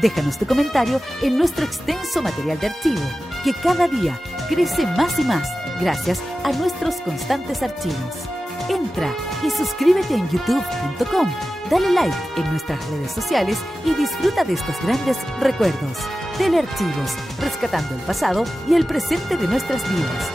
Déjanos tu comentario en nuestro extenso material de archivo, que cada día crece más y más gracias a nuestros constantes archivos. Entra y suscríbete en youtube.com, dale like en nuestras redes sociales y disfruta de estos grandes recuerdos. Telearchivos, rescatando el pasado y el presente de nuestras vidas.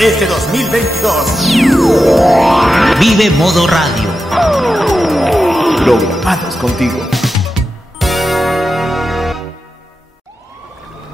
Este 2022 Vive Modo Radio. programados contigo.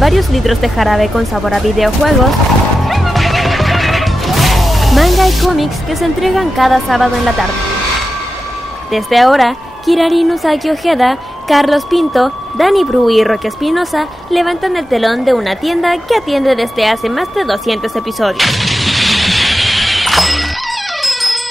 varios litros de jarabe con sabor a videojuegos, manga y cómics que se entregan cada sábado en la tarde. Desde ahora, Kirarin Usagi Ojeda, Carlos Pinto, Dani Bru y Roque Espinosa levantan el telón de una tienda que atiende desde hace más de 200 episodios.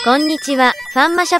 Konnichiwa,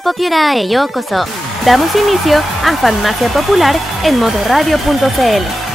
Popular e. Damos inicio a Fanmasia Popular en modoradio.cl.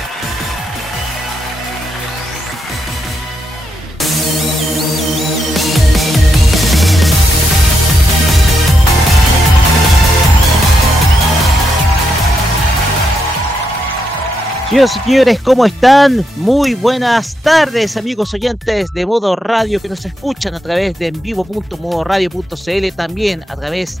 Señoras y señores, ¿cómo están? Muy buenas tardes, amigos oyentes de Modo Radio que nos escuchan a través de envivo.modoradio.cl, también a través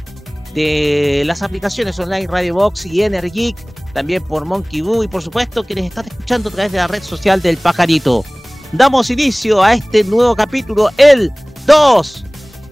de las aplicaciones online Radio Box y Energic, también por Monkey Boo y por supuesto quienes están escuchando a través de la red social del Pajarito. Damos inicio a este nuevo capítulo, el 2,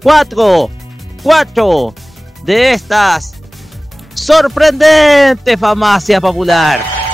4, 4 de estas sorprendentes farmacia popular.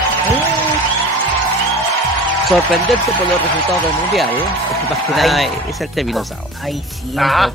Sorprendente por los resultados del mundial, ¿eh? Más que nada Ay. es el término usado. Ay, sí, Ah.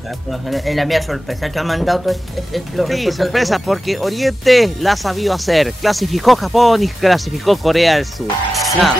en la mía sorpresa que ha mandado todo este- este- los Sí, sorpresa, porque Oriente la ha sabido hacer. Clasificó Japón y clasificó Corea del Sur. Nada.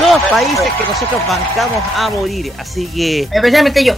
Dos países que nosotros bancamos a morir. Así que, Especialmente yo.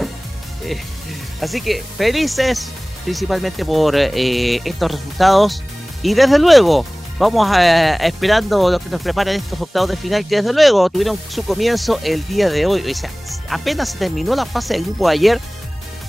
así que felices principalmente por eh, estos resultados. Y desde luego, vamos a, esperando lo que nos preparan estos octavos de final. Que desde luego tuvieron su comienzo el día de hoy. O sea, apenas se terminó la fase del grupo de ayer.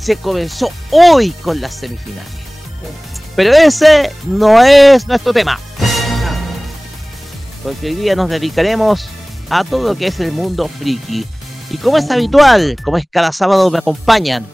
Se comenzó hoy con las semifinales. Pero ese no es nuestro tema. Porque hoy día nos dedicaremos a todo lo que es el mundo friki. Y como es habitual, como es cada sábado me acompañan.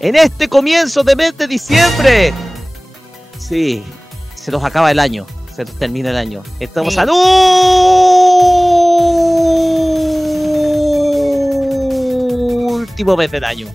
En este comienzo de mes de diciembre. Sí, se nos acaba el año. Se nos termina el año. Estamos Sí. al último mes del año.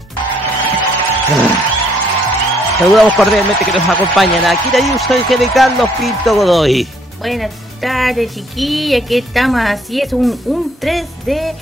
Saludamos cordialmente que nos acompañan a Kira Yusa y de Carlos Pinto Godoy. Buenas tardes, chiquilla. ¿Qué estamos? Así es, un, un 3 de.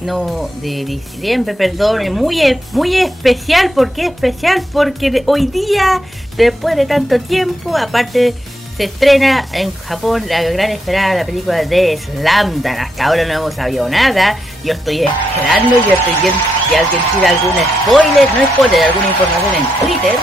No, de diciembre, perdón. Muy, muy especial. ¿Por qué especial? Porque de- hoy día, después de tanto tiempo, aparte. Se estrena en Japón la gran esperada la película de Slamdan. Hasta ahora no hemos sabido nada. Yo estoy esperando, yo estoy viendo si alguien tira algún spoiler, no spoiler, alguna información en Twitter.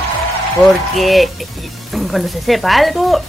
Porque cuando se sepa algo,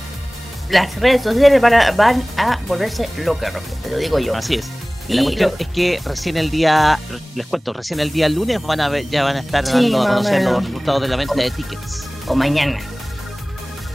las redes sociales van a, van a volverse locas, te lo digo yo. Así es. Y la cuestión lo- es que recién el día, les cuento, recién el día lunes van a ver, ya van a estar Sí, dando a conocer los resultados de la venta de tickets. O mañana.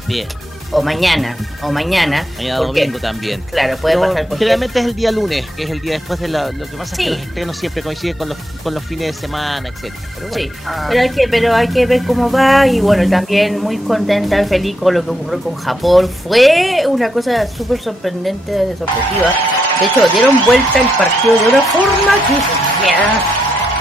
Bien. O mañana, o mañana. Mañana porque, domingo también. Claro, puede pasar. Porque, Generalmente es el día lunes, que es el día después de la, lo que pasa Sí. es que los estrenos siempre coinciden con los, con los fines de semana, etcétera. Pero bueno, Sí, pero hay, que, pero hay que ver cómo va y bueno, también muy contenta y feliz con lo que ocurrió con Japón. Fue una cosa súper sorprendente, sorpresiva. De hecho, dieron vuelta el partido de una forma que ya,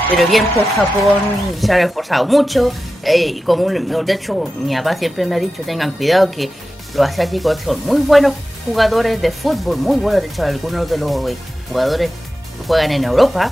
pero bien por Japón, se han esforzado mucho. eh, y como un- de hecho, mi papá siempre me ha dicho, tengan cuidado que los asiáticos son muy buenos jugadores de fútbol, muy buenos. De hecho, algunos de los eh, jugadores juegan en Europa,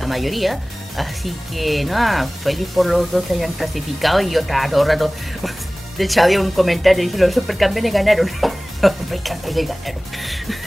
la mayoría. Así que nada, feliz por los dos que hayan clasificado y yo estaba todo el rato. De hecho, había un comentario y dije: Los supercampeones ganaron. Los supercampeones ganaron.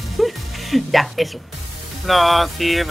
ya, eso. No, sí, es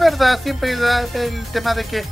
verdad, siempre el tema de que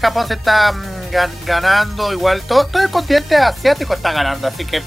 Japón se está mm, gan- ganando, igual todo, todo el continente asiático está ganando, así que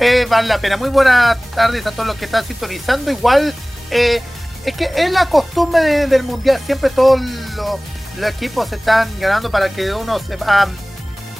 eh, vale la pena. Muy buenas tardes a todos los que están sintonizando, igual eh, es que es la costumbre de- del mundial, siempre todos los, los equipos se están ganando para que uno se va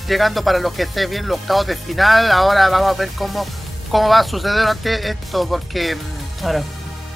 llegando para los que se vienen los octavos de final, ahora vamos a ver cómo, cómo va a suceder ante esto, porque... mm, Claro.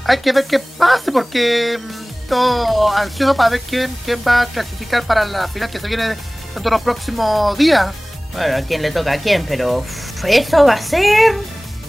hay que ver qué pase porque mm, todo ansioso para ver quién, quién va a clasificar para la final que se viene dentro de los próximos días. Bueno, a quién le toca a quién, pero eso va a ser,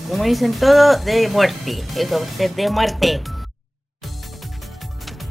como dicen todos, de muerte. Eso va a ser de muerte.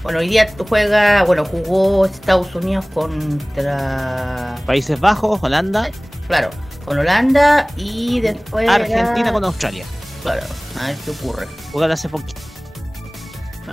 Bueno, hoy día juega, bueno, jugó Estados Unidos contra, Países Bajos, Holanda, claro, con Holanda y después era- Argentina con Australia. Claro, a ver qué ocurre. Jugaron hace poquito.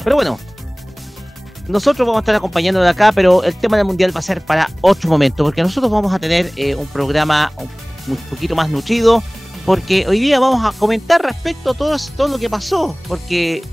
Pero bueno, nosotros vamos a estar acompañando de acá, pero el tema del mundial va a ser para otro momento, porque nosotros vamos a tener eh, un programa un, un poquito más nutrido, porque hoy día vamos a comentar respecto a todo, todo lo que pasó, porque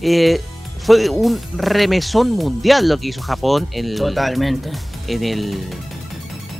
eh, fue un remesón mundial lo que hizo Japón en el, Totalmente. en el,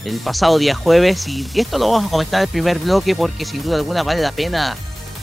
el pasado día jueves y, y esto lo vamos a comentar en el primer bloque porque sin duda alguna vale la pena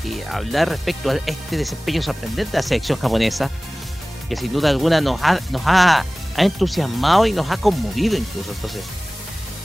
eh, hablar respecto a este desempeño sorprendente de la selección japonesa que sin duda alguna nos ha, nos ha, ha entusiasmado y nos ha conmovido incluso entonces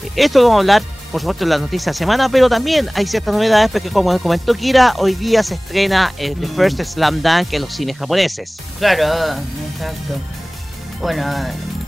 eh, esto lo vamos a hablar por supuesto en las noticias de la semana pero también hay ciertas novedades porque como comentó Kira hoy día se estrena eh, The Mm. First Slam Dunk en los cines japoneses Claro, exacto. Bueno,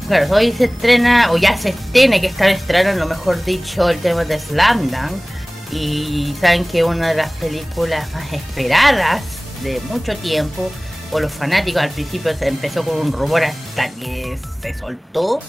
claro, hoy se estrena, o ya se tiene que estar estrenando, mejor dicho, el tema de Slam Dunk. Y saben que una de las películas más esperadas de mucho tiempo, por los fanáticos, al principio se empezó con un rumor hasta que se soltó.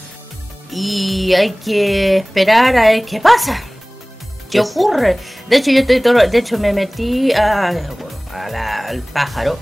Y hay que esperar a ver qué pasa. ¿Qué Yes. ocurre? De hecho, yo estoy todo, de hecho me metí a, bueno, a la- al pájaro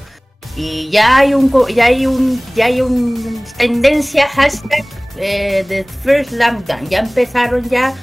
y ya hay un ya hay un ya hay un tendencia hashtag eh, de First Dunk. Ya empezaron ya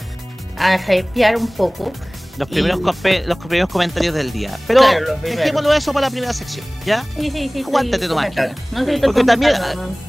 a hypear un poco. Los primeros, los primeros comentarios del día pero Claro, dejémoslo eso para la primera sección ¿ya? Sí, sí, sí. Aguántate. No estoy Porque también,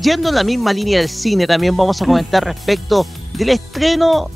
yendo en la misma línea del cine, también vamos a comentar respecto del estreno,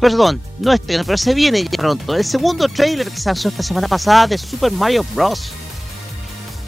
perdón, no estreno, pero se viene ya pronto, el segundo trailer que se lanzó esta semana pasada de Super Mario Bros.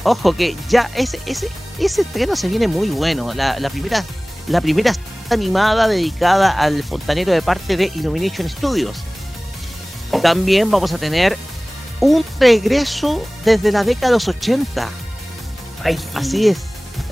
Ojo que ya ese, ese, ese estreno se viene muy bueno. La, la primera, la primera animada dedicada al fontanero de parte de Illumination Studios. También vamos a tener un regreso desde la década de los 80. Ay, sí. Así es.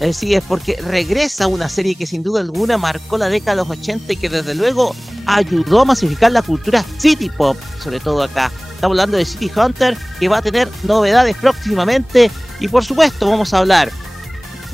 Así es, porque regresa una serie que sin duda alguna marcó la década de los 80 y que desde luego ayudó a masificar la cultura city pop, sobre todo acá. Estamos hablando de City Hunter, que va a tener novedades próximamente. Y por supuesto, vamos a hablar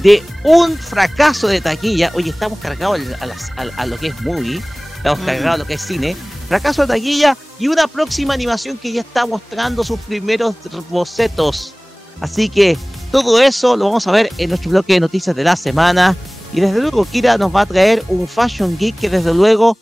de un fracaso de taquilla. Oye, estamos cargados al- a, las- a- a lo que es movie, estamos Mm. cargados a lo que es cine. Fracaso de taquilla y una próxima animación que ya está mostrando sus primeros bocetos. Así que todo eso lo vamos a ver en nuestro bloque de noticias de la semana. Y desde luego Kira nos va a traer un Fashion Geek que desde luego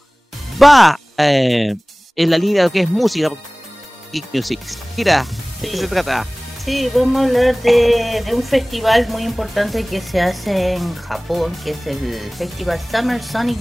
va eh, en la línea de lo que es música. Geek Music. Kira, ¿de qué Sí. se trata? Sí, vamos a hablar de, de un festival muy importante que se hace en Japón, que es el Festival Summer Sonic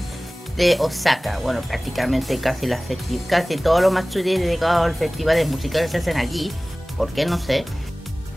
de Osaka. Bueno, prácticamente casi la festi- casi todos los Matsuri dedicados al festival de musicales se hacen allí. ¿Por qué? No sé.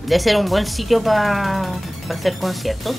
Debe ser un buen sitio para hacer conciertos.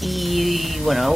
Y bueno,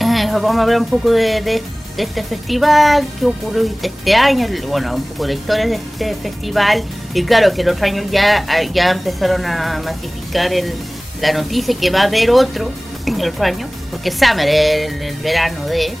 eh, vamos a hablar un poco de, de- este festival, qué ocurrió este año, bueno, un poco de historias de este festival, Y claro que el otro año ya, ah, ya empezaron a masificar el, la noticia que va a haber otro el otro año, porque Summer es el verano de,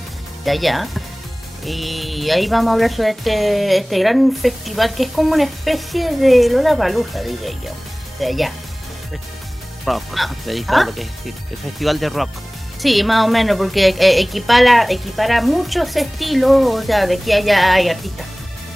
de allá. Y ahí vamos a hablar sobre este, este gran festival que es como una especie de Lola Palusa, diría yo, de allá. Rock, dedicado a lo que es el festival de rock. Sí, más o menos, porque eh, equipara, equipara muchos estilos, o sea, de que haya hay artistas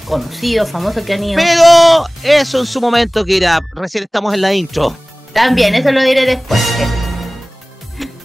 conocidos, famosos que han ido. Pero eso en su momento, Kira. Recién estamos en la intro. También, eso lo diré después.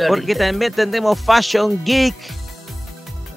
Porque también tendremos Fashion Geek.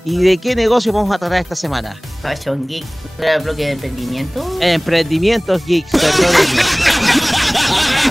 ¿Y de qué negocio vamos a tratar esta semana? Fashion Geek, ¿era el bloque de emprendimiento? Emprendimientos Geeks, perdón.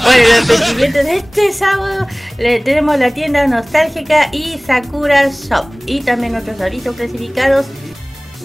Bueno, los emprendimientos de este sábado le tenemos la tienda nostálgica y Sakura Shop. Y también otros avisos clasificados.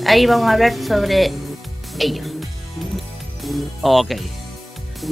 Ahí vamos a hablar sobre ellos. Ok.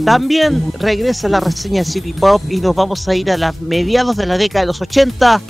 También regresa la reseña de City Pop y nos vamos a ir a las mediados de la década de los 80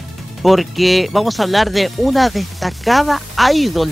porque vamos a hablar de una destacada idol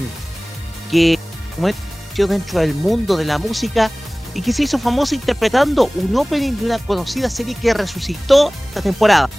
que nació dentro del mundo de la música y que se hizo famosa interpretando un opening de una conocida serie que resucitó esta temporada.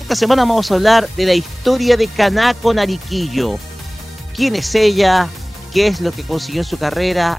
Esta semana vamos a hablar de la historia de Kanako Nariquillo. ¿Quién es ella? ¿Qué es lo que consiguió en su carrera?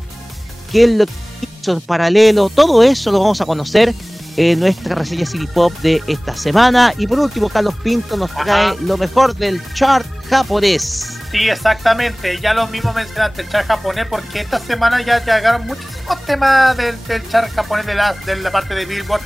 ¿Qué es lo que hizo en paralelo? Todo eso lo vamos a conocer en nuestra reseña City Pop de esta semana. Y por último, Carlos Pinto nos trae Ajá. lo mejor del chart japonés. Sí, exactamente. Ya lo mismo mencionaste el char japonés, porque esta semana ya llegaron muchísimos temas del, del char japonés de la, de la parte de Billboard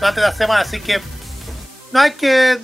durante la semana. Así que no hay que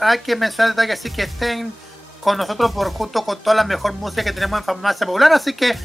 hay que mencionar que así que estén con nosotros por junto con toda la mejor música que tenemos en Farmacia Popular. Así que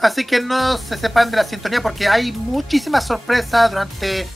así que no se sepan de la sintonía porque hay muchísimas sorpresas durante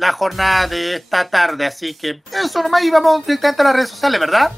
la jornada de esta tarde. Así que eso nomás y vamos directamente a las redes sociales, ¿verdad?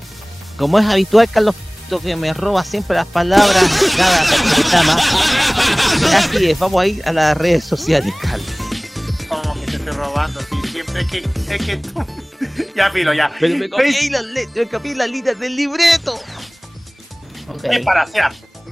Como es habitual, Carlos Pinto que me roba siempre las palabras cada programa. Así es, vamos a ir a las redes sociales, Carlos. Como que te estoy robando, sí, siempre es que, es que tú. ya, filo, ya. Pero me copié las, le- me copié las líneas del libreto. Ok. Es para hacer.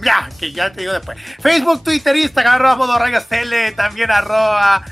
Ya, que ya te digo después. Facebook, Twitter, Instagram, arroba modo rayos tele, también arroba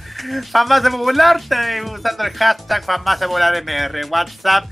Fanbase Popular, usando el hashtag Fanbase Popular MR, WhatsApp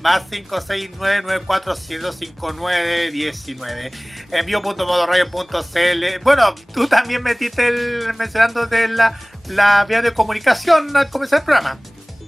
más 569-407-5919, envío.modoradio.cl. Bueno, tú también metiste el mencionando de la, la vía de comunicación al comenzar el programa.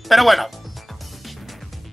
Pero bueno,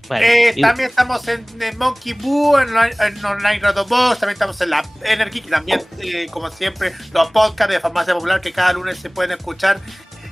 Bueno, eh, y- también estamos en, en Monkey Boo, en, online- en Online Radio Box, también estamos en la Energy, que también, eh, como siempre, los podcasts de Farmacia Popular que cada lunes se pueden escuchar.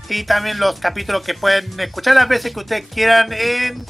Y también los capítulos que pueden escuchar las veces que ustedes quieran en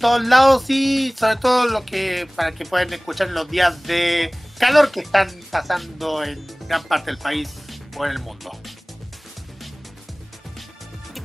todos lados y sobre todo lo que para que puedan escuchar en los días de calor que están pasando en gran parte del país o en el mundo.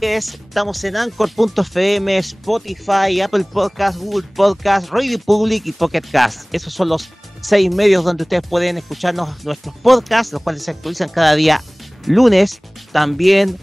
es, estamos en Anchor.fm, Spotify, Apple Podcast, Google Podcast, Radio Public y Pocket Cast. Esos son los seis medios donde ustedes pueden escucharnos nuestros podcasts, los cuales se actualizan cada día lunes. También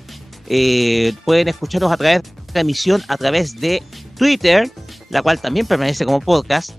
eh, pueden escucharnos a través de la emisión a través de Twitter, la cual también permanece como podcast.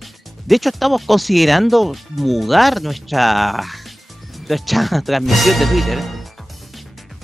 De hecho, estamos considerando mudar nuestra, nuestra transmisión de Twitter.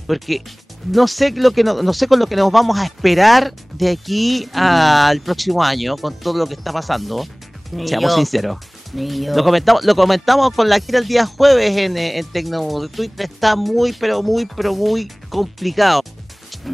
Porque no sé lo que no, no sé con lo que nos vamos a esperar de aquí al próximo año con todo lo que está pasando. Ni Seamos yo, sinceros. ni yo. Lo comentamos, lo comentamos con la Kira el día jueves en, eh, en Tecno. Twitter está muy, pero muy, pero muy complicado.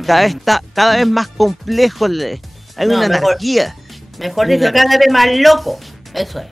Cada vez está cada vez más complejo. el- hay No, una mejor. anarquía. Mejor dicho, cada vez más loco. Eso es.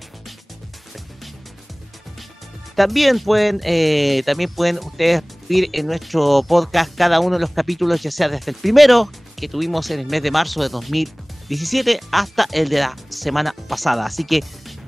También pueden, eh, también pueden ustedes ir en nuestro podcast cada uno de los capítulos, ya sea desde el primero que tuvimos en el mes de marzo de 2017 hasta el de la semana pasada. Así que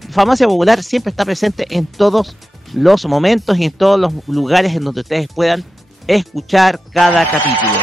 Farmacia Popular siempre está presente en todos los momentos y en todos los lugares en donde ustedes puedan escuchar cada capítulo.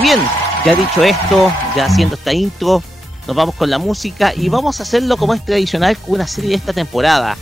Bien, ya dicho esto, ya haciendo esta intro, nos vamos con la música y vamos a hacerlo como es tradicional con una serie de esta temporada.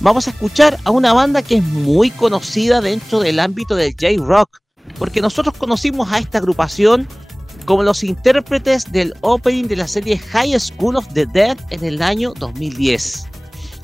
Vamos a escuchar a una banda que es muy conocida dentro del ámbito del J-Rock, porque nosotros conocimos a esta agrupación como los intérpretes del opening de la serie High School of the Dead en el año 2010.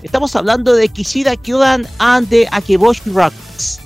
Estamos hablando de Kishida Kyudan and the Akeboshi Rocks,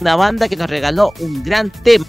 una banda que nos regaló un gran tema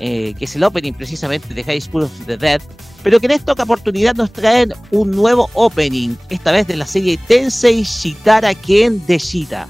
eh, que es el opening precisamente de High School of the Dead, pero que en esta oportunidad nos traen un nuevo opening, esta vez de la serie Tensei Shitara Ken de Shita.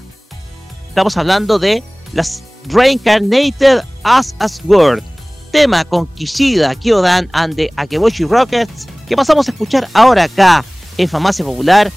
Estamos hablando de las Reincarnated As a World, tema con Kishida, Kyodan and the Akeboshi Rockets, que pasamos a escuchar ahora acá en Famacia Popular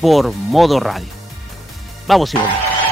por Modo Radio. Vamos y volvemos.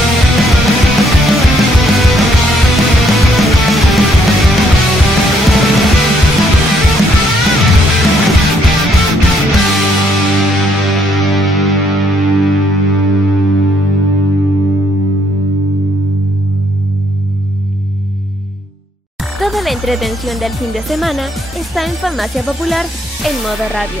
Farmacia Popular en modo radio.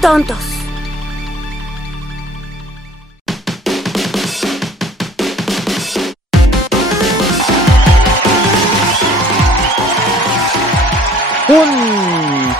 ¡Tontos!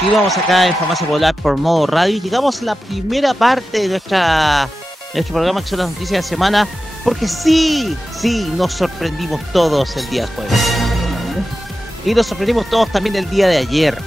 y vamos acá en Farmacia Popular por modo radio llegamos a la primera parte de nuestra nuestro programa que son las noticias de semana, porque sí, sí, nos sorprendimos todos el día jueves. Y nos sorprendimos todos también el día de ayer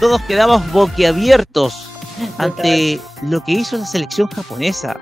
todos quedamos boquiabiertos ante lo que hizo la selección japonesa.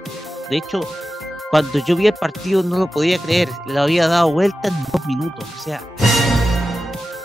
De hecho, cuando yo vi el partido no lo podía creer, le había dado vuelta en dos minutos. O sea,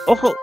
ojo,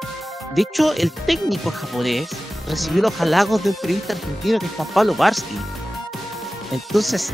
de hecho el técnico japonés recibió los halagos de un periodista argentino que es Pablo Barsky. Entonces,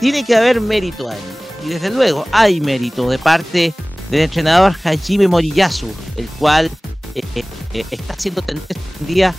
tiene que haber mérito ahí. Y desde luego hay mérito de parte del entrenador Hajime Moriyasu, el cual eh, eh, eh, está haciendo tendencia un día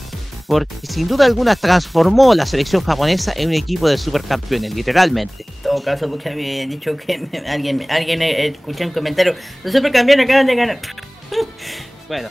porque sin duda alguna transformó la selección japonesa en un equipo de supercampeones, literalmente. En todo caso, porque había dicho que me- alguien, alguien eh, escuché un comentario, los supercampeones acaban de ganar. Bueno,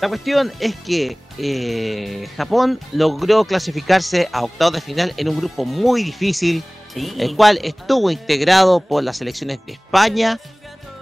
la cuestión es que eh, Japón logró clasificarse a octavos de final en un grupo muy difícil, Sí, el cual estuvo integrado por las selecciones de España,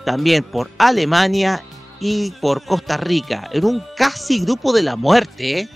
también por Alemania y por Costa Rica, en un casi grupo de la muerte. ¿eh?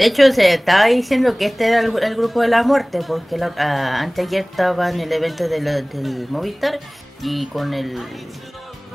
de hecho se estaba diciendo que este era el, grupo de la muerte, porque la, ah, anteayer estaba en el evento del Movistar y con el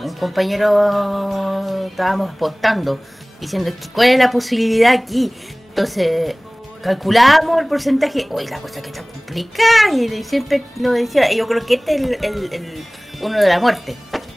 un compañero estábamos apostando, diciendo cuál es la posibilidad aquí. Entonces calculábamos el porcentaje, oye la cosa que está complicada, y siempre lo decía, yo creo que este es el- uno de la muerte,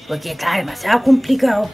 porque está demasiado complicado.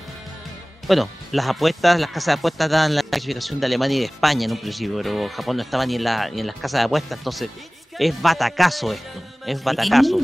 Bueno, las apuestas, las casas de apuestas dan la clasificación de Alemania y de España en un principio, pero Japón no estaba ni en, la, ni en las casas de apuestas, entonces es batacazo esto, es batacazo.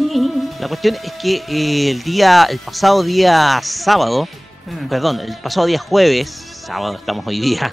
La cuestión es que eh, el día, el pasado día sábado, Mm, perdón, el pasado día jueves, sábado estamos hoy día,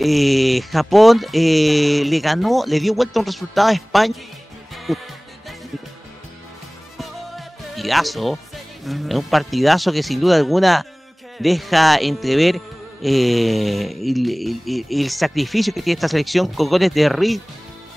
eh, Japón eh, le ganó, le dio vuelta un resultado a España. Partidazo, Ujú. es un partidazo que sin duda alguna deja entrever eh, el, sacrificio que tiene esta selección con goles de, Ri,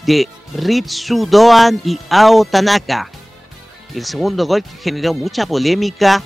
de Ritsu Doan y Ao Tanaka. El segundo gol que generó mucha polémica,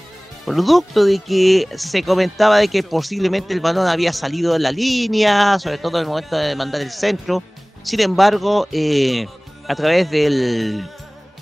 producto de que se comentaba de que posiblemente el balón había salido de la línea, sobre todo en el momento de mandar el centro. Sin embargo, eh, a través del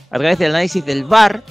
a través del análisis del VAR.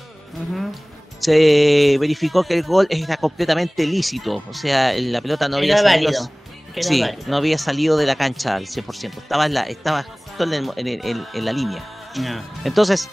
Se verificó que el gol era completamente lícito, o sea, la pelota no había salido, válido. que era sí, válido. no había salido de la cancha al 100%, estaba en la, estaba justo en, el- en el- en- en la línea. Entonces,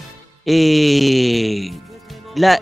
eh, la,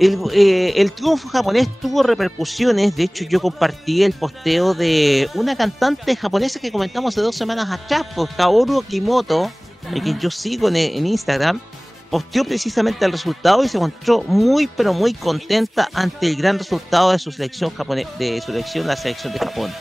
el, eh, el triunfo japonés tuvo repercusiones. De hecho, yo compartí el posteo de una cantante japonesa que comentamos hace dos semanas atrás, pues Kaoru Okimoto, a quien yo sigo en, en Instagram, posteó precisamente el resultado y se mostró muy, pero muy contenta ante el gran resultado de su selección de su selección, la selección de Japón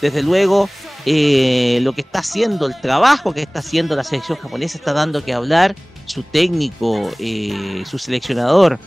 desde luego eh, lo que está haciendo, el trabajo que está haciendo la selección japonesa está dando que hablar. Su técnico, eh, su seleccionador,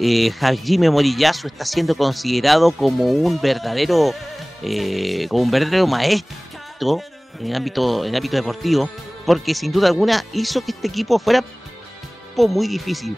eh, Hajime Moriyasu, está siendo considerado como un verdadero, como un verdadero maestro en el ámbito, en el ámbito deportivo, porque sin duda alguna hizo que este equipo fuera muy difícil.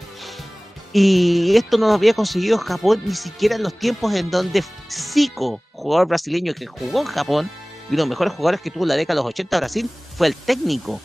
Y esto no lo había conseguido Japón ni siquiera en los tiempos en donde Zico, jugador brasileño que jugó en Japón, y uno de los mejores jugadores que tuvo en la década de los 80 Brasil, fue el técnico.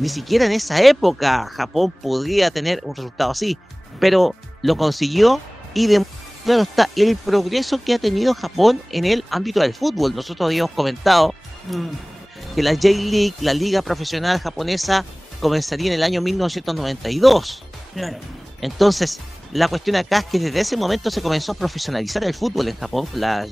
Ni siquiera en esa época Japón podría tener un resultado así, pero lo consiguió y de claro está el progreso que ha tenido Japón en el ámbito del fútbol. Nosotros habíamos comentado Mm. que la J-League, la liga profesional japonesa, comenzaría en el año 1992. Claro. Entonces, la cuestión acá es que desde ese momento se comenzó a profesionalizar el fútbol en Japón, la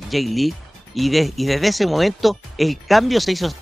J-League, y, de- y desde ese momento el cambio se hizo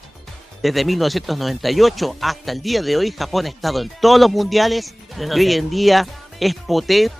desde 1998 hasta el día de hoy. Japón ha estado en todos los mundiales y hoy en día es potente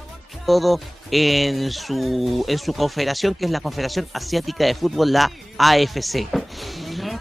todo en su, en su confederación, que es la Confederación Asiática de Fútbol, la AFC.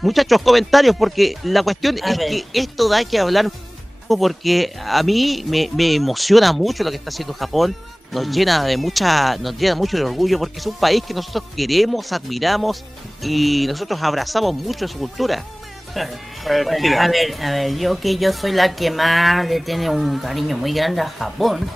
Muchachos, comentarios, porque la cuestión A es ver. que esto da que hablar porque a mí me, me emociona mucho lo que está haciendo Japón, nos Mm. llena de mucha, nos llena mucho de orgullo porque es un país que nosotros queremos, admiramos y nosotros abrazamos mucho su cultura. Bueno, a ver, a ver, yo que yo soy la que más le tiene un cariño muy grande a Japón,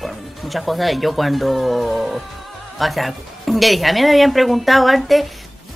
por muchas cosas, yo cuando, o sea, ya dije, a mí me habían preguntado antes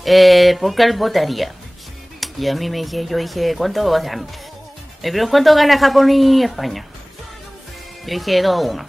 eh, por qué votaría. Y a mí me dije, yo dije, ¿cuánto? O sea, me preguntaron cuánto gana Japón y España. Yo dije 2 a 1.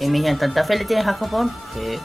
Y me dijeron, ¿tanta fe le tienes a Japón? Sí.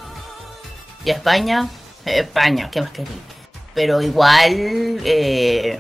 ¿Y a España? "Eh, España, ¿qué más queréis? Pero igual, eh,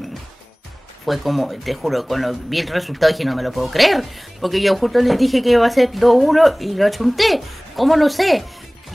fue como, te juro, cuando vi el resultado dije, no me lo puedo creer. Porque yo justo les dije que iba a ser 2-1 y lo achunté. ¿Cómo no sé?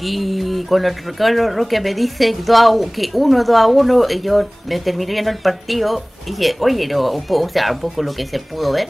Y cuando Ricardo Roque me dice 2 a u- que 1, 2 a 1, y yo me terminé viendo el partido y dije, oye, no, un poco, o sea, un poco lo que se pudo ver.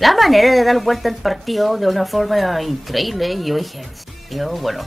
La manera de dar vuelta al partido de una forma increíble, y yo dije, "¿En serio? bueno.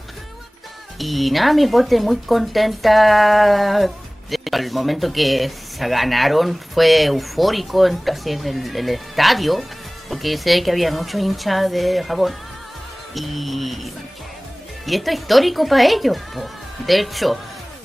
Y nada, me puse muy contenta. El momento que se ganaron fue eufórico en, casi en el, el estadio, porque sé que había muchos hinchas de Japón. Y, y esto es histórico para ellos. po. De hecho,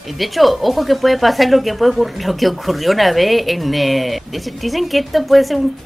de hecho, ojo que puede pasar lo que puede lo que ocurrió una vez en eh, dicen, que esto puede ser un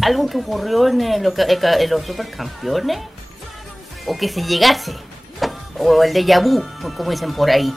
algo que ocurrió en, eh, lo que- en los supercampeones o que se llegase o el de vu, como dicen por ahí.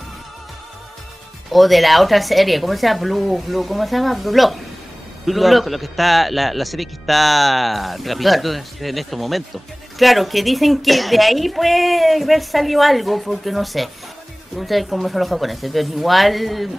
O de la otra serie, ¿cómo se llama? Blue, Blue, ¿cómo se llama? Blue Lock. Blue Lock, lo que está, la, la serie que está transmitiendo en estos momentos. Claro, que dicen que de ahí puede haber salido algo, porque no sé. No sé cómo son los japoneses, pero igual,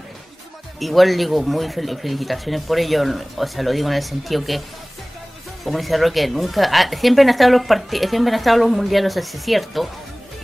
igual digo, muy fel- felicitaciones por ello. O sea, lo digo en el sentido que, como dice Roque, nunca, ah, siempre han estado los partidos, siempre han estado los mundiales, es cierto.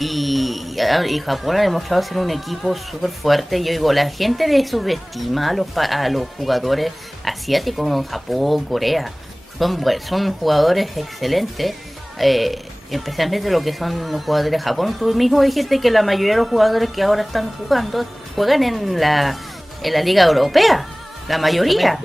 Y, Japón ha demostrado ser un equipo súper fuerte. Yo digo, la gente de subestima a los, a los jugadores asiáticos Japón, Corea. Son, son jugadores excelentes. eh, especialmente lo que son los jugadores de Japón. Tú mismo dijiste que la mayoría de los jugadores que ahora están jugando juegan en la, en la Liga Europea. La mayoría.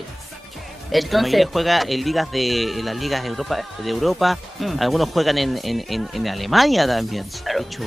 La Entonces, mayoría juega en ligas de en las ligas de Europa, de Europa. Mm. algunos juegan en, en, en, en Alemania también. De hecho,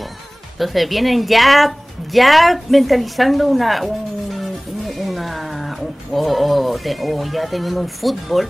Entonces vienen ya ya mentalizando una un, un- una un- o, o te- o ya teniendo un fútbol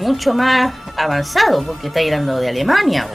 mucho más avanzado porque está llegando de Alemania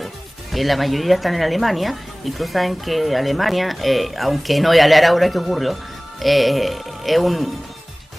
que la mayoría están en Alemania incluso saben que Alemania eh, aunque no voy a hablar ahora qué ocurrió eh, es un,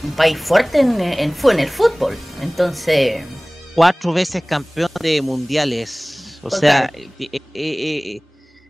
un país fuerte en, en, en el fútbol entonces cuatro veces campeón de mundiales. O sea, eh, eh, eh,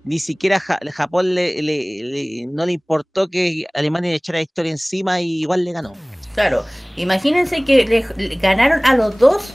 ni siquiera Ja- Japón le, le- le- no le importó que Alemania le echara historia encima y igual le ganó. claro imagínense que le, le ganaron a los dos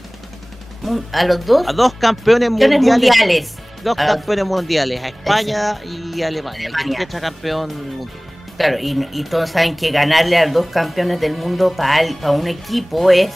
a los dos A dos campeones campeones mundiales. mundiales Dos A- campeones mundiales, a España y Alemania. Alemania. Campeón mundial. Claro, y, todos saben que ganarle a dos campeones del mundo para un equipo es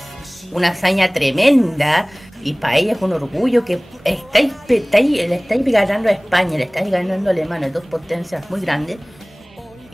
una hazaña tremenda y para ella es un orgullo que estáis, estáis- le estáis ganando a España, le estáis ganando a Alemania, dos potencias muy grandes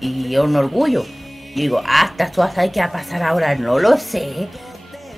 y es un orgullo. Y digo, hasta tú sabes qué va a pasar ahora, no lo sé,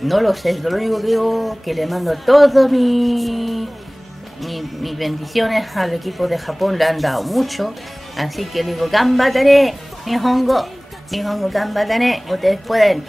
no lo sé, yo lo único que digo que le mando todo mi, mi- mis bendiciones al equipo de Japón, le han dado mucho, así que digo, gambatare, Nihongo, Nihongo gambatare, ustedes pueden.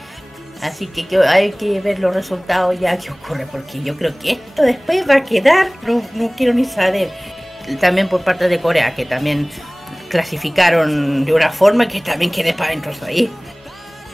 Así que, que hay que ver los resultados ya que ocurre, porque yo creo que esto después va a quedar, no, no quiero ni saber. También por parte de Corea, que también clasificaron de una forma que también quedé para adentro ahí.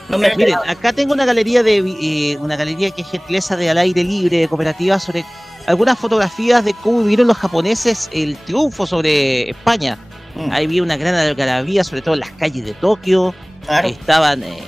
No me Miren, acá tengo una galería de eh, una galería que es gentileza de al aire libre de cooperativa sobre algunas fotografías de cómo vivieron los japoneses el triunfo sobre España. Mm, Ahí había una gran algarabía, sobre todo en las calles de Tokio. claro. Estaban, eh,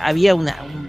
había una, un,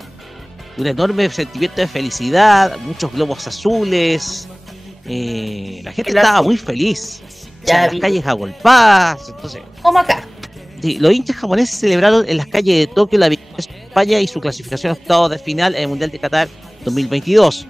un enorme sentimiento de felicidad, muchos globos azules. eh, la gente estaba muy feliz. O sea, las calles agolpadas. Entonces, Como acá. Sí, los hinchas japoneses celebraron en las calles de Tokio la victoria de España y su clasificación a octavos de final en el Mundial de Qatar 2022.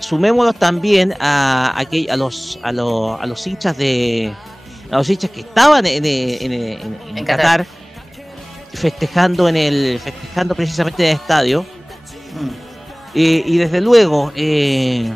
Sumémonos también a, aquel- a, los, a, los, a los hinchas de a los hinchas que estaban en, en- en- En Qatar, festejando en el festejando precisamente en el estadio Mm, Eh, y desde luego eh,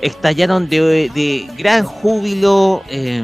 estallaron de, de gran júbilo eh,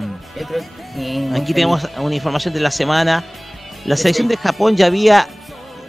Aquí tenemos una información de la semana. La selección de Japón ya había,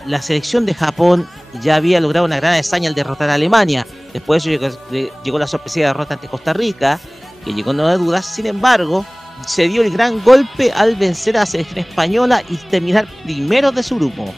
la selección de Japón ya había logrado una gran hazaña al derrotar a Alemania. Después de eso llegó, llegó la sorpresiva derrota ante Costa Rica, que llegó no de dudas. Sin embargo, se dio el gran golpe al vencer a la selección española y terminar primero de su grupo.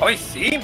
Hoy sí.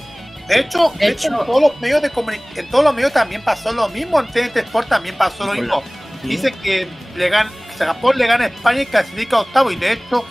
De hecho, De en todos los medios de en todos los medios también pasó lo mismo. En TNT Sport también pasó lo mismo. Dice que le gan- que Japón le gana a España y clasifica a octavo. Y de hecho,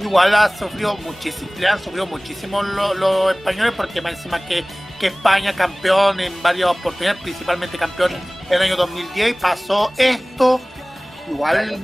igual ha sufrido muchísimo, le han sufrido muchísimo lo- los españoles porque más encima que, que España campeón en varias oportunidades, principalmente campeón en el año 2010, pasó esto. Igual.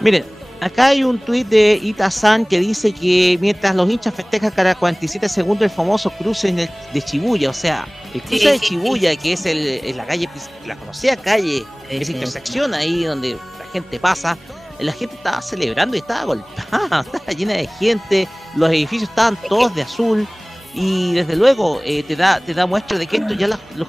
Miren, Acá hay un tuit de Ita-san que dice que mientras los hinchas festejan cada 47 segundos el famoso cruce en el- de Chibuya, o sea, el cruce Sí, de sí, Chibuya, que es el, es la calle, la conocida calle, Sí, esa sí. intersección ahí donde la gente pasa, la gente estaba celebrando y estaba golpeada, estaba llena de gente, los edificios estaban todos de azul y desde luego eh, te da te da muestra de que esto ya la- los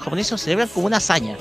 japoneses lo celebran como una hazaña,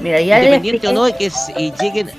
Mira, ya independiente o no de que eh, lleguen,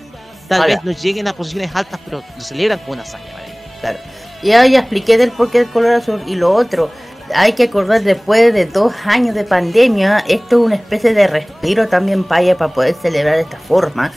tal Ahora. vez no lleguen a posiciones altas, pero lo celebran como una hazaña. ¿vale? Claro. Ya, ya expliqué del porqué del color azul. Y lo otro, hay que acordar después de dos años de pandemia, esto es una especie de respiro también para para poder celebrar de esta forma.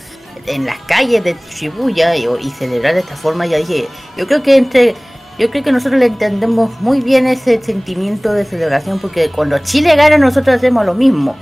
En las calles de Shibuya y, y celebrar de esta forma, ya dije, yo creo que entre... Yo creo que nosotros le entendemos muy bien ese sentimiento de celebración porque cuando Chile gana nosotros hacemos lo mismo.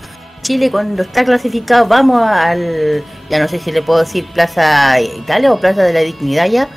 Chile cuando está clasificado vamos al, ya no sé si le puedo decir Plaza Italia o Plaza de la Dignidad ya,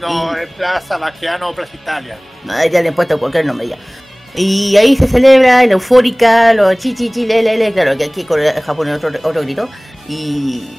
No, Y- es Plaza Baquiano o Plaza Italia. Ya le he puesto cualquier nombre ya. Y ahí se celebra la eufórica, los chi chi chi le le le, claro que aquí con Japón es otro, otro grito. Y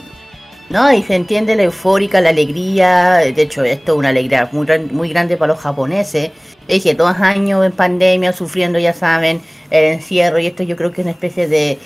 no, y se entiende la eufórica, la alegría. De hecho, esto es una alegría muy, muy grande para los japoneses. Es que dos años en pandemia, sufriendo, ya saben, el encierro, y esto yo creo que es una especie de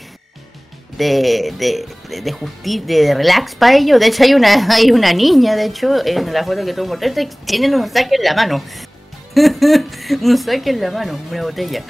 de, de, de, de justicia, de, relax para ellos. De hecho, hay una, hay una niña, de hecho, en la foto que tuvo mostrarte, tienen un saque en la mano. un saque en la mano, una botella.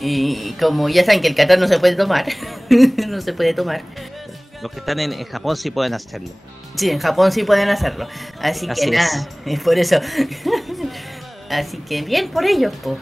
Y como ya saben que el Qatar no se puede tomar, no se puede tomar. Los que están en, en Japón sí pueden hacerlo. Sí, en Japón sí pueden hacerlo. Así, Así que es. nada, es por eso. Así que bien por ellos, pues.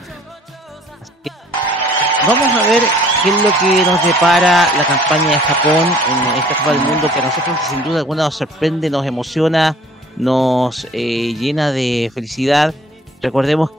Vamos a ver qué es lo que nos depara la campaña de Japón en esta Copa del Mundo, que a nosotros sin duda alguna nos sorprende, nos emociona, nos eh, llena de felicidad. Recordemos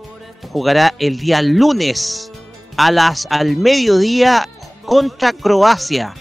que jugará el día lunes a las al mediodía contra Croacia.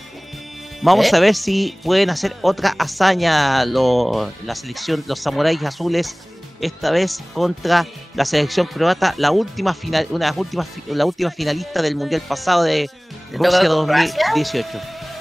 Vamos ¿Eh? a ver si pueden hacer otra hazaña lo- la selección, los samuráis azules, esta vez contra la selección croata, la última final, una de las últimas la última finalista del mundial pasado de ¿Le toca Rusia con Croacia? 2018.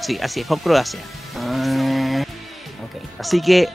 Sí, así es, con Croacia. Ah. Así que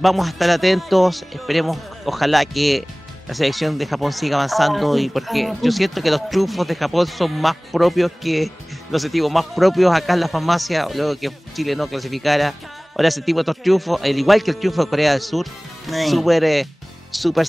vamos a estar atentos, esperemos, ojalá que la selección de Japón siga avanzando y porque yo siento que los triunfos de Japón son más propios que los sentimos más propios acá en la farmacia, luego que Chile no clasificara. Ahora sentimos estos triunfos, al igual que el triunfo de Corea del Sur, súper, eh, súper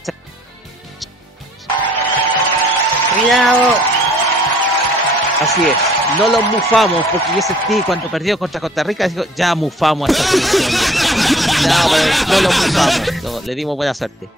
Cuidado. Así es, no los mufamos porque yo sentí cuando perdió contra Costa Rica, dijo, ya mufamos a esta selección. ya". No, no los mufamos, no, le dimos buena suerte.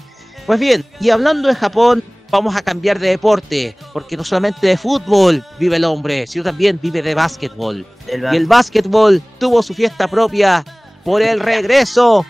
Pues bien, y hablando de Japón, vamos a cambiar de deporte, porque no solamente de fútbol vive el hombre, sino también vive de básquetbol. El Y el básquetbol tuvo su fiesta propia por el regreso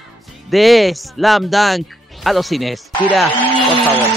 de Slam Dunk a los cines. Mira, por favor.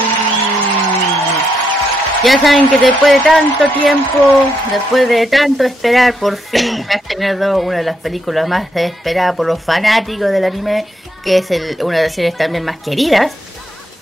Ya saben que después de tanto tiempo, después de tanto esperar, por fin ha estrenado una de las películas más esperadas por los fanáticos del anime, que es el- una de las series también más queridas,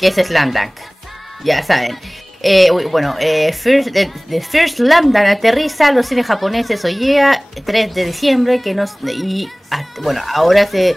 que es Slam Dunk. Ya saben. Eh, bueno, eh, First, the, the First aterriza los cines japoneses hoy día, 3 de diciembre, que nos, y bueno, ahora se...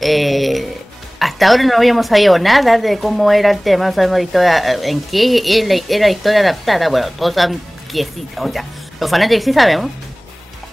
eh, hasta ahora no habíamos sabido nada de cómo era el tema, no sabemos la historia, eh, en qué era, la historia adaptada. Bueno, todos saben que sí, o sea, los fanáticos sí sabemos.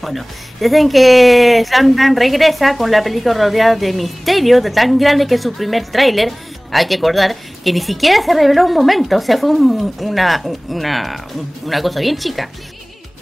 Bueno, dicen que Sandan regresa con la película rodeada de misterio, de tan grande que es su primer tráiler. Hay que acordar que ni siquiera se reveló un momento, o sea, fue un- una, una, una cosa bien chica.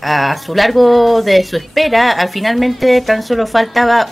A su largo de su espera, al finalmente tan solo faltaba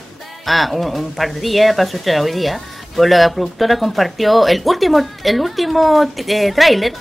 ah, un, un par de días para su estreno hoy día. Pues la productora compartió el último, el último eh, tráiler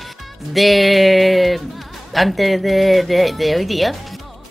de antes de, hoy día.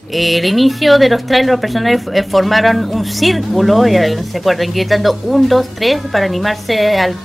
El inicio de los trailers, los personajes eh, formaron un círculo, ya se acuerdan, gritando 1, 2, 3 para animarse al,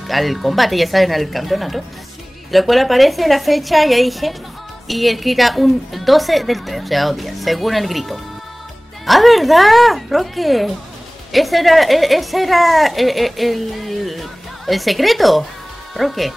combate, ya saben, al campeonato. Lo cual aparece la fecha, ya dije, y él un 12 del 3, o sea, días, según el grito. Ah, ¿verdad? Roque. Ese era, e- ese era eh, eh, el, el secreto, Roque.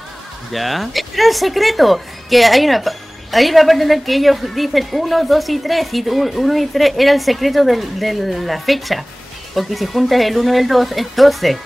¿Ya? Este era el secreto. Que hay una, hay una parte en la que ellos dicen 1, 2 y 3. Y 1 y 3 era el secreto del- de la fecha. Porque si juntas el 1 y el 2 es 12.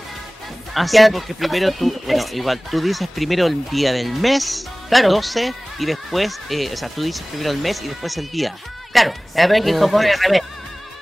Ah, sí, porque primero tú, bueno, igual tú dices primero el día del mes, Claro. 12, y después, eh, o sea, tú dices primero el mes y después el día. Claro, a ver que. Japón es al revés.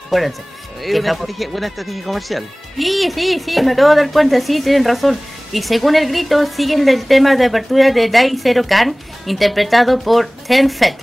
Acuérdense. Es una estrategia, buena estrategia comercial. Sí, sí, sí, me acabo de dar cuenta, sí, tienen razón. Y según el grito, siguen el tema de apertura de Dai Zero Kan, interpretado por Ten Fett.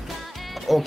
Ok.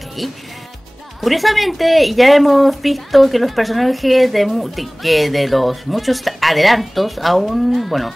Curiosamente, ya hemos visto que los personajes de, mu- de- que de los muchos adelantos, aún, bueno,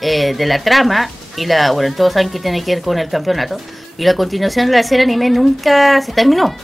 eh, de la trama, y la, bueno, todos saben que tiene que ver con el campeonato, y la continuación de la serie anime nunca se terminó.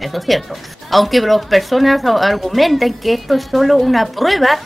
Eso es cierto. Aunque las personas argumentan que esto es solo una prueba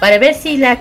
para ver si la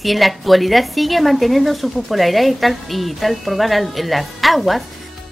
si en la actualidad sigue manteniendo su popularidad y tal y tal probar al- en las aguas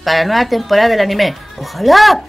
para la nueva temporada del anime. Ojalá,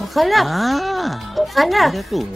ojalá, Ah, ojalá,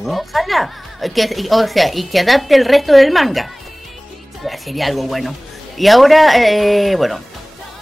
ojalá. Que, o sea, y que adapte el resto del manga. Sería algo bueno. Y ahora, eh, bueno,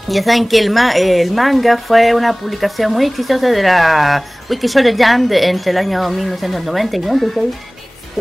ya saben que el, ma- el manga fue una publicación muy exitosa de la Wiki Shonen Jump entre el año 1990 y 96,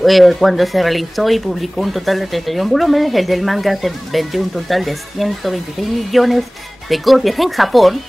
eh, cuando se realizó y publicó un total de 31 volúmenes. El del manga se vendió un total de 126 millones de copias en Japón.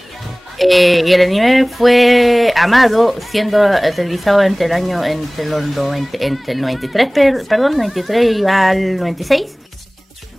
Eh, y el anime fue amado, siendo eh, televisado entre el año entre los 90 entre el 93, per- perdón, 93 y al 96.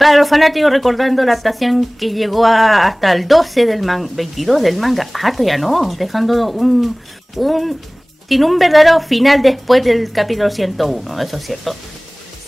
Para los fanáticos recordando la adaptación que llegó a- hasta el 12 del man, 22 del manga. Ah, todavía no, dejando un, un sin un verdadero final después del capítulo 101, eso es cierto.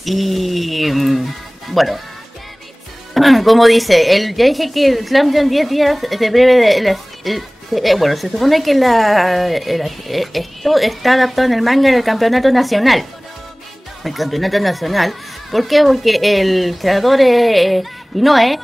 Y mm, bueno, como dice, el, ya dije que el Slam Jam 10 días de breve de las- el- eh, bueno, se supone que la, el- eh, esto está adaptado en el manga del campeonato nacional. El campeonato nacional. ¿Por qué? Porque el creador eh, Inoue,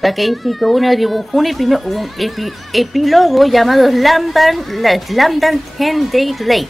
Takeishi dibujó un, un epílogo llamado Slam Dance, la Slam Dance 10 Days Late.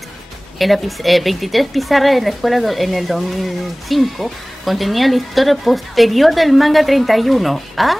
En la eh, 23 pizarras en la escuela en el 2005 contenía la historia posterior del manga 31. ¡Ah!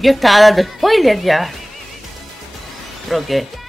Yo estaba dando spoilers ya. Creo que.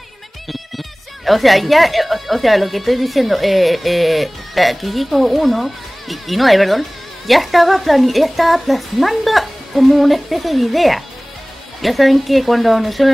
O sea, ya, eh, o, sea, lo que estoy diciendo, eh, eh, Takehiko 1, y, y no, eh, perdón, ya estaba, plani ya estaba plasmando como una especie de idea. Ya saben que cuando anunció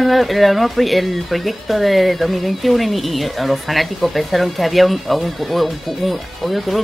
proy- el proyecto de 2021 y, los fanáticos pensaron que había un, un, un- un-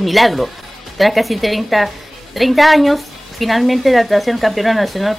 milagro. Tras casi 30, 30 años, finalmente la adaptación campeona nacional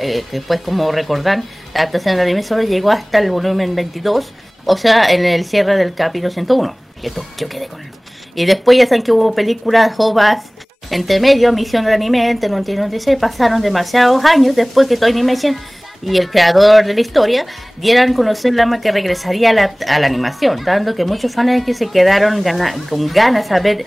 eh, que pues como recordar, la adaptación del anime solo llegó hasta el volumen 22, o sea, en el cierre del capítulo 101. Que to- yo quedé con él. Y después ya saben que hubo películas, jovas, entre medio, Misión del Anime, entre 91 y 96, pasaron demasiados años después que Toy Animation y el creador de la historia dieran a conocer la que regresaría a la, a la animación, dando que muchos fans que se quedaron gana- con ganas de ver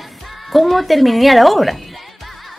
cómo terminaría la obra.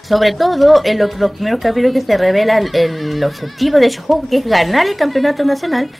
Sobre todo en lo- los primeros capítulos que se revela el, el objetivo de Shohoku, que es ganar el campeonato nacional,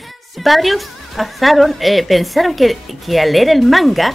varios pasaron, eh, pensaron que, que al leer el manga,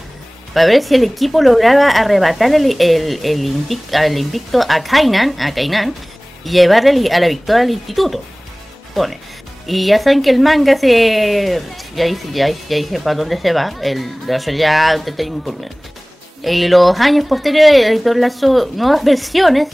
para ver si el equipo lograba arrebatar el, el, el indic- al invicto a Kainan, a Kainan y llevarle a la victoria al instituto. Pone. Y ya saben que el manga se. Ya dije, ya, ya dije para dónde se va. El ya. Y los años posteriores, el editor lanzó nuevas versiones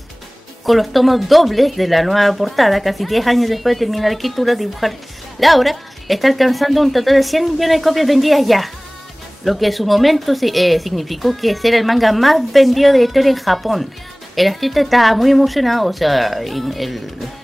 con los tomos dobles de la nueva portada. Casi 10 años después de terminar la escritura, dibujar la obra, está alcanzando un total de 100 millones de copias vendidas ya. Lo que en su momento eh, significó que era el manga más vendido de la historia en Japón. El artista estaba muy emocionado, o sea,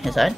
ya saben,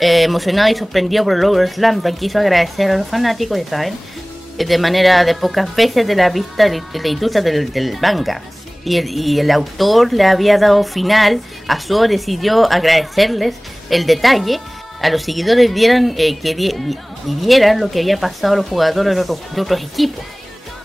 eh, emocionado y sorprendido por el logro Slam quiso agradecer a los fanáticos, ya saben, eh, de manera de pocas veces de la vista de, la industria del, manga. Y el, autor le había dado final a su decidió agradecerles el detalle a los seguidores dieran que di- vi- vivieran lo que había pasado a los jugadores de otros, de otros equipos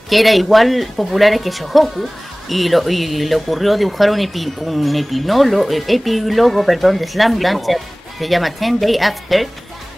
que era igual populares que Shohoku y, lo, y le ocurrió dibujar un, epi, un epinolo, eh, epílogo perdón, de Slam Dance, se, se llama Ten Day After,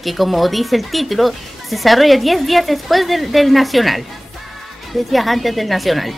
que como dice el título, se desarrolla 10 días después del, del Nacional, 10 días antes del Nacional.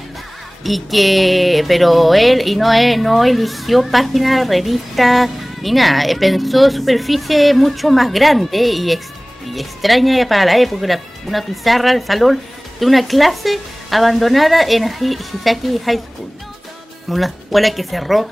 Y que, pero él y no, eh, no eligió páginas, revistas ni nada, eh, pensó superficie mucho más grande y, ex- extraña para la época, una, pizarra de salón de una clase abandonada en Hi- Hisaki High School, una escuela que cerró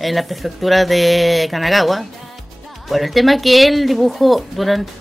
en la prefectura de Kanagawa. Bueno, el tema que él dibujó durante,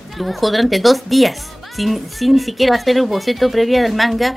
durante dos días, sin, sin ni siquiera hacer un boceto previa del manga,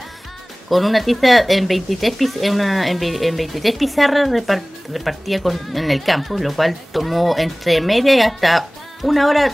con una tiza en 23, piz- en una, en, en 23 pizarras repar- repartida con, en el campus, lo cual tomó entre media y hasta una hora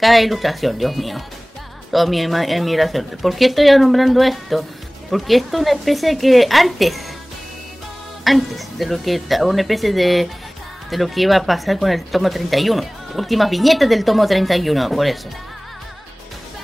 cada ilustración, Dios mío. Toda mi admiración. ¿Por qué estoy nombrando esto? Porque esto es una especie que antes, antes de lo que, una especie de, de lo que iba a pasar con el tomo 31. Últimas viñetas del tomo 31, por eso.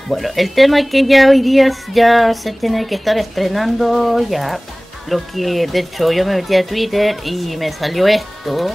Bueno, el tema es que ya hoy día ya se tiene que estar estrenando ya. Lo que, de hecho, yo me metí a Twitter y me salió esto,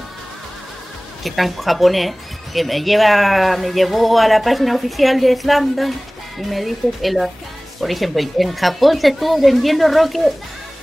que en japonés, que me lleva, me llevó a la página oficial de Slamdance y me dice que la, por ejemplo, en Japón se estuvo vendiendo Roque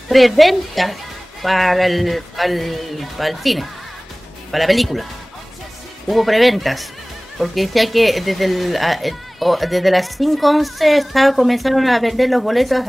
preventas para el, para el, para el cine, para la película. Hubo preventas, porque decía que desde, el, eh, desde las 5.11 estaba, comenzaron a vender los boletos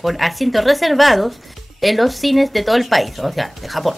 con asientos reservados en los cines de todo el país, o sea, de Japón.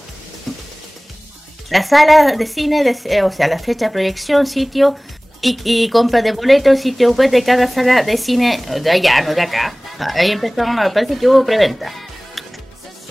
La sala de cine, de- eh, o sea, la fecha de proyección, sitio y, y compra de boletos, sitio web de cada sala de cine de allá, no de acá. Ahí empezaron a, parece que hubo preventa.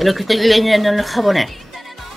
Lo que estoy leyendo en el japonés.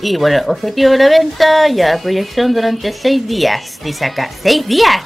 Y bueno, objetivo de la venta, ya proyección durante seis días, dice acá. ¡Seis días!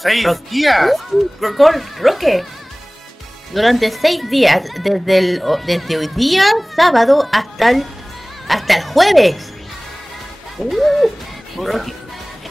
Seis Ro- días. Ro- Roque. Durante seis días, desde el desde hoy día, sábado, hasta el hasta el jueves. Uh.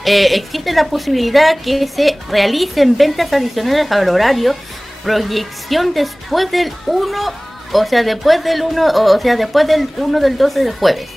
Eh, existe la posibilidad que se realicen ventas adicionales al horario, proyección después del 1, o sea, después del 1, o sea, después del 1 del 12 del jueves.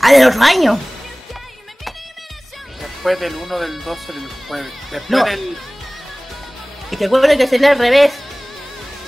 ¡Ah, de otro año! Después del 1 del 12 del jueves. Después No. del. Y te acuerdas que sería al revés.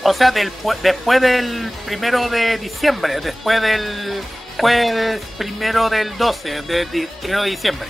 O sea, del, pu- después del primero de diciembre. Después del jueves primero del 12. De, di- primero de diciembre.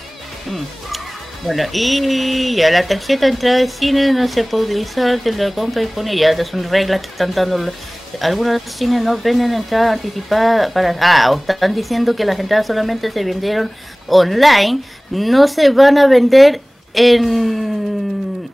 Mm. Bueno, y ya la tarjeta de entrada de cine no se puede utilizar de la compra disponible. Ya son reglas que están dando. Algunos cines no venden entrada anticipada para. Ah, están diciendo que las entradas solamente se vendieron online. No se van a vender en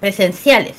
presenciales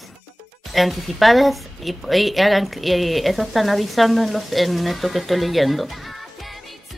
anticipadas y, y hagan y eso están avisando en los en esto que estoy leyendo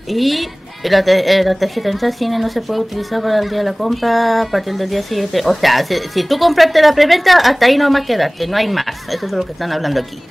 y la, te- eh, la tarjeta de cine no se puede utilizar para el día de la compra a partir del día siguiente. O sea, si, tú compraste la preventa, hasta ahí no más quedaste, no hay más. Eso es lo que están hablando aquí.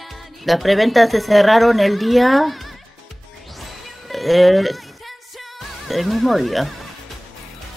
Las preventas se cerraron el día. eh, el mismo día.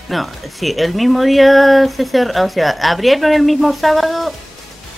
No, sí, el mismo día se cerró. O sea, abrieron el mismo sábado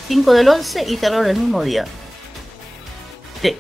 5 del 11 y cerraron el mismo día. Sí.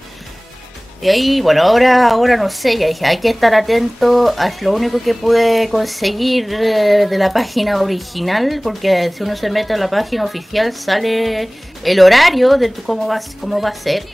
Y ahí, bueno, ahora, ahora no sé, ya dije, hay que estar atento. Es lo único que pude conseguir eh, de la página original, porque si uno se mete a la página oficial sale el horario de tu- cómo va, cómo va a ser.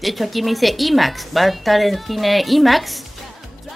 De hecho, aquí me dice IMAX, va a estar en cine IMAX,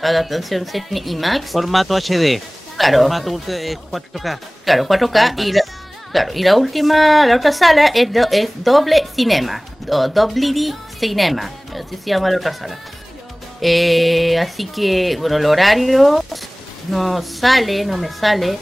adaptación cine IMAX. Formato HD. Claro. Formato ultra- eh, 4K. Claro, 4K y la, claro, y la última, la otra sala es, do- es doble cinema, do- doble cinema, así se llama la otra sala. Eh, así que, bueno, el horario no sale, no me sale,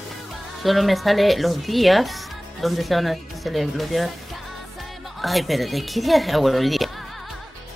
solo me sale los días, donde se van a hacer los días. Ay, espérate, ¿qué día es? Bueno, el día.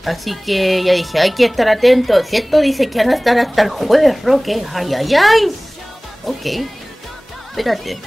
Así que ya dije, hay que estar atentos. Si esto dice que van a estar hasta el jueves, Roque, ay, ay, ay. Ok, espérate.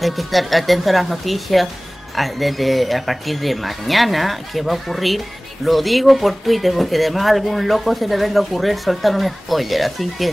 Hay que estar atento a las noticias a, desde, a partir de mañana que va a ocurrir. Lo digo por Twitter porque además a algún loco se le venga a ocurrir soltar un spoiler. Así que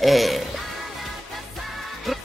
eh,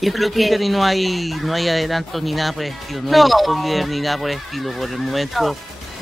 yo creo Twitter que y no hay no hay adelanto ni nada por el estilo, no, No. hay spoiler ni nada por el estilo por el momento.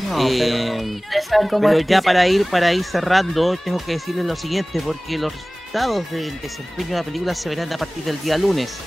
no, eh, pero es ya para ir para ir cerrando, tengo que decirles lo siguiente, porque los resultados del desempeño de la película se verán a partir del día lunes.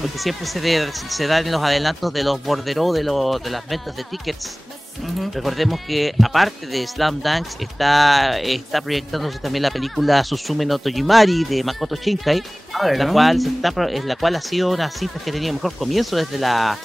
Porque siempre se, de- se dan los adelantos de los borderos de, los de las ventas de tickets. Ujú. Recordemos que aparte de Slam Dunk está, está proyectándose también la película Susume no Tojimari de Makoto Shinkai, A ver, la ¿no? cual se está la cual ha sido una cinta que ha tenido mejor comienzo desde la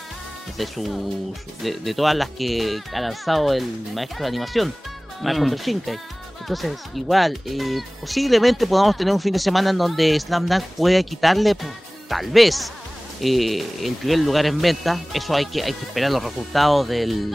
desde su de, de todas las que ha lanzado el maestro de animación Makoto Mm. Shinkai Entonces, igual, eh, posiblemente podamos tener un fin de semana en donde Slam Dunk pueda quitarle, pues, tal vez, eh, el primer lugar en venta. Eso hay que, hay que esperar los resultados del,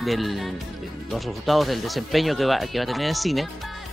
del, de los resultados del desempeño que va, que va a tener el cine.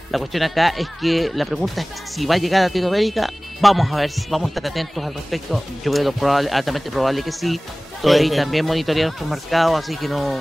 La cuestión acá es que la pregunta es si va a llegar a Latinoamérica. Vamos a ver, vamos a estar atentos al respecto. Yo veo lo probable, altamente probable que sí. Todavía sí. también monitorear nuestros mercados, así que no,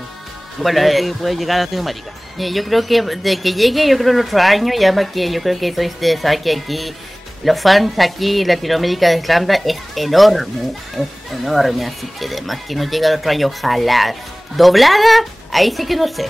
Bueno, eh, puede llegar a Latinoamérica. Eh, Yo creo que de que llegue, yo creo el otro año, ya más que yo creo que todos ustedes saben que aquí los fans aquí en Latinoamérica de Slamda es enorme, es enorme, así que además que no llega el otro año, ojalá. Doblada, ahí sí que no sé.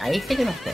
Ahí sí que no sé.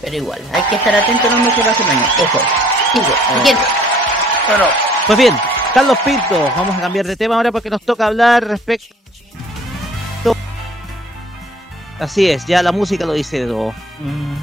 Pero igual, hay que estar atento no me queda hace un año. Eso. Sigue, siguiente. Bueno, Pues bien, Carlos Pinto, vamos a cambiar de tema ahora porque nos toca hablar respecto. Así es, ya la música lo dice todo.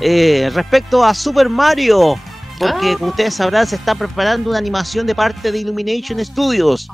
Eh, respecto a Super Mario, porque Ah. como ustedes sabrán, se está preparando una animación de parte de Illumination Studios.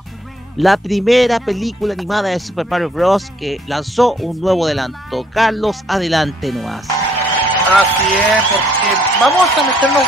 La primera película animada de Super Mario Bros. que lanzó un nuevo adelanto. Carlos, adelante nomás. Así es, porque vamos a meternos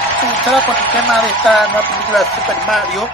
con el tema de esta nueva película de Super Mario,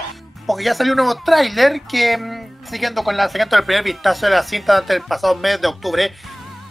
porque ya salió un nuevo tráiler que, mm, siguiendo con el lanzamiento del primer vistazo de la cinta durante el pasado mes de octubre,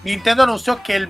Nintendo anunció que el,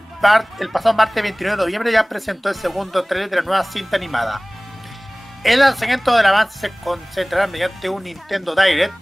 pasado martes 29 de noviembre ya presentó el segundo tráiler de la nueva cinta animada. El lanzamiento del avance se concentrará mediante un Nintendo Direct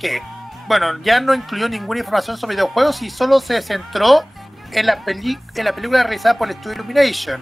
que, bueno, ya no incluyó ninguna información sobre videojuegos y solo se centró en la, película realizada por el estudio Illumination.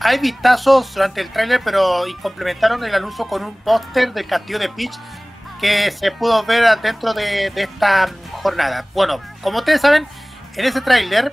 Hay vistazos durante el tráiler, pero y complementaron el anuncio con un póster del castillo de Peach que se pudo ver dentro de, de esta jornada. Bueno, como ustedes saben, en ese tráiler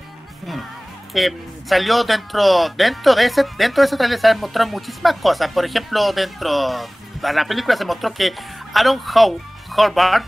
que mm, salió dentro dentro de ese dentro de ese tráiler se mostraron muchísimas cosas. Por ejemplo, dentro de la película se mostró que Aaron Howe, Horvath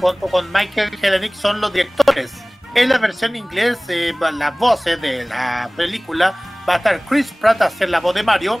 junto con Michael Hellenick son los directores. En la versión inglés, eh, las voces de la película va a estar Chris Pratt a hacer la voz de Mario,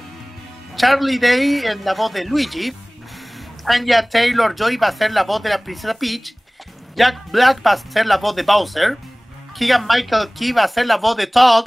Charlie Day en la voz de Luigi, Anya Taylor Joy va a ser la voz de la princesa Peach, Jack Black va a ser la voz de Bowser, Keegan Michael Key va a ser la voz de Todd,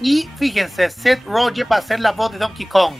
y fíjense, Seth Rogen va a ser la voz de Donkey Kong,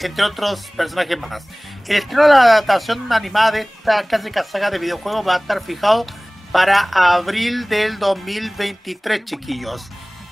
entre otros personajes más. El estreno de la adaptación animada de esta clásica saga de videojuegos va a estar fijado para abril del 2023, chiquillos.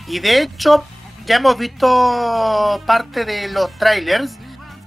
Y de hecho, ya hemos visto parte de los trailers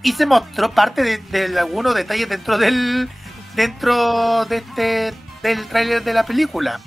y se mostró parte de, algunos detalles dentro del dentro de este del trailer de la película.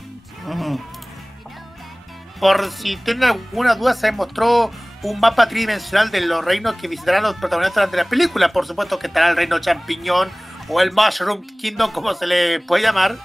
Por si tienen alguna duda, se mostró un mapa tridimensional de los reinos que visitarán los protagonistas durante la película. Por supuesto que estará el reino champiñón o el Mushroom Kingdom, como se le puede llamar.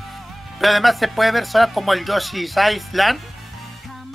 Pero además se puede ver zonas como el Yoshi's Island,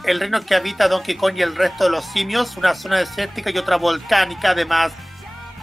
el reino que habita Donkey Kong y el resto de los simios, una zona desértica y otra volcánica, además de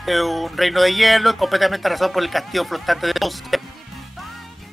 un reino de hielo completamente arrasado por el castillo flotante de Bowser.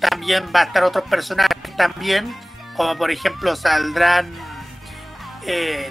También va a estar otros personajes también, como por ejemplo saldrán eh,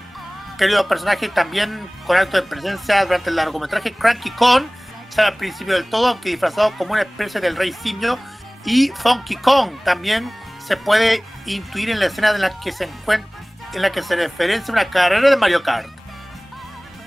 queridos personajes también con acto de presencia durante el largometraje Cranky Kong, sale al principio del todo, aunque disfrazado como una especie del rey simio, y Funky Kong también se puede intuir en la escena en la que se encuentra, en la que se referencia una carrera de Mario Kart.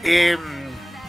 Eh,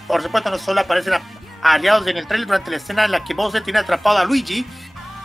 por supuesto, no solo aparecen aliados en el trailer durante la escena en la que Bowser tiene atrapado a Luigi,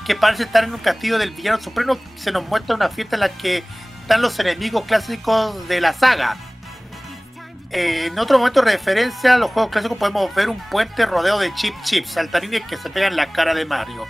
que parece estar en un castillo del villano supremo, se nos muestra una fiesta en la que están los enemigos clásicos de la saga. Eh, en otro momento referencia a los juegos clásicos podemos ver un puente rodeado de chip chips, saltarines que se pegan en la cara de Mario.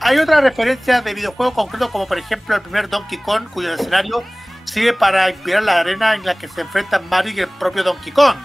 Hay otra referencia de videojuegos concretos como por ejemplo el primer Donkey Kong cuyo escenario sirve para inspirar la arena en la que se enfrentan Mario y el propio Donkey Kong.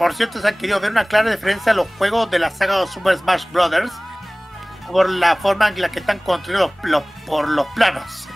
Por cierto, se han querido ver una clara referencia a los juegos de la saga de Super Smash Bros. por la forma en la que están construidos los- por los planos.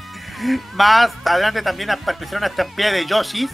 Más adelante también aparecieron esta pie de Yoshis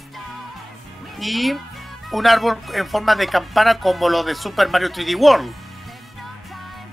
y un árbol en forma de campana como lo de Super Mario 3D World.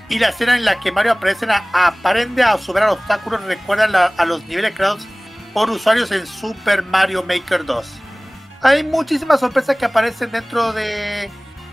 Y la escena en la que Mario aparece a, aprende a superar obstáculos recuerda a los niveles creados por usuarios en Super Mario Maker 2. Hay muchísimas sorpresas que aparecen dentro de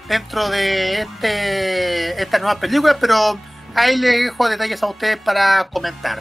dentro de este esta nueva película, pero ahí le dejo detalles a ustedes para comentar.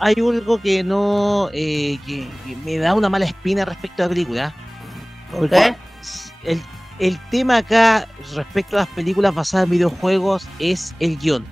Hay algo que no. eh, que, que me da una mala espina respecto a la película. Porque el, el tema acá respecto a las películas basadas en videojuegos es el guion.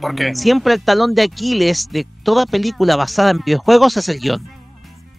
¿Por qué? Siempre el talón de Aquiles de toda película basada en videojuegos es el guion.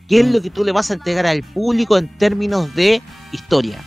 ¿Qué es lo que tú le vas a entregar al público en términos de historia?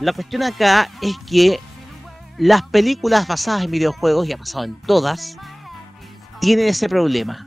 La cuestión acá es que las películas basadas en videojuegos, y ha pasado en todas, tienen ese problema.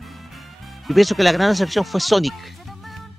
Yo pienso que la gran excepción fue Sonic,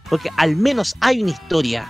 porque al menos hay una historia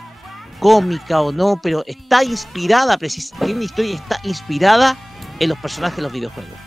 cómica o no, pero está inspirada, precisamente, una historia está inspirada en los personajes de los videojuegos.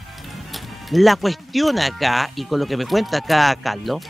La cuestión acá, y con lo que me cuenta acá Carlos,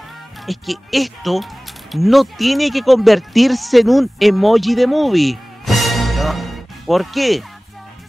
es que esto no tiene que convertirse en un emoji de movie. ¿Por qué?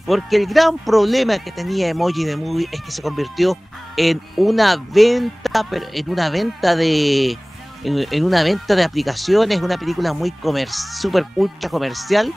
Porque el gran problema que tenía Emoji de Movie es que se convirtió en una venta, pero en una venta de en, en una venta de aplicaciones, una película muy comer, super ultra comercial,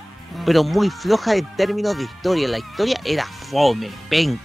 pero muy floja en términos de historia. La historia era fome, penca.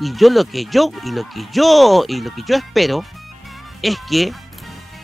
Y yo lo que yo y lo que yo y lo que yo espero es que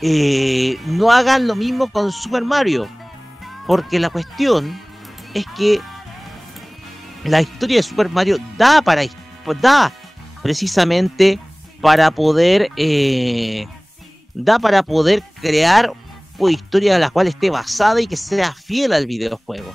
eh, no hagan lo mismo con Super Mario, porque la cuestión es que la historia de Super Mario da para da precisamente para poder eh, da para poder crear una historia a la cual esté basada y que sea fiel al videojuego.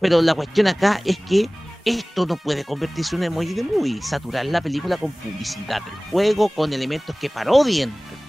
Pero la cuestión acá es que esto no puede convertirse en un emoji de movie, saturar la película con publicidad del juego, con elementos que parodien el.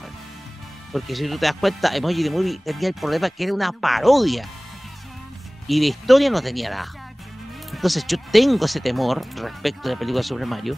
Porque si tú te das cuenta, Emoji de Movie tenía el problema que era una parodia. Y de historia no tenía nada. Entonces yo tengo ese temor respecto de la película sobre Mario.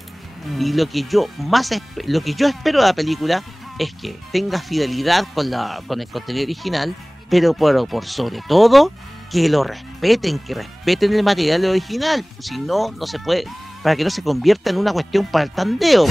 Y lo que yo más lo que yo espero de la película es que tenga fidelidad con la con el contenido original, pero por, por sobre todo que lo respeten, que respeten el material original. Si no, no se puede, para que no se convierta en una cuestión para el tandeo.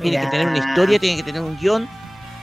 Tiene que tener una historia, tiene que tener un guion,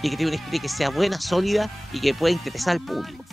y que tenga una historia que sea buena, sólida y que pueda interesar al público.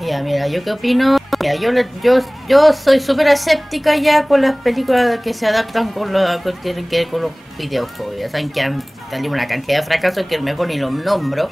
Mira, mira, yo qué opino. Mira, yo, yo, yo soy súper escéptica ya con las películas que se adaptan con lo que tienen que ver con los videojuegos. Ya saben que han salido una cantidad de fracasos que mejor ni los nombro.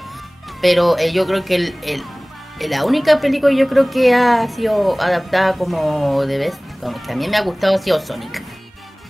Pero eh, yo creo que el, el- el- la única película yo creo que ha sido adaptada como de vez, como me ha gustado ha sido Sonic.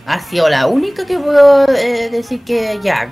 Ha sido la única que puedo eh, decir que ya,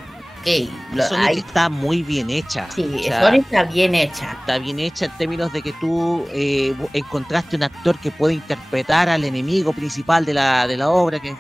Sonic está muy bien hecha. sí, O sea, Sonic está bien hecha. está bien hecha en términos de que tú eh, encontraste un actor que puede interpretar al enemigo principal de la, de la obra, que, El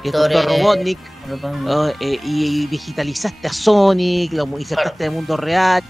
que es doctor, eh, Robotnik. Eh, y digitalizaste a Sonic, lo insertaste en el mundo real,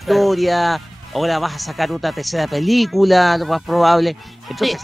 historia, ahora vas a sacar otra tercera película, lo más probable. Entonces,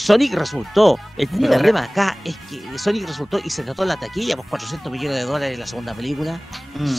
Sonic resultó. El problema acá es que Sonic resultó y se notó en la taquilla, pues 400 millones de dólares en la segunda película. Mm.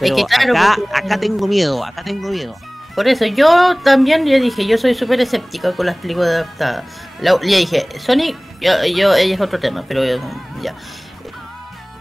Pero que claro, acá, porque- acá tengo miedo, acá tengo miedo. Por eso, yo también le dije, yo soy súper escéptica con las películas adaptadas. La- le dije, Sonic, yo, yo, ella es otro tema, pero eh, ya.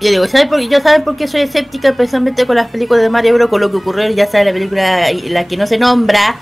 Yo digo, ¿sabes por qué? Yo saben por qué soy escéptica especialmente con las películas de Mario Bros. Con lo que ocurrió, ya sabe la película, la que no se nombra,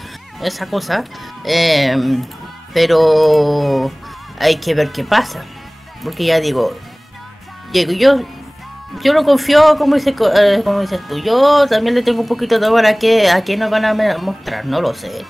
esa cosa. Eh, pero hay que ver qué pasa. Porque ya digo, yo yo no confío como dice eh, como dices tú yo también le tengo un poquito de hora a qué a qué nos van a mostrar no lo sé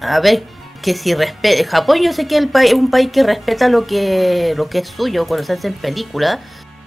a ver que si respeta Japón yo sé que el país es un país que respeta lo que lo que es suyo cuando se hacen películas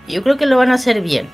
yo creo que lo van a hacer bien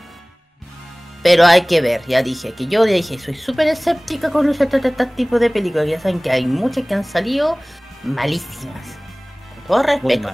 pero hay que ver ya dije que yo dije soy súper escéptica con este, este- este tipo de películas ya saben que hay muchas que han salido malísimas con todo respeto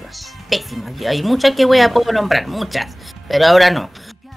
pésimas. Y hay muchas que voy a poder nombrar, muchas. Pero ahora no.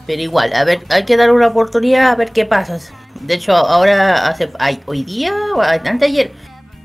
Pero igual, a ver, hay que dar una oportunidad a ver qué pasa. De hecho, ahora hace ay, hoy día, o antes de ayer,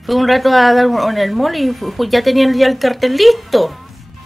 fui un rato a dar un- en el mall y fu- fu- ya tenían ya el cartel listo.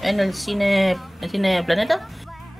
En el cine, el cine Planeta,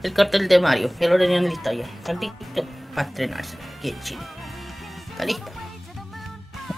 el cartel de Mario, que lo tenían listo ya. Está listo para estrenarse aquí en Chile. Está listo.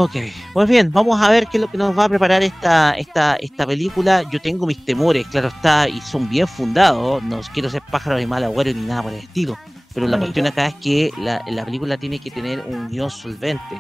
Ok, pues bien, vamos a ver qué es lo que nos va a preparar esta, esta, esta película. Yo tengo mis temores, claro está, y son bien fundados. No quiero ser pájaro ni mal agüero ni nada por el estilo. Pero la cuestión acá es que la, la película tiene que tener un guion solvente.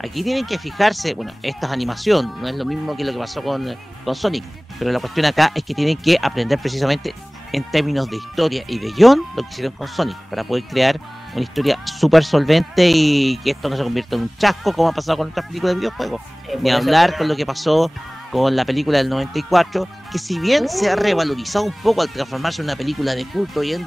Aquí tienen que fijarse, bueno, esta es animación, no es lo mismo que lo que pasó con, con Sonic. Pero la cuestión acá es que tienen que aprender precisamente en términos de historia y de guion lo que hicieron con Sonic para poder crear una historia súper solvente y que esto no se convierta en un chasco como ha pasado con otras películas de videojuegos. Eh, por Ni eso- hablar con lo que pasó con la película del 94, que si bien se ha revalorizado un poco al transformarse en una película de culto hoy en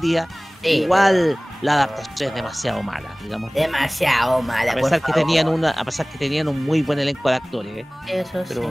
día, Sí, igual la adaptación es demasiado mala, digamos. Demasiado mala. A por pesar que favor. tenían una, a pesar que tenían un muy buen elenco de actores, ¿eh? Eso Pero- sí.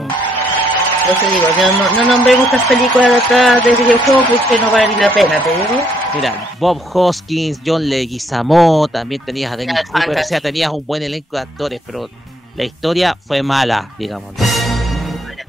Digo, no, no, no nombremos estas películas de atrás de videojuegos porque no vale ni la pena, te digo. Mira, Bob Hoskins, John Leguizamo, también tenías a Dennis Cooper, o sea, tenías un buen elenco de actores, pero la historia fue mala, digamos.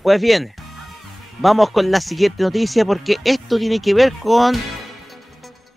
Pues bien, vamos con la siguiente noticia porque esto tiene que ver con...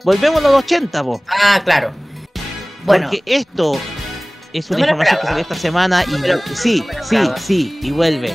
Volvemos a los 80, vos. Ah, claro. Bueno, Porque esto es una información que salió esta semana y No lo- sí, no sí, sí, y vuelve.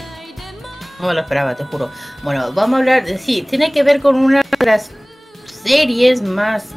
No me lo esperaba, te juro. Bueno, vamos a hablar, de- sí, tiene que ver con una de las series más...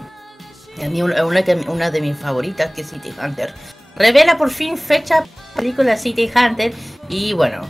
A mí una, de mis favoritas, que es City Hunter. Revela por fin fecha película City Hunter y bueno,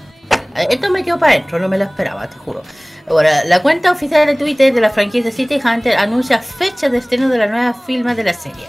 esto me quedó para adentro, no me lo esperaba, te juro. Ahora, la cuenta oficial de Twitter de la franquicia City Hunter anuncia fecha de estreno de la nueva filma de la serie.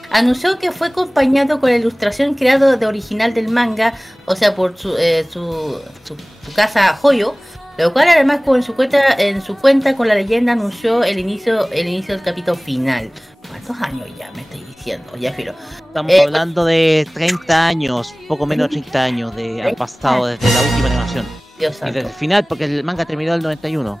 Anunció que fue acompañado con la ilustración creado de original del manga, o sea, por su, eh, su, su- su casa Hoyo, lo cual además con su cuenta, en su cuenta con la leyenda anunció el inicio, el inicio del capítulo final. ¿Cuántos años ya me estoy diciendo? Ya filo. Estamos Eh, hablando de 30 años, poco menos de 30 años de han pasado desde la última animación. Dios Y desde el final, porque el manga terminó en el 91.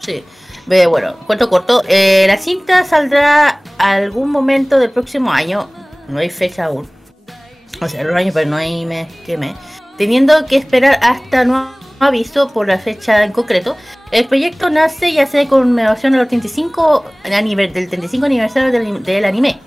Sí. Ve, bueno, cuento corto. eh, la cinta saldrá algún momento del próximo año. No hay fecha aún. O sea, los años, pero no hay mes que. Teniendo que esperar hasta nuevo aviso por la fecha en concreto. El proyecto nace y hace conmemoración del 35 aniver- del 35 aniversario del, del anime.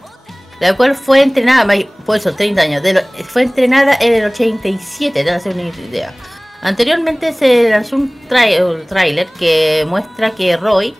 La cual fue entrenada, por eso 30 años, fue entrenada en el 87, te hacer una idea. Anteriormente se lanzó un tráiler que muestra que Roy,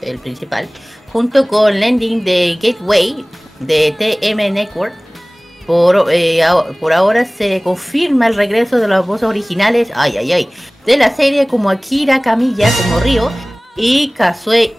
el principal, junto con Landing de Gateway de TM Network, por, eh, por ahora se confirma el regreso de las voces originales, ay ay ay, de la serie como Akira Kamiya como Ryo y Kazue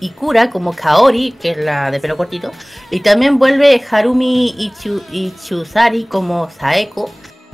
Ikura como Kaori, que es la de pelo cortito, y también vuelve Harumi Ichu- Ichuzari como Saeko,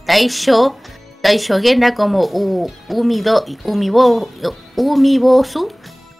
Taisho Taisho Gena como U- Umido, Umibo, Umibosu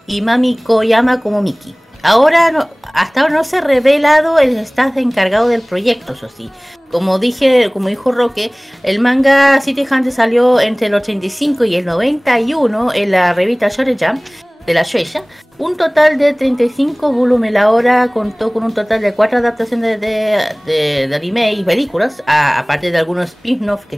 y Mami Koyama como Miki. Ahora no, hasta ahora no se ha revelado el staff encargado del proyecto, eso sí. Como dije, como dijo Roque, el manga City Hunter salió entre el 85 y el 91 en la revista Shonen Jump de la Shueisha. Un total de 35 volúmenes. La hora contó con un total de 4 adaptaciones de, de- de anime y películas, aparte de algunos spin-offs que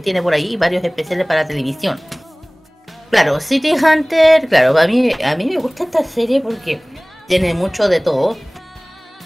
tiene por ahí y varios especiales para televisión. Claro, City Hunter, claro, a mí, a mí me gusta esta serie porque tiene mucho de todo.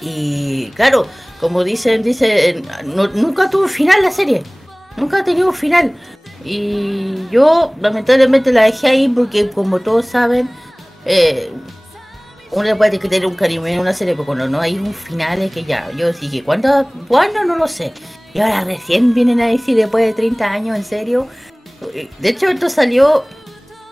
Y claro, como dicen, dice, no- nunca tuvo final la serie. Nunca ha tenido final. Y yo lamentablemente la dejé ahí porque como todos saben, eh, uno puede que tener un cariño en una serie, pero cuando no hay un final es que ya, yo dije, ¿cuándo? ¿Cuándo? No lo sé. Y ahora recién vienen a decir después de 30 años, en serio. De hecho, esto salió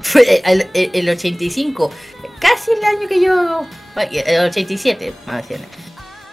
fue el, el- el 85, casi el año que yo. El 87, más bien.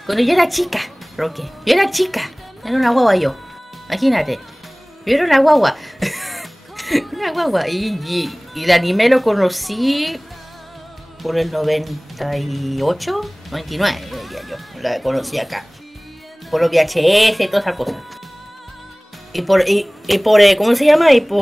Cuando yo era chica, Roque. Yo era chica. Era una guagua yo. Imagínate. Yo era una guagua. una guagua. Y, y, y el anime lo conocí por el 98, 99, diría yo. La conocí acá. Por los VHS y todas esas cosas. Y por, y, y por, eh, ¿cómo se llama? Y por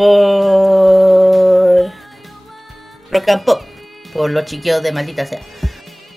Rock and Pop, por los chiquillos de maldita sea.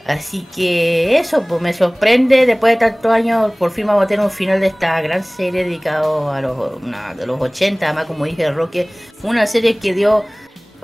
Así que eso, pues me sorprende, después de tantos años, por fin vamos a tener un final de esta gran serie dedicado a los, una- de los 80, además como dije Roque, una serie que dio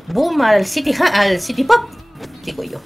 boom al City, al City Pop, digo yo.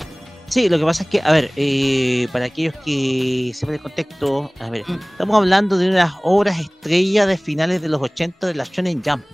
Sí, lo que pasa es que, a ver, eh, para aquellos que sepan el contexto, a ver, Mm. estamos hablando de unas obras estrellas de finales de los 80 de la Shonen Jump.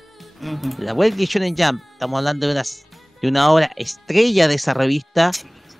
Ujú. La Weekly Shonen Jump, estamos hablando de, unas, de una obra estrella de esa revista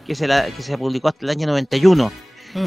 que se, la, que se publicó hasta el año 91. Mm.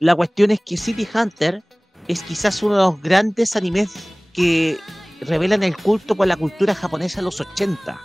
La cuestión es que City Hunter es quizás uno de los grandes animes que revelan el culto por la cultura japonesa en los 80.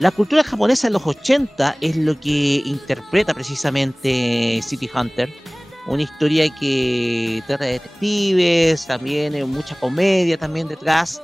La cultura japonesa en los 80 es lo que interpreta precisamente City Hunter. una historia que trata de detectives, también mucha comedia también detrás,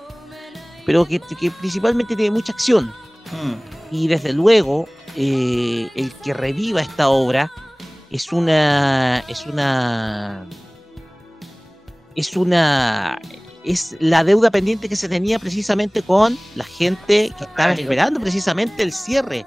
pero que, que principalmente tiene mucha acción. Mm. Y desde luego, eh, el que reviva esta obra es una. es una. es una. Es la deuda pendiente que se tenía precisamente con la gente que estaba esperando precisamente el cierre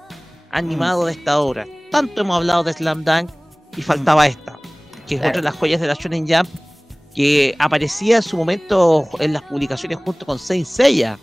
animado de esta obra. Tanto hemos hablado de Slam Dunk y faltaba esta, que es Claro. otra de las joyas de la Shonen Jump que aparecía en su momento en las publicaciones junto con Saint Seiya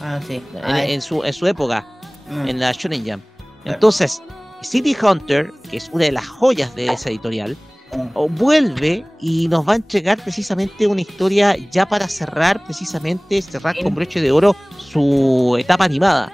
Ah, sí. en, su, en su época mm. en la Shonen Jump. Claro. Entonces, City Hunter, que es una de las joyas de esa editorial, Mm. O- vuelve y nos va a entregar precisamente una historia ya para cerrar, precisamente cerrar con broche de oro su etapa animada.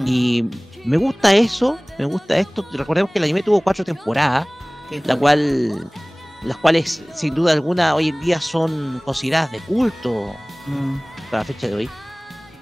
Mm. Y me gusta eso, me gusta esto. Recordemos que el anime tuvo cuatro temporadas, la cual, las cuales sin duda alguna hoy en día son consideradas de culto Mm. para la fecha de hoy.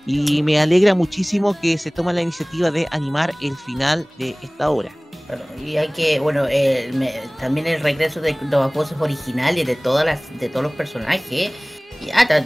Y me alegra muchísimo que se toma la iniciativa de animar el final de esta obra. Y hay que, bueno, eh, también el regreso de los voces originales de todas las, de todos los personajes. Y, ah, ta-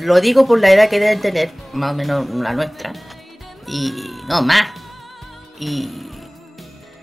lo, digo por la edad que deben tener, más o menos la nuestra. Y no más. Y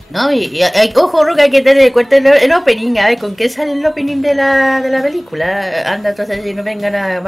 no, y, y- ojo, hay que tener en cuenta el, opening, a ver con qué sale el opening de la, de la película. Anda, entonces si no vengan a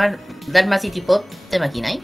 dar más City Pop, ¿te imagináis?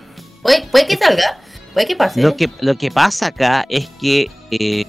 Puede, puede que salga, puede que pase. Lo que, lo que pasa acá es que. eh,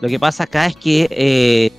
lo que pasa acá es que eh,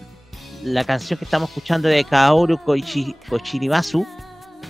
la canción que estamos escuchando de Kaoru Koichi, Kochirimasu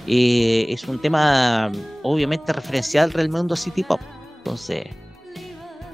eh, es un tema obviamente referencial del mundo City Pop. Entonces,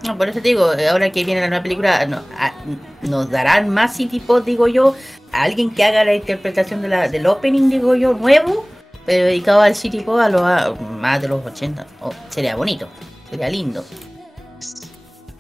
No, por eso te digo, ahora que viene la nueva película, no, a- nos darán más City Pop, digo yo, a alguien que haga la interpretación de la, del opening, digo yo, nuevo, pero dedicado al City Pop a los a- más de los 80. Oh, sería bonito, sería lindo.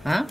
¿Ah?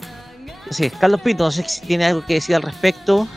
sí, Carlos Pinto, no sé si tiene algo que decir al respecto.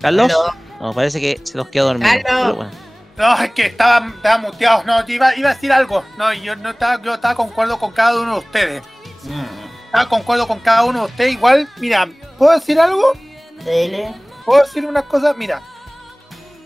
¿Carlos? No, parece que se nos quedó dormido. Carlos. pero bueno. No, es que estaban, estaban muteados. No, yo iba, iba a decir algo. No, yo no estaba, yo estaba concuerdo con cada uno de ustedes. Mm, Estaba concuerdo con cada uno de ustedes. Igual, mira, ¿puedo decir algo? dele. ¿Puedo decir una cosa? Mira,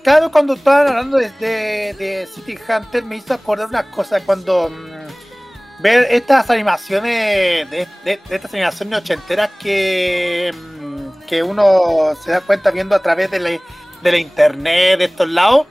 vez cuando estaban hablando de, de, de City Hunter me hizo acordar una cosa cuando mm, ver estas animaciones de, estas animaciones ochenteras que, mm, que uno se da cuenta viendo a través de la, de la internet de estos lados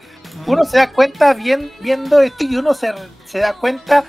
uno se da cuenta bien, viendo esto y uno se, se da cuenta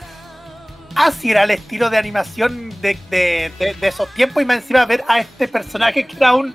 así era el estilo de animación de, de- de- de esos tiempos y más encima ver a este personaje que era un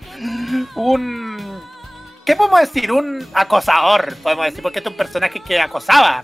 un ¿qué podemos decir? un acosador podemos decir porque este es un personaje que acosaba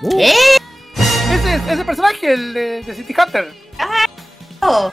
Uh, ¿Eh? ese, ese personaje el de, de City Hunter Oh,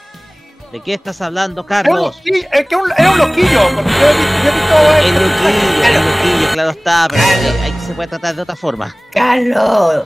¿De qué estás hablando, era un, Carlos? es que un- era un loquillo porque yo he visto, yo he visto El loquillo, Claro. el loquillo, claro está, pero eh, ahí se puede tratar de otra forma. Carlos.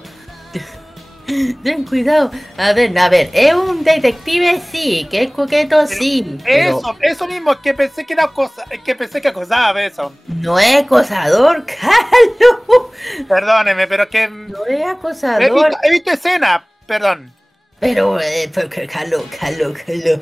Ten cuidado. A ver, a ver, es un detective, sí, que es coqueto, sí. pero eso, eso mismo, que pensé que era acosa, que pensé que acosaba eso. No es acosador, Carlos. Perdóneme, pero que No es he acosador. visto, he visto escena, perdón. Pero, eh, pero, que- Carlos, Carlos, Carlos.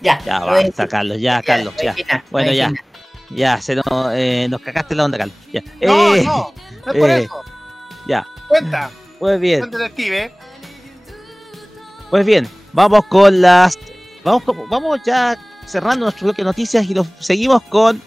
Ya, Ya no es- basta, Carlos, ya, Carlos, no ya. es final, Bueno, no ya. Ya, se nos, eh, nos cagaste la onda, Carlos. Ya. No, Eh, no, no es por eh, eso. Ya, Cuenta, pues bien, detective. pues bien, vamos con las. Vamos, con- vamos ya cerrando nuestro bloque de noticias y nos seguimos con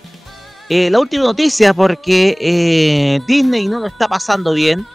eh, la última noticia porque eh, Disney no lo está pasando bien.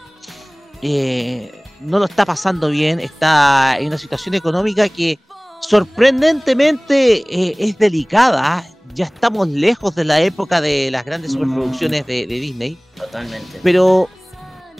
Eh, no lo está pasando bien. Está en una situación económica que sorprendentemente eh, es delicada. Ya estamos lejos de la época de las grandes Mm. superproducciones de, de Disney. Totalmente. Pero,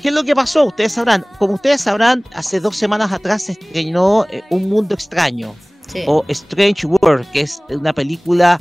¿qué es lo que pasó? Ustedes sabrán. Como ustedes sabrán, hace dos semanas atrás se estrenó eh, Un Mundo Extraño Sí. o Strange World, que es una película,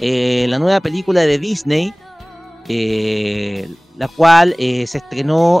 eh, la nueva película de Disney, eh, la cual eh, se estrenó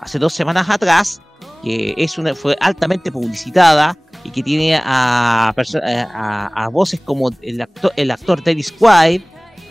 hace dos semanas atrás, que es una, fue altamente publicitada y que tiene a, a, a voces como el actor, el actor Dennis Quaid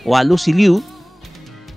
o a Lucy Liu.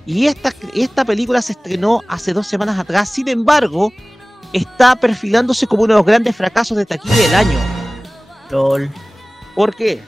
Y esta, esta película se estrenó hace dos semanas atrás, sin embargo, está perfilándose como uno de los grandes fracasos de taquilla del año. LOL. ¿Por qué?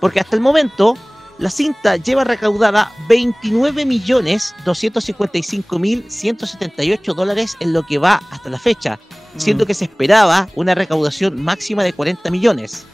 Porque hasta el momento la cinta lleva recaudada 29.255.178 dólares en lo que va hasta la fecha, siendo Mm. que se esperaba una recaudación máxima de 40 millones.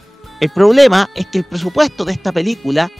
El problema es que el presupuesto de esta película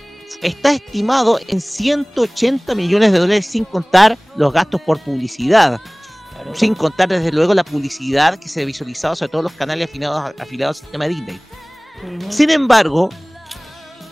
está estimado en 180 millones de dólares sin contar los gastos por publicidad, Claro. sin contar desde luego la publicidad que se visualizaba sobre todos los canales afiliados, afiliados al sistema Disney. Sin embargo,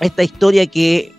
esta historia que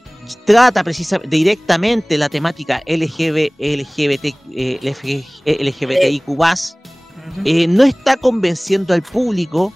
trata precisamente directamente la temática LGB, LGBT, eh, LG, eh, LGBTIQ+, Ujú. eh, no está convenciendo al público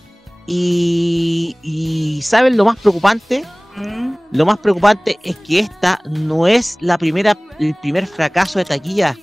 y, y ¿saben lo más preocupante? Mm. Lo más preocupante es que esta no es la primera, el primer fracaso de taquilla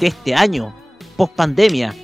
de este año, post pandemia.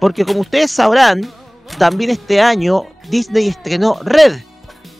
Porque como ustedes sabrán, también este año Disney estrenó Red,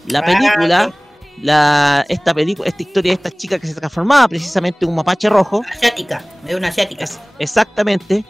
la Ah, película, la, esta película, esta historia de esta chica que se transformaba precisamente en un mapache rojo, Asiática, es una asiática. es- exactamente,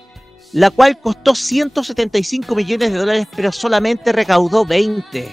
la cual costó 175 millones de dólares, pero solamente recaudó 20.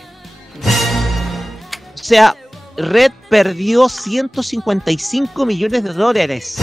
O sea, Red perdió 155 millones de dólares.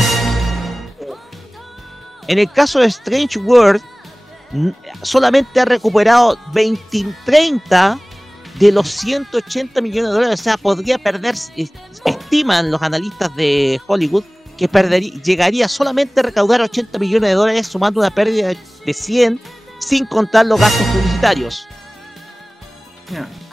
En el caso de Strange World, solamente ha recuperado 20, 30 de los 180 millones de dólares. O sea, podría perder, es- estiman los analistas de Hollywood, que perdería, llegaría solamente a recaudar 80 millones de dólares, sumando una pérdida de 100, sin contar los gastos publicitarios.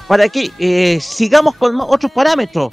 ¿Para qué? Eh, sigamos con otros parámetros.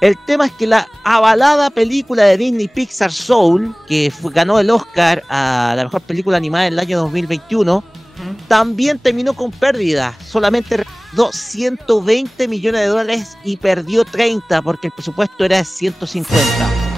El tema es que la avalada película de Disney Pixar Soul, que fue- ganó el Oscar a la mejor película animada en el año 2021, Ujú. también terminó con pérdida. Solamente recaudó 120 millones de dólares y perdió 30 porque el presupuesto era de 150.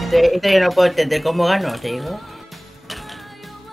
Este, este yo no puedo entender cómo ganó, te digo.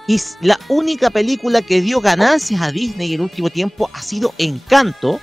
Y la única película que dio ganancias a Disney en el último tiempo ha sido Encanto,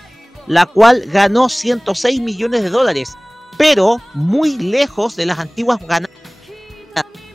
la cual ganó 106 millones de dólares, pero muy lejos de las antiguas ganancias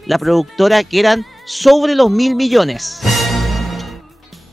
la productora que eran sobre los mil millones.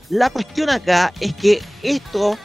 La cuestión acá es que esto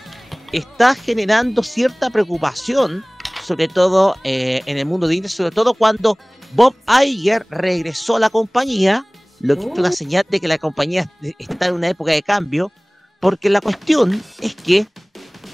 está generando cierta preocupación, sobre todo eh, en el mundo de Disney, sobre todo cuando Bob Iger regresó a la compañía, lo que es una señal de que la compañía está en una época de cambio, porque la cuestión es que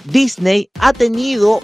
Disney ha tenido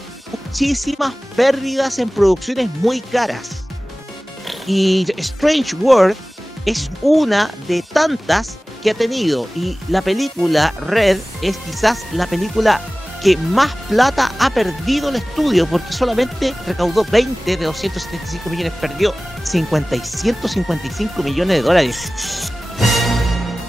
muchísimas pérdidas en producciones muy caras. Y Strange World es una de tantas que ha tenido. Y la película Red es quizás la película que más plata ha perdido el estudio, porque solamente recaudó 20 de 275 millones, perdió 50 y 155 millones de dólares.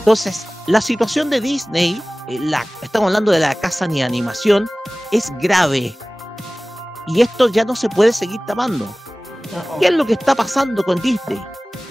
Entonces, la situación de Disney, eh, la, estamos hablando de la casa ni animación, es grave. Y esto ya no se puede seguir tapando. No. ¿Qué es lo que está pasando con Disney?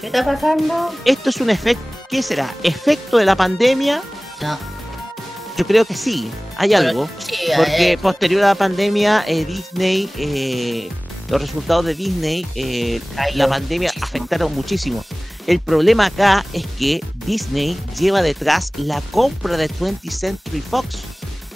¿Qué está pasando? ¿Esto es un efecto? ¿Qué será? ¿Efecto de la pandemia? No. Yo creo que sí, hay algo. Sí, Porque eh, posterior a la pandemia, eh, Disney, eh, los resultados de Disney, la pandemia muchísimo. afectaron muchísimo. El problema acá es que Disney lleva detrás la compra de 20th Century Fox,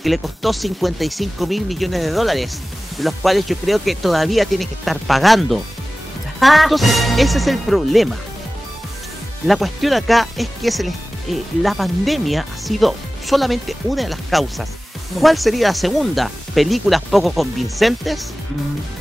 que le costó 55 mil millones de dólares, de los cuales yo creo que todavía tiene que estar pagando. ah, Entonces, ese es el problema. La cuestión acá es que se les- eh, la pandemia ha sido solamente una de las causas. ¿Cuál sería la segunda? ¿Películas poco convincentes?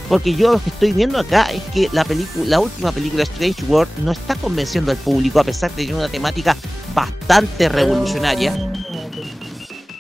Porque yo lo que estoy viendo acá es que la la última película Strange World no está convenciendo al público a pesar de tener una temática bastante revolucionaria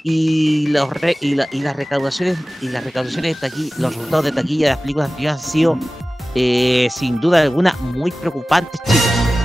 y los y, la- y las recaudaciones y las recaudaciones de taquilla, los resultados de taquilla de las películas anteriores han sido eh, sin duda alguna muy preocupantes, chicos.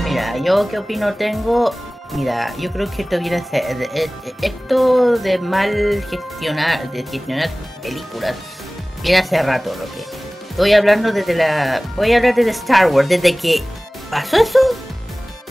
Mira, yo qué opino tengo. Mira, yo creo que esto viene a ser. Esto de mal gestionar, de gestionar películas, viene hace rato lo que. Estoy hablando desde la. Voy a hablar desde Star Wars. Desde que pasó eso,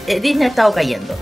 eh, Disney ha estado cayendo.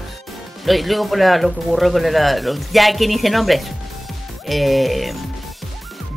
Luego por lo que ocurrió con la. ya que ni se nombra eso. Eh,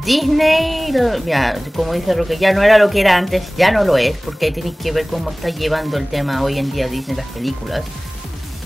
Disney, mira, como dice Roque, ya no era lo que era antes, ya no lo es, porque ahí tenéis que ver cómo está llevando el tema hoy en día Disney las películas.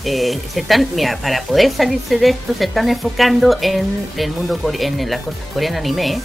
Eh, se están, mira, para poder salirse de esto, se están enfocando en el mundo core- en las cosas coreanas anime,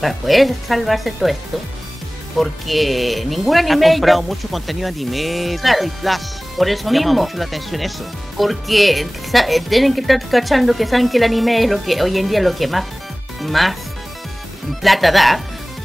para poder salvarse todo esto. Porque ningún Ha anime. comprado mucho contenido anime, Claro. Plus. Por eso Llama mismo. mucho la atención eso. porque eh, tienen que estar cachando que saben que el anime es lo que hoy en día es lo que más más plata da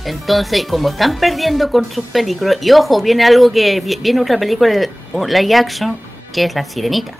entonces como están perdiendo con sus películas y ojo viene algo que vi- viene otra película el- un live action que es la sirenita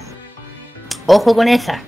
ojo con esa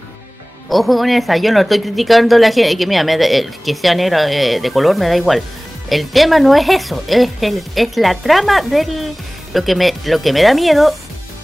ojo con esa yo no estoy criticando a la gente que mira me que sea negra eh, de color me da igual el tema no es eso es el, es la trama del lo que me lo que me da miedo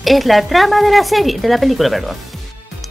es la trama de la serie, de la película, perdón.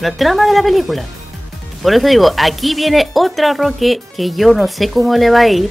La trama de la película. Por eso digo, aquí viene otra Roque que yo no sé cómo le va a ir.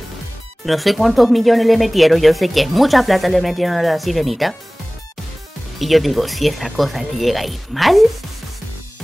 No sé cuántos millones le metieron. Yo sé que es mucha plata le metieron a la sirenita. Y yo digo, si esa cosa le llega a ir mal,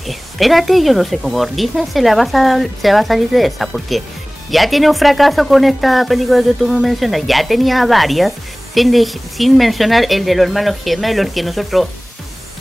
espérate, yo no sé cómo Disney se la va a, se va a salir de esa. Porque ya tiene un fracaso con esta película que tú me mencionas. Ya tenía varias. Sin, sin mencionar el de los hermanos gemelos que nosotros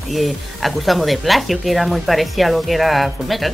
eh, acusamos de plagio, que era muy parecido a lo que era Full Metal.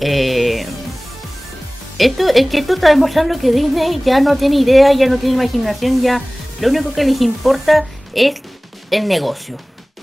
Eh, esto es que esto está demostrando que Disney ya no tiene idea, ya no tiene imaginación, ya lo único que les importa es el negocio.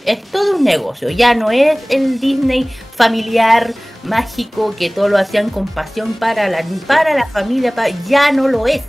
Es todo un negocio, ya no es el Disney familiar, mágico, que todo lo hacían con pasión para la, para la familia, pa- ya no lo es.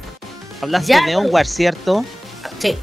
Hablaste Ya de Neon no- War, ¿cierto? Sí,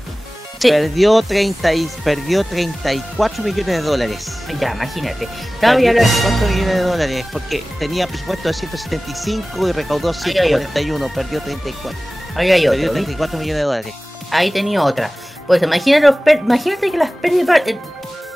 sí. Perdió, 30 y, perdió 34 millones de dólares. Ya, imagínate. Estaba Perdió la- 34 millones de dólares porque tenía presupuesto de 175 y recaudó Ahí hay otro. 141, perdió 34. Ahí hay Perdió otro, ¿viste? 34 millones de dólares. ahí tenía otra. Pues imagínate, imagínate que las pérdidas van, eh,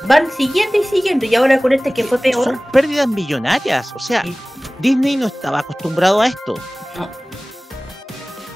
van siguiendo y siguiendo y ahora con este que fue peor. Son pérdidas millonarias. O sea, Sí. Disney no estaba acostumbrado a esto. No.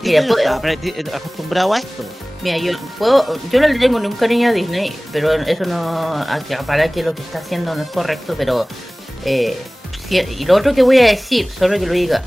Disney Mira, no puedo- estaba eh, acostumbrado a esto. Mira, yo puedo, yo no le tengo ningún cariño a Disney, pero eso no para que lo que está haciendo no es correcto, pero eh, si- y lo otro que voy a decir, solo que lo diga,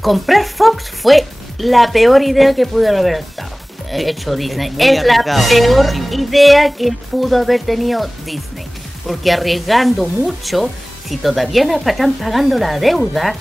comprar Fox fue la peor idea que pudo haber hecho Disney. Es la peor sí. idea que pudo haber tenido Disney, porque arriesgando mucho, si todavía no están pagando la deuda,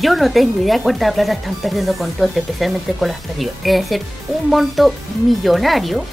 yo no tengo idea cuánta plata están perdiendo con todo esto, especialmente con las películas. Debe ser un monto millonario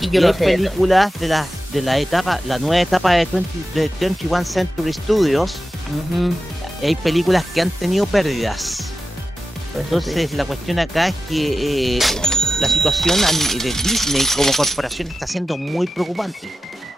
y yo y no hay sé. de películas de la, de la etapa, la nueva etapa de, 20, de 21 Century Studios. Hay películas que han tenido pérdidas. Entonces la cuestión acá es que eh, la situación de Disney como corporación está siendo muy preocupante.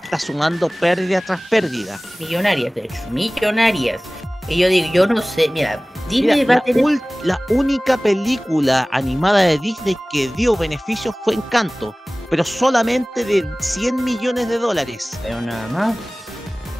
Está sumando pérdida tras pérdida. millonarias, de hecho, millonarias. Y yo digo, yo no sé, mira, Disney Mira, va la, a tener. la única película animada de Disney que dio beneficios fue Encanto, pero solamente de 100 millones de dólares. Pero nada más.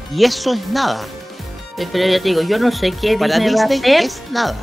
Y eso es nada. Pero ya te digo, yo no sé qué Para Disney, va a Disney hacer. es nada.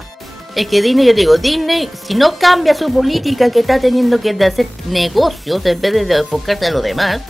Es que Disney, yo digo, Disney, si no cambia su política que está teniendo que hacer negocios en vez de enfocarse a lo demás,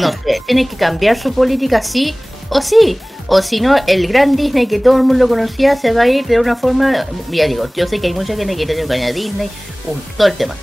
no sé, tiene que cambiar su política sí o sí. O si no, el gran Disney que todo el mundo conocía se va a ir de una forma. Ya digo, yo sé que hay mucha gente que tiene que a Disney, uh, todo el tema.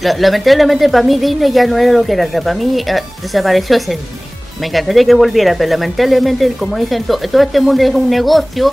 La- lamentablemente para mí Disney ya no era lo que era, para mí ah, desapareció ese Disney. Me encantaría que volviera, pero lamentablemente, como dicen, to- todo este mundo es un negocio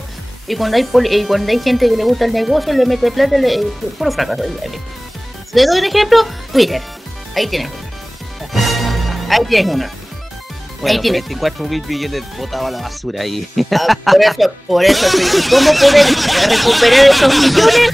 y cuando hay poli- y cuando hay gente que le gusta el negocio, le mete plata, le, eh, puro fracaso. Le doy un ejemplo, Twitter. Ahí tienes una. Ahí tienes una. Bueno, tiene. 24 mil millones botaba a la basura ahí. Ah, por eso, por eso, ¿y ¿cómo poder recuperar esos millones?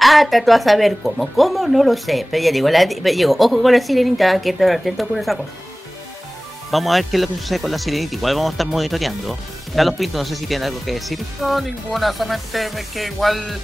Ah, tú a saber cómo. ¿Cómo? No lo sé. Pero ya digo, la, digo ojo con la sirenita, que estar atento con esa cosa. Vamos a ver qué es lo que sucede con la sirenita. Igual vamos a estar monitoreando. Carlos Pinto, no sé si tiene algo que decir. No, ninguna, solamente que igual.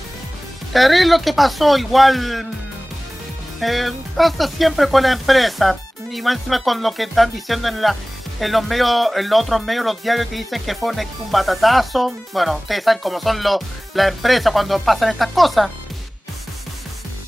Terrible lo que pasó, igual. mm, eh, pasa siempre con la empresa. Y más encima con lo que están diciendo en la en los medios, en los otros medios, los diarios que dicen que fue un, un batatazo. Bueno, ustedes saben cómo son los las empresas cuando pasan estas cosas.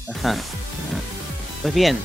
Ajá. Pues bien,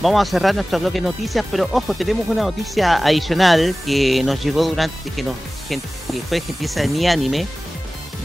vamos a cerrar nuestro bloque de noticias, pero ojo, tenemos una noticia adicional que nos llegó durante, que nos que fue gentileza de mi anime,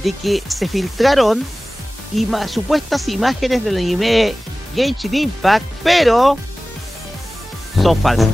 de que se filtraron ima- supuestas imágenes del anime Genshin Impact, pero son falsas.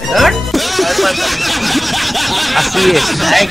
¿Perdón? Así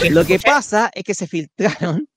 es. Lo que pasa es que se filtraron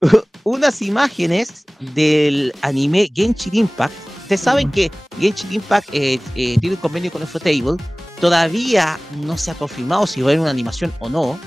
unas imágenes del anime Genshin Impact. Ustedes saben que Genshin Impact eh, eh, tiene un convenio con Ufotable. Todavía no se ha confirmado si va a haber una animación o no.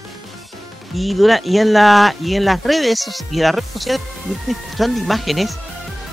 Y, dura, y, en, la, y en las redes y en las redes sociales están imágenes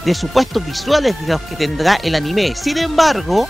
de supuestos visuales de los que tendrá el anime. Sin embargo,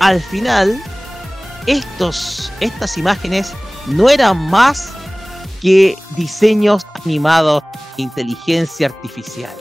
al final, estos, estas imágenes no eran más que diseños animados de inteligencia artificial.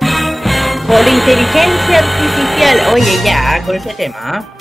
Por inteligencia artificial. Oye, ya, con ese tema.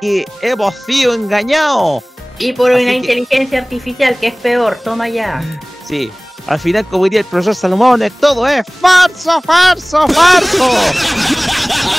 Que hemos sido engañados. Y por Así una que- inteligencia artificial, que es peor, toma ya. Sí. Al final, como diría el profesor Salomón, todo es falso, falso, falso.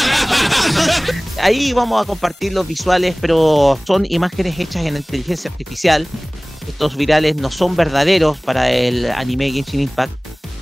Ahí vamos a compartir los visuales, pero son imágenes hechas en inteligencia artificial. Estos virales no son verdaderos para el anime Genshin Impact,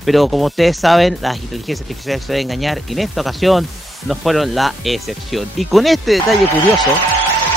pero como ustedes saben, las inteligencias artificiales suelen engañar y en esta ocasión no fueron la excepción. Y con este detalle curioso,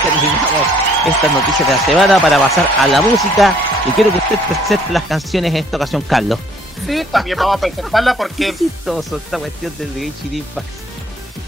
terminamos estas noticias de la semana para pasar a la música. Y quiero que usted presente las canciones en esta ocasión, Carlos. Sí, también vamos a presentarla Qué porque chistoso esta cuestión del Genshin Impact.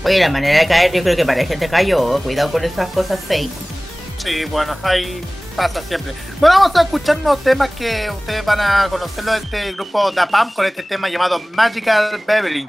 Oye, la manera de caer, yo creo que para gente cayó. Cuidado con esas cosas fake. Sí, bueno, ahí pasa siempre. Bueno, vamos a escuchar unos temas que ustedes van a conocerlo de este grupo DAPAM con este tema llamado Magical Beverly.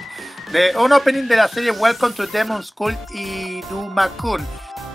De un opening de la serie Welcome to Demon School y Dumakun.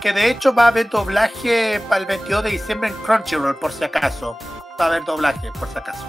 Que de hecho va a haber doblaje para el 22 de diciembre en Crunchyroll, por si acaso. Va a haber doblaje, por si acaso.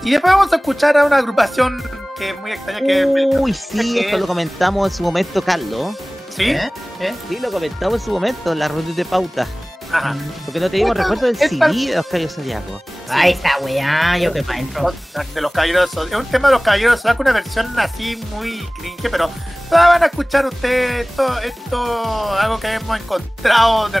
Y después vamos a escuchar a una agrupación que es muy extraña que Uy, sí, que- esto lo comentamos en su momento, Carlos. ¿Sí? ¿Eh? ¿Eh? Sí, lo comentamos en su momento en la reunión de pauta. Ajá. Porque no teníamos Esta- recuerdo del esta- CD de los Caballos Zodiaco. Ay, esta weá, yo que pa' entro. de los caballeros es un tema de los caballeros Zodiaco, una versión así muy cringe pero la van a escuchar ustedes esto, esto algo que hemos encontrado de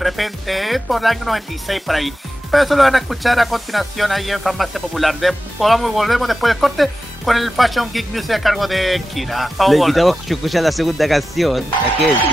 repente es por el año 96 por ahí pero eso lo van a escuchar a continuación ahí en Farmacia Popular de, volvamos y volvemos después del corte con el Fashion Geek Music a cargo de Kira vamos volvemos. invitamos a escuchar la segunda canción. Aquel, tío.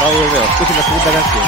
Vamos, volvemos. Escuchen la segunda canción.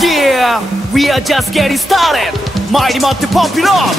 Yeah, we are just getting started. Mighty Mighty Pump It Up.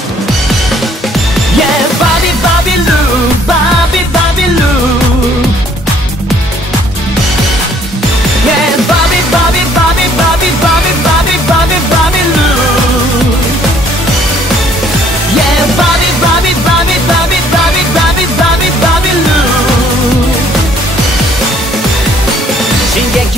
Yeah, Bobby Bobby Lou, Bobby Bobby Lou.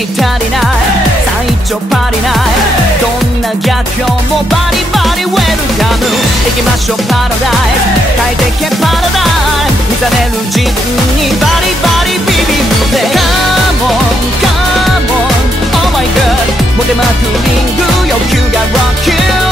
足りない。最長パリない。どんな逆境もバリバリウェルカム。行きましょうパラダイス。変えてけパラダイス。見ざれる自分にバリバリビビるぜ Come on, come on, oh my god モテまくリング。your cue got rock you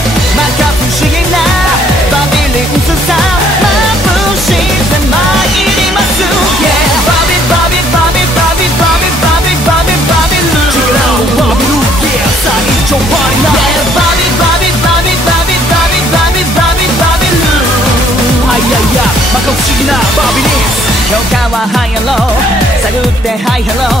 なバビリンス。評価はハイアロー。探ってハイハロー。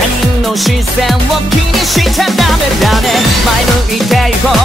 他人の視線を気にしちゃダメだね。前向いていこう。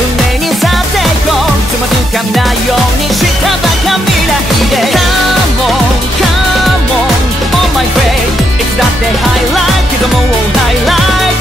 運命に去っていこう。つまずかないようにしたばか未来で Come on, come on, on my way いつだってハイライトけどもハイライ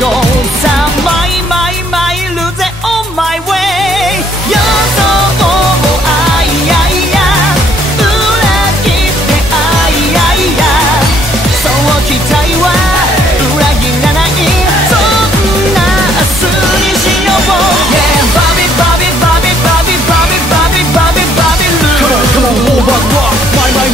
ト Let's go さあマ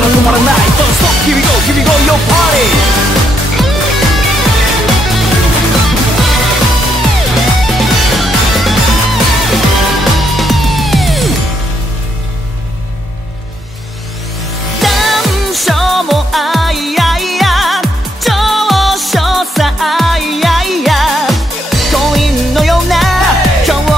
たら止まらない Don't stop here we go here we go your party「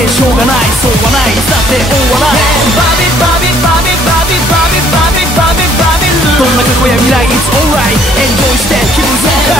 てしょうがないそうはないだって大バビバビバビバビバビバビバビバビどんなや未来 it go, エン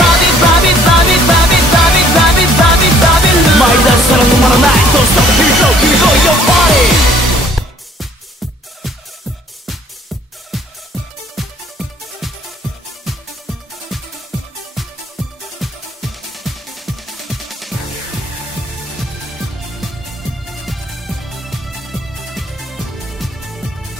バビバビバビバビバビバビバビバビ出したら止まらないしたら Your body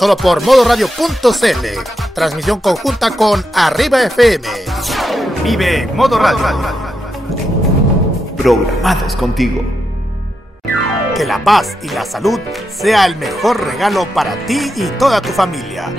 Solo por modoradio.cl. Transmisión conjunta con Arriba FM. Vive Modo Radio. Programados contigo. Que la paz y la salud sea el mejor regalo para ti y toda tu familia.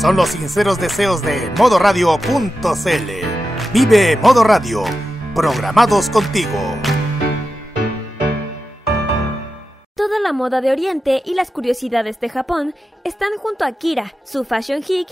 Son los sinceros deseos de modoradio.cl. Vive Modo Radio. Programados contigo. La moda de Oriente y las curiosidades de Japón, están junto a Kira, su fashion geek,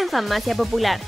en Farmacia Popular.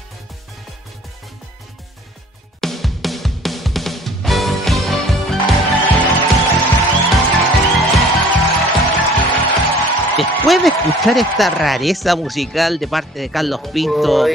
Después de escuchar esta rareza musical de parte de Carlos Pinto,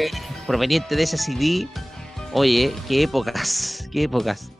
proveniente de ese CD, oye, qué épocas, qué épocas.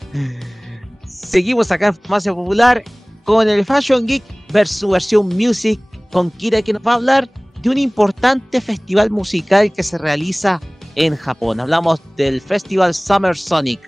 Seguimos acá en Farmacia Popular con el Fashion Geek versus versión Music con Kira que nos va a hablar de un importante festival musical que se realiza en Japón. Hablamos del Festival Summer Sonic.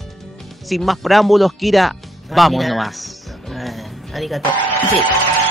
Sin más preámbulos, Kira, vamos nomás. Ah, arigato. Sí.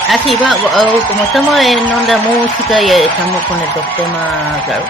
Así, va, oh, como estamos en onda música y estamos con el tema, claro.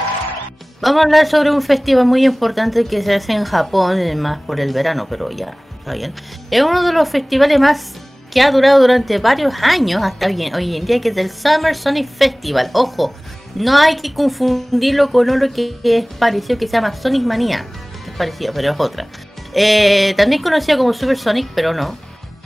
Vamos a hablar sobre un festival muy importante que se hace en Japón, eh, más por el verano, pero ya, bien. Es uno de los festivales más que ha durado durante varios años hasta bien, hoy en día, que es el Summer Sonic Festival. Ojo, no hay que confundirlo con otro que es parecido, que se llama Sonic Mania. Es parecido, pero es otra. Eh, también conocido como Super Sonic, pero no.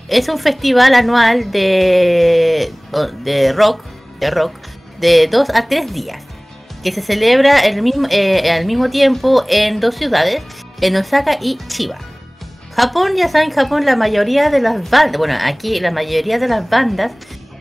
Es un festival anual de, de rock, de rock, de dos a tres días, que se celebra el mismo, eh, al mismo tiempo en dos ciudades, en Osaka y Chiba. Japón, ya saben, Japón la mayoría de las bandas, bueno, aquí la mayoría de las bandas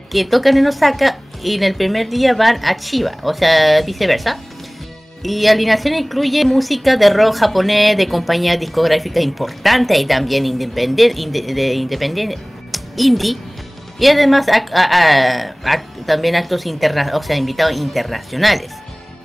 que tocan en Osaka y en el primer día van a Chiba, o sea, viceversa. Y alineación incluye música de rock japonés de compañías discográficas importantes y también independiente, inde- de independiente, indie. Y además también actos interna o sea, invitados internacionales.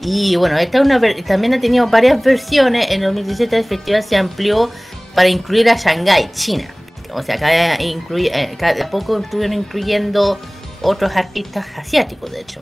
Y bueno, esta es una también ha tenido varias versiones. En 2017 el festival se amplió para incluir a Shanghái, China. O sea, cada, eh, poco estuvieron incluyendo otros artistas asiáticos, de hecho.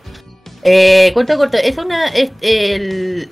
Eh, cuento corto, es una, este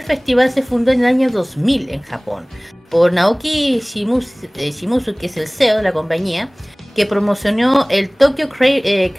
festival se fundó en el año 2000 en Japón por Naoki Shimusu, eh, Shimusu, que es el CEO de la compañía, que promocionó el Tokyo Cre- eh,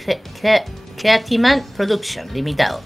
Production Limitado,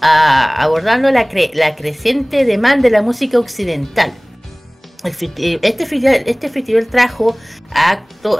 abordando la, cre- la creciente demanda de la música occidental. Este, festival, este festival trajo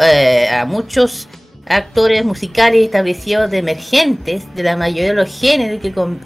eh, a muchos actores musicales establecidos de emergentes de la mayoría de los géneros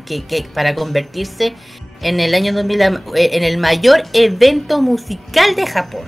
que, para convertirse en el año 2000 la- eh, en el mayor evento musical de Japón.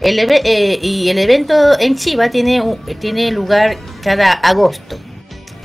Eh, y el evento en Chiba tiene lugar cada agosto.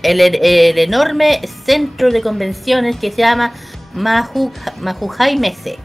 El, el enorme centro de convenciones que se llama Mahu, Mahuhai Mese,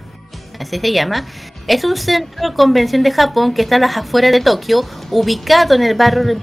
así se llama, es un centro de convención de Japón que está a las afueras de Tokio, ubicado en el barrio de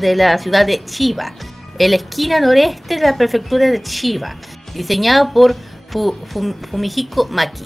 de la ciudad de Chiba, en la esquina noreste de la prefectura de Chiba, diseñado por Fu- Fu- Fumihiko Maki.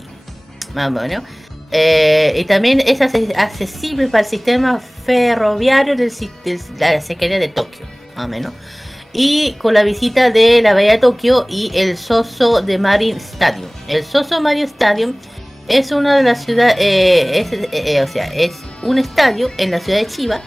Más o menos. Eh, y también es accesible para el sistema ferroviario del- de la Secretaría de Tokio, más o menos. Y con la visita de la Bahía de Tokio y el Soso de Marine Stadium. El Soso Marine Stadium es una de las ciudades, eh, eh, eh, o sea, es un estadio en la ciudad de Chiba,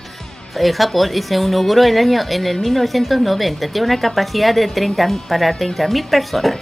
en Japón, y se inauguró el año en el 1990. Tiene una capacidad de 30 para 30.000 personas.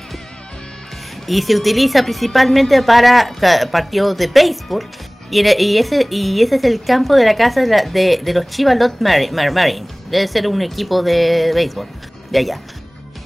Y se utiliza principalmente para partidos de béisbol y, era- y ese y ese es el campo de la casa de, los Chiba Lot Mari- Mar- Marine. Debe ser un equipo de béisbol de allá.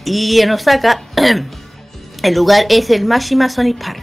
Y en Osaka el lugar es el Mashima Sonic Park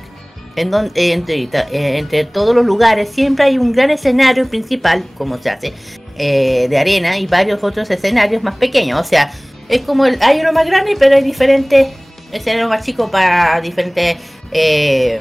en donde entre, eh, entre todos los lugares siempre hay un gran escenario principal como se hace eh, de arena y varios otros escenarios más pequeños. O sea es como el, hay uno más grande pero hay diferentes escenarios más chicos para diferentes eh,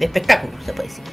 espectáculos se puede decir.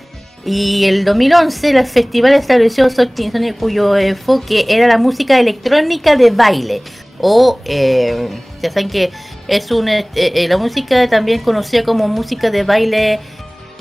Y el 2011 el festival estableció Sonic, cuyo enfoque era la música electrónica de baile. O eh, ya saben que es una eh, eh, la música también conocida como música de baile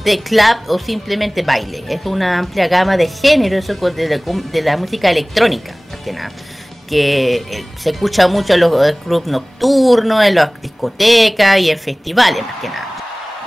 de club o simplemente baile es una amplia gama de géneros de la, de la música electrónica más que nada que eh, se escucha mucho en los eh, clubes nocturnos, en las discotecas y en festivales más que nada.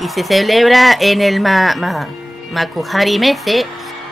Y se celebra en el Ma- Ma- Makuhari Mese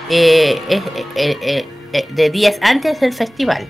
es, de días antes del festival.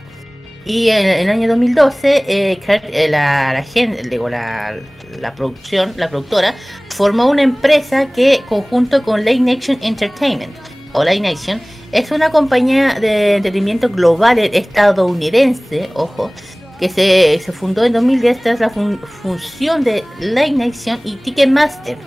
Y en, el año 2012 eh, eh, la, la, gen- digo, la, la producción, la productora, formó una empresa que conjunto con Live Nation Entertainment o Live Nation es una compañía de entretenimiento global estadounidense, ojo, que se, se fundó en 2010 tras la fun- función de Live Nation y Ticketmaster.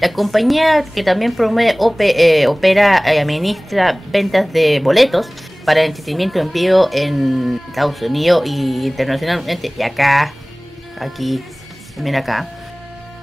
La compañía que también promueve, eh, opera y administra ventas de boletos para entretenimiento en vivo en Estados Unidos y internacionalmente. Y acá, aquí, también acá.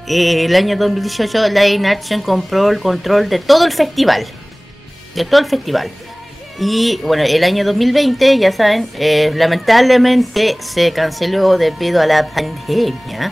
Eh, el año 2018 Live Nation compró el control de todo el festival. De todo el festival. Y bueno, el año 2020, ya saben, eh, lamentablemente se canceló debido a la pandemia.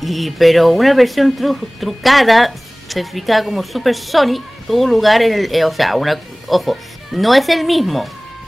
Y, pero una versión tru- trucada, certificada como Super Sonic, tuvo lugar en el. eh, o sea, una. Ojo, no es el mismo.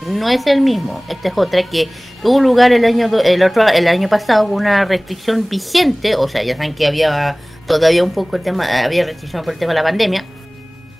No es el mismo. Esta es otra que tuvo lugar el año el otro el año pasado con una restricción vigente. O sea, ya saben que había todavía un poco el tema, había restricción por el tema de la pandemia.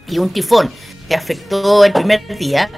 Y un tifón que afectó el primer día.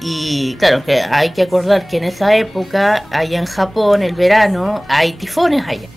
Y claro, que hay que acordar que en esa época, allá en Japón, el verano, hay tifones allá.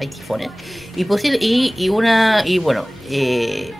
Hay tifones. Y, posi- y, y una. Y bueno. eh,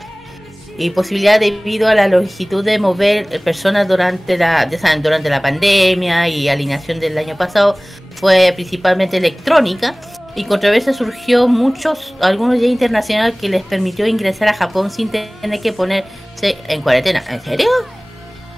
y posibilidad debido a la longitud de mover personas durante la durante la pandemia y alineación del año pasado fue principalmente electrónica. Y controversia surgió muchos algunos ya internacionales que les permitió ingresar a Japón sin tener que ponerse en cuarentena. ¿en serio?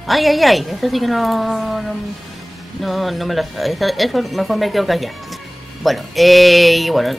ay ay ay eso sí que no no, no, me lo eso, mejor me quedo callado bueno eh, y bueno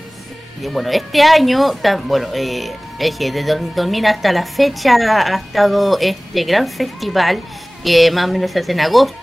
y bueno, este año, tam- bueno, eh, es que desde 2000 hasta la fecha ha estado este gran festival que más o menos se hace en agosto.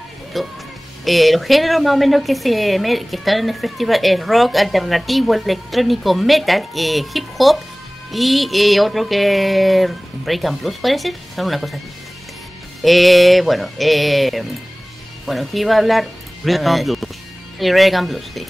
Eh, los géneros más o menos que se que están en el festival es rock, alternativo, electrónico, metal, eh, hip hop y eh, otro que break and blues parece, son una cosa así. Bueno, bueno, aquí iba a hablar Rhythm and eh, Blues. And Blues, sí.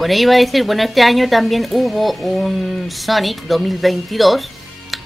Bueno, iba a decir, bueno, este año también hubo un Sonic 2022.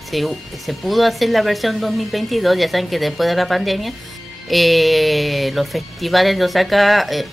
Se, se pudo hacer la versión 2022, ya saben que después de la pandemia, eh, los festivales de Osaka eh,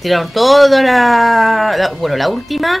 tiraron toda la, Bueno, la última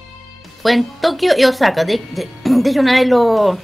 fue en Tokio y Osaka. De, hecho, una vez lo,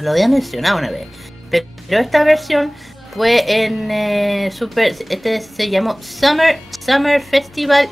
lo había mencionado una vez. Pe- Pero esta versión fue en eh, Super. Este se llamó Summer Summer Festival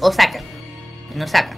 Osaka. En Osaka.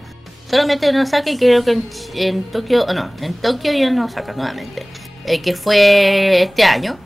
Solamente en Osaka y creo que en, en Tokio. o no, en Tokio y en Osaka nuevamente. eh, que fue este año.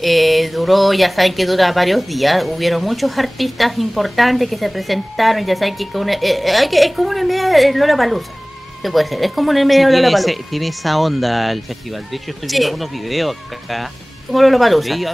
Eh, duró, ya saben que dura varios días. Hubieron muchos artistas importantes que se presentaron. Ya saben que, con- eh, eh, hay que- es como una media de Lola Palusa. Se puede ser, es como una Sí, media de tiene, Lola ese- tiene esa onda el festival. De hecho, estoy Sí. viendo algunos videos acá. Como Lola Palusa. Sí.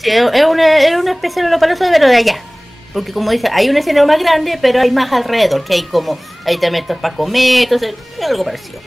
Sí, es una, es una especie de Lollapalooza pero de allá. Porque como dice, hay un escenario más grande, pero hay más alrededor, que hay como, ahí también para comer, entonces, es algo parecido.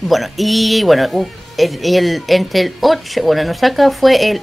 Bueno, y bueno, el, entre el 8, bueno, en Osaka fue el,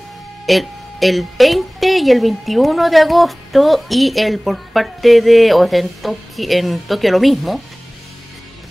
el, el 20 y el 21 de agosto, y el por parte de, o sea, en Tokio, en Tokio lo mismo.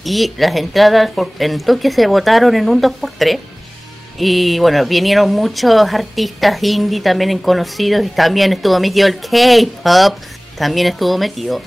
Y las entradas en Tokio se votaron en un 2x3. Y bueno, vinieron muchos artistas indie también conocidos y también estuvo metido el K-pop, también estuvo metido.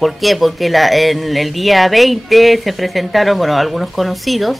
¿Por qué? Porque la, en el día 20 se presentaron, bueno, algunos conocidos,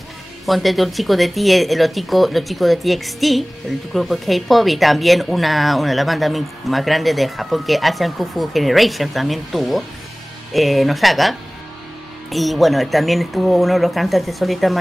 ponte tú el chico de T, los chicos, los chicos de TXT, el grupo K-pop y también una, una de las bandas más grandes de Japón que Asian Kufu Generation también tuvo eh, en Osaka. Y bueno, también estuvo uno de los cantantes solistas,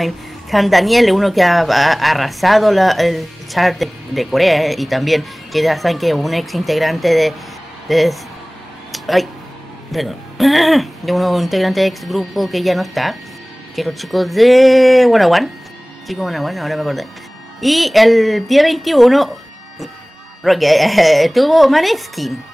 Han Daniel, uno que ha, arrasado la- el chart de, Corea eh, y también que ya saben que un ex integrante de, de ay, perdón, de uno integrante de ex grupo que ya no está, que los chicos de One, chicos One, ahora me acordé. Y el día 21 Roque, eh, estuvo Maneskin.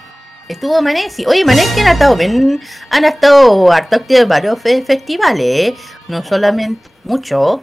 Estuvo Maneskin. Oye, Maneskin ha estado bien. Han estado harto en varios fe- festivales, ¿eh? No solamente. Mucho.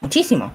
Muchísimo.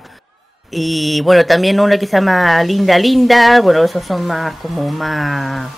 Y bueno, también uno que se llama Linda Linda. Bueno, esos son más como más.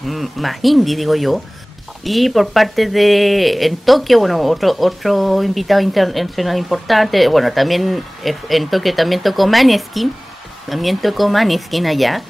mm, Más indie, digo yo. Y por parte de. En Tokio, bueno, otro otro invitado internacional importante. Bueno, también eh, en Tokio también tocó Maneskin. También tocó Maneskin allá.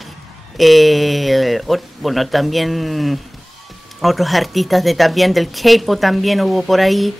Eh, bueno, también otros artistas de también del K-pop también hubo por ahí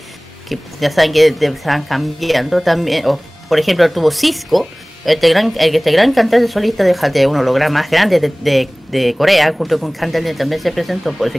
que ya saben que de- se van cambiando también. O, por ejemplo, tuvo Cisco, Este gran, este gran cantante solista de, de uno de los más grandes de, de- Corea, junto con Candle también se presentó, por eso.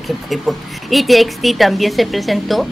Y TXT también se presentó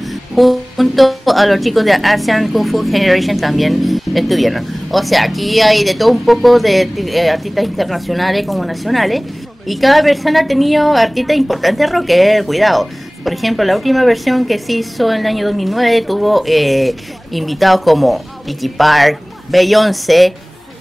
junto a los chicos de Asian Kung Fu Generation también estuvieron. O sea, aquí hay de todo un poco de eh, artistas internacionales como nacionales. Y cada versión ha tenido artistas importantes rockers, cuidado. Por ejemplo, la última versión que se hizo en el año 2009 tuvo eh, invitados como Vicky Park, Beyoncé,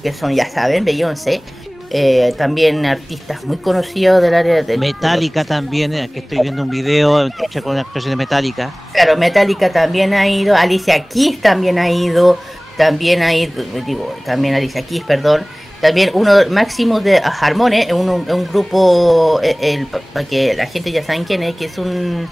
que son, ya saben, Beyoncé. eh, también artistas muy conocidos del área de Metallica también, eh, aquí estoy viendo un video con una expresión de Metallica. Claro, Metallica también ha ido, Alicia Keys también ha ido, también ha ido, digo, también Alicia Keys, perdón. También uno máximo de Harmone, un, un grupo, eh, el- para que la gente ya saben quién es, que es un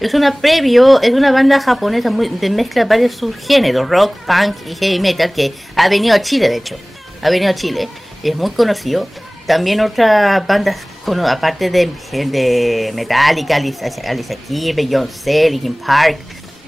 es una previo, es una banda japonesa muy, de mezcla varios subgéneros, rock, punk y heavy metal, que ha venido a Chile de hecho, ha venido a Chile, y es muy conocido. También otras bandas, cono- aparte de, de Metallica, Alicia, Alicia Keys, Beyoncé, Linkin Park,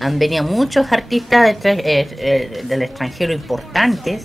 han venido muchos artistas eh, eh, del extranjero importantes.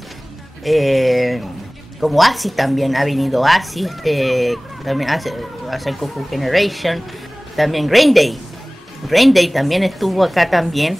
eh, como Asis también ha venido Asis, eh, también hace, hace Generation, también Green Day. Green Day también estuvo acá también.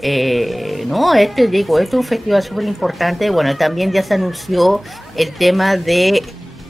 Eh, no, este digo, este es un festival súper importante. Bueno, también ya se anunció el tema de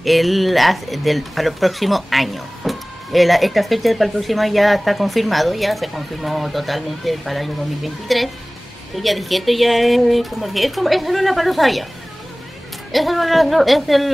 el del para el próximo año. Esta fecha para el próximo año ya está confirmado, ya se confirmó totalmente para el año 2023. Y ya dije, esto ya es como dije, es como es el Lollapalooza ya. Es el Lola- es el.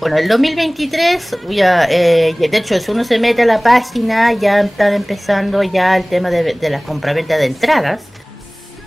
Bueno, el 2023, ya, eh, y de hecho, si uno se mete a la página, ya están empezando ya el tema de, de las compraventas de entradas.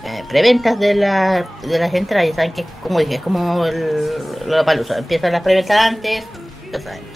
eh, preventas de, la, de las entradas, ya saben que como dije, es como el Lollapalooza. Empiezan las preventas antes, ya saben.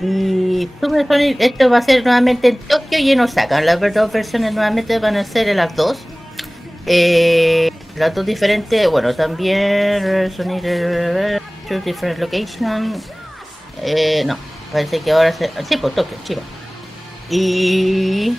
Y esto va a ser nuevamente en Tokio y en Osaka. Las dos versiones nuevamente van a ser en las dos. Eh, las dos diferentes, bueno, también eh, Sonic eh, Two Different Location. Eh, no, parece que ahora se. Sí, por Tokio, chiva. Y.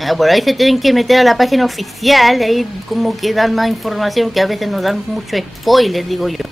ah, bueno, ahí se tienen que meter a la página oficial, ahí como que dan más información, que a veces nos dan mucho spoiler, digo yo.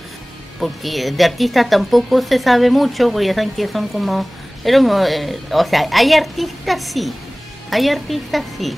Porque de artistas tampoco se sabe mucho, porque ya saben que son como... pero, eh, o sea, hay artistas sí, hay artistas sí,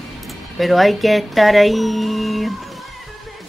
pero hay que estar ahí...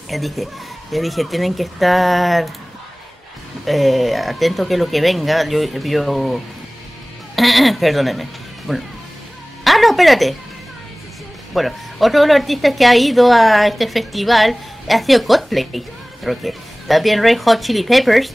Ya dije, ya dije, tienen que estar eh, atentos que lo que venga, yo... yo... Perdónenme. Bueno. Ah, no, espérate. Bueno, otro de los artistas que ha ido a este festival ha sido Cosplay, creo que. También Red Hot Chili Peppers,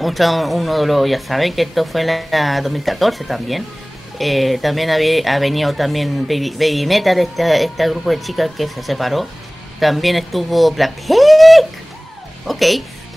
uno de los, ya saben que esto fue en la 2014 también. Eh, también ha, venido también Baby, Baby Metal, este, este grupo de chicas que se separó. También estuvo Blackpink. Ok,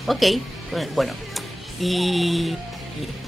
ok, bueno. Y,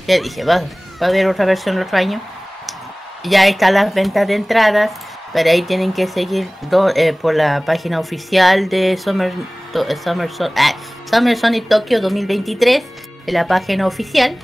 ya dije, va, a haber otra versión el otro año. Ya están las ventas de entradas, pero ahí tienen que seguir eh, por la página oficial de Summer, to- eh, Summer, Son- ah, Summer Tokyo 2023, en la página oficial.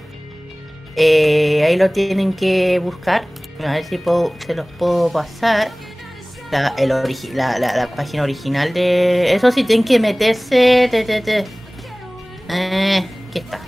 Eh, ahí lo tienen que buscar. A ver si puedo, se los puedo pasar. La, el origi- la, la- página original de... Eso sí, tienen que meterse... te. Eh, aquí está.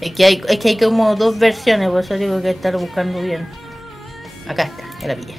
Es que, hay, es que hay como dos versiones, por eso digo que estar buscando bien. Acá está, ya la pillé.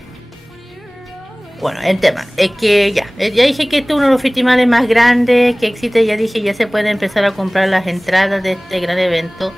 Bueno, el tema es que ya, eh, ya dije que este es uno de los festivales más grandes que existe. Ya dije, ya se puede empezar a comprar las entradas de este gran evento.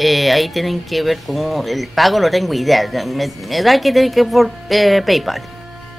Eh, ahí tienen que ver cómo el pago, no tengo idea. Me, da que tiene que por eh, PayPal.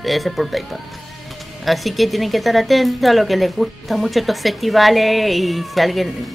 Debe ser por PayPal. Así que tienen que estar atentos a lo que les gusta mucho estos festivales. Y si alguien.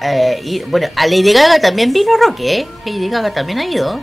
eh, y, bueno, a Lady Gaga también vino Roque, ¿eh? Lady Gaga también ha ido.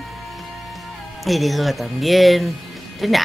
Lady Gaga también.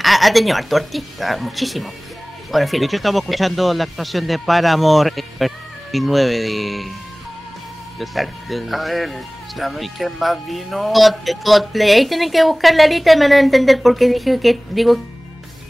Ha, ha tenido harto artista, muchísimo. Bueno, en fin. De hecho, estamos escuchando la actuación de Paramore en el 2009 de. De- A ver, a ver quién más vino. Ahí tienen que buscar la lista y me van a entender por qué dije que digo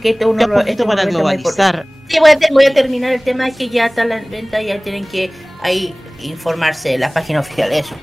que este es uno de poquito este es para globalizar. Sí, voy a, ter- voy a terminar el tema es que ya está la venta y ya tienen que ahí informarse de la página oficial. Eso.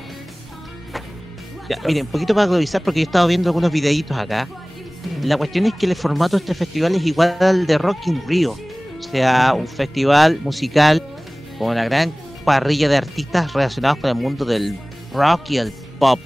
Ya, miren, un poquito para globalizar porque yo he estado viendo algunos videitos acá. La cuestión es que el formato de este festival es igual al de Rock in Rio. O sea, un festival musical con una gran parrilla de artistas relacionados con el mundo del rock y el pop.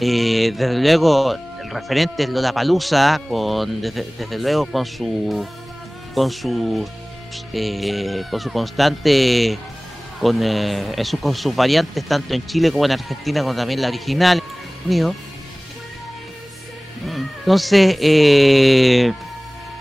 Eh, desde luego, el referente es Lola Palusa, con, desde, desde, luego con su con su eh, con su constante con, eh, con sus variantes tanto en Chile como en Argentina, como también la original. Unido. Entonces, eh,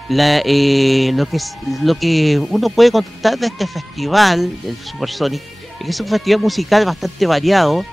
la, eh, lo, que, lo que uno puede contar de este festival, del Supersonic, es que es un festival musical bastante variado,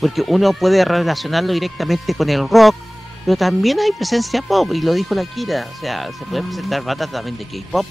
porque uno puede relacionarlo directamente con el rock, pero también hay presencia pop, y lo dijo la Kira, o sea, se pueden presentar bandas también de K-pop,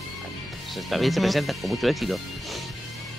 también se presentan con mucho éxito.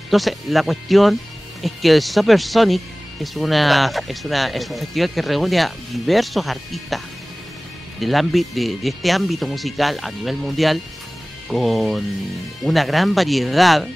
Entonces, la cuestión es que el Supersonic es una es una es un festival que reúne a diversos artistas del ámbito de, de, este ámbito musical a nivel mundial con una gran variedad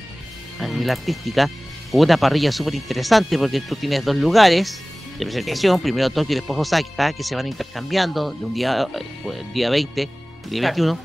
a nivel artística con una parrilla súper interesante porque tú tienes dos lugares de presentación primero Tokio y después Osaka que se van intercambiando de un día el día 20 el día 21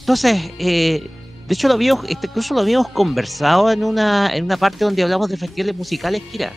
entonces eh, de hecho lo habíamos este, incluso lo habíamos conversado en una en una parte donde hablamos de festivales musicales Kira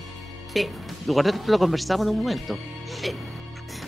Sí. Recuerda que lo conversamos en un momento. Sí.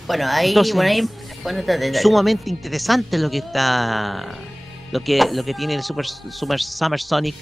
Bueno, ahí, Entonces, bueno, ahí bueno, dale, dale. Sumamente interesante lo que está. Lo que, lo que tiene el Super, Super Summer Sonic.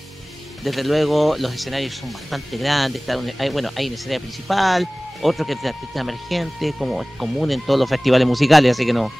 Desde luego, los escenarios son bastante grandes. Está un- hay, bueno, hay un escenario principal, otro que es de artista emergente, como es común en todos los festivales musicales, así que no.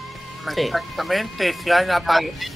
Exactamente, si hay una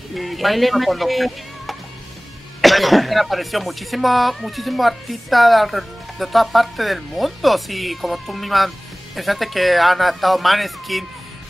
y cuando también apareció muchísimos muchísimos artistas de, todas partes del mundo. Sí, como tú misma pensaste que han estado Maneskin,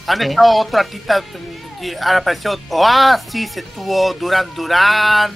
han Sí. estado otros artistas, han aparecido Oasis, estuvo Duran Duran,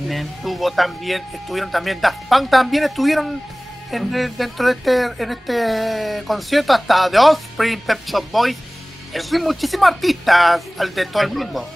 estuvo también, estuvieron también Daft Punk también estuvieron en dentro de este, en este concierto, hasta The Offspring, Pep Shop Boys, en fin, muchísimos artistas al de todo el mundo.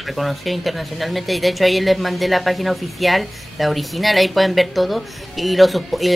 Reconocido internacionalmente y de hecho ahí les mandé la página oficial, la original, ahí pueden ver todo y los y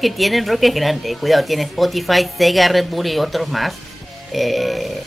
que tienen Rock es grande, cuidado, tiene Spotify, Sega, Red Bull y otros más. Eh,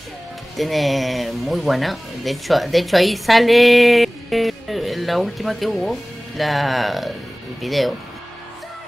tiene muy buena, de hecho, de hecho ahí sale eh, la última que hubo, la el video.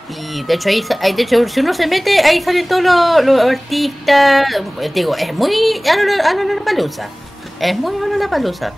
Y de hecho ahí, de hecho si uno se mete ahí salen todos los, los artistas, digo, es muy a la, a la palusa. Es muy buena la palusa.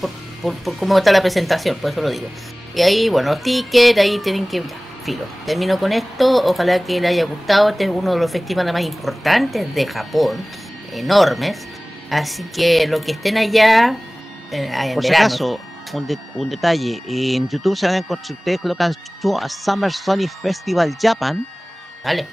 Por, por, por cómo está la presentación, por eso lo digo. Y ahí, bueno, los tickets, ahí tienen que. Ya, filo. Termino con esto. Ojalá que le haya gustado. Este es uno de los festivales más importantes de Japón. Enormes. Así que lo que estén allá. eh, en Por si verano, acaso, un, de- un detalle, en YouTube se van a encontrar, si ustedes colocan su- a Summer Sonic Festival Japan, Vale.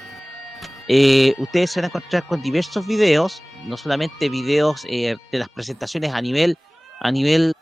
eh, ustedes se van a encontrar con diversos videos, no solamente videos eh, de las presentaciones a nivel, a nivel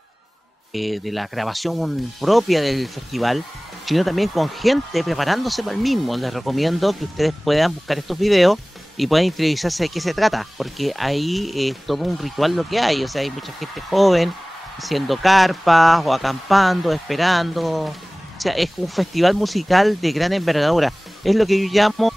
eh, de la grabación propia del festival, sino también con gente preparándose para el mismo. Les recomiendo que ustedes puedan buscar estos videos y puedan interiorizarse de qué se trata, porque ahí es todo un ritual lo que hay, o sea, hay mucha gente joven haciendo carpas o acampando, esperando. O sea, es un festival musical de gran envergadura. Es lo que yo llamo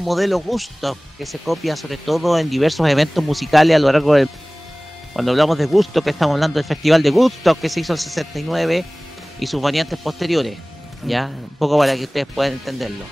modelo gusto, que se copia sobre todo en diversos eventos musicales a lo largo del... Cuando hablamos de gusto, que estamos hablando del Festival de Gusto, que se hizo en 69 y sus variantes posteriores. Ya, un poco para que ustedes puedan entenderlo.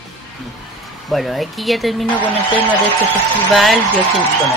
Bueno, aquí ya termino con el tema de este festival. Yo bueno,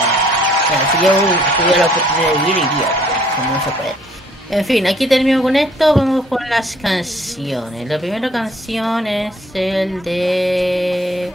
bueno, si yo tuviera la oportunidad de ir, iría, pero no se puede. En fin, aquí termino con esto. Vamos con las canciones. La primera canción es el de.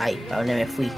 Ay, ¿a dónde me fui?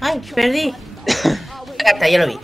Ay, perdí. Acá está, ya lo vi.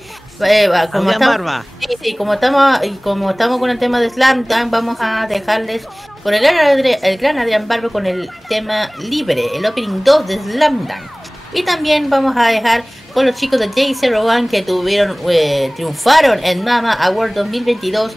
Eh, como Adrián estamos- Barba. Sí, sí, como estamos, y como estamos con el tema de Slam vamos a dejarles con el gran, Adri- el gran Adrián Barbo con el tema libre, el opening 2 de Slam Dunk. Y también vamos a dejar con los chicos de J01 que tuvieron, eh, triunfaron en Mama Award 2022,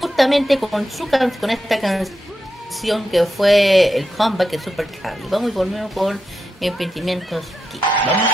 justamente con su con esta canción que fue el comeback de Super Cali. Vamos y volvemos con Impedimientos Kids. Vamos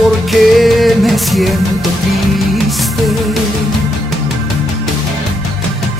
porque me siento triste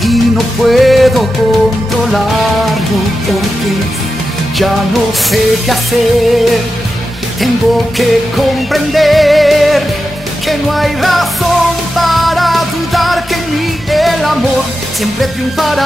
y no puedo controlarlo porque ya no sé qué hacer. Tengo que comprender que no hay razón para dudar que mí el amor siempre triunfará.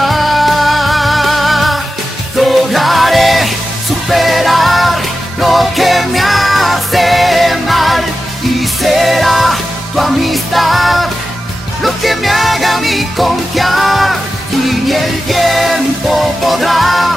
Lograré superar lo que me hace mal y será tu amistad lo que me haga a mí confiar y ni el tiempo podrá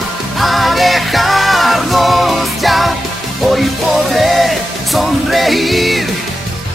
alejarnos ya. Hoy podré sonreír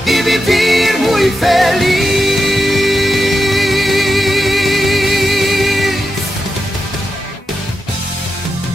y vivir muy feliz.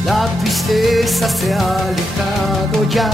La tristeza se ha alejado ya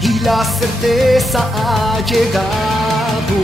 y la certeza ha llegado.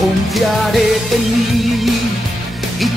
Confiaré en mí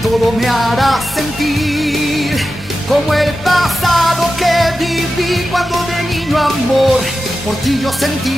todo me hará sentir como el pasado que viví cuando de niño amor por ti yo sentí.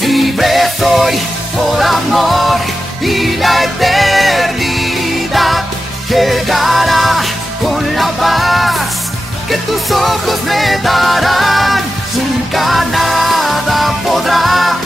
Libre soy por amor y la eternidad llegará con la paz que tus ojos me darán. Nunca nada podrá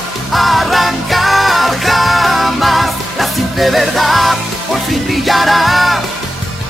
Simple verdad por fin brillará,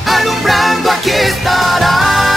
alumbrando aquí estará.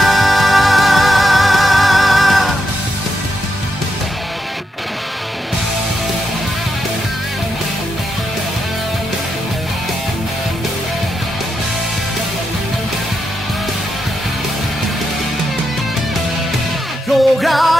lograré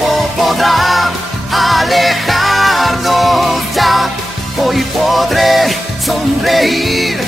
tiempo podrá alejarnos ya. Hoy podré sonreír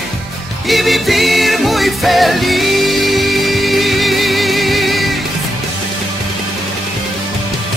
y vivir muy feliz.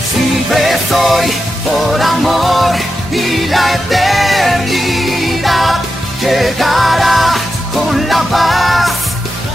Siempre soy por amor y la eternidad. Llegará con la paz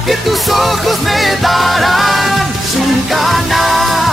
que tus ojos me darán. Nunca nada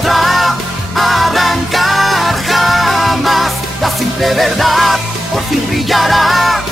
podrá arrancar jamás la simple verdad por fin brillará,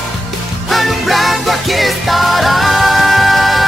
alumbrando aquí estará.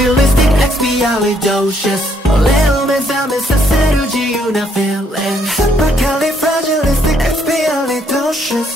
idealistic, let's be allidocious A little bit a energy, una feeling Supercalifragilistic, let's be allidocious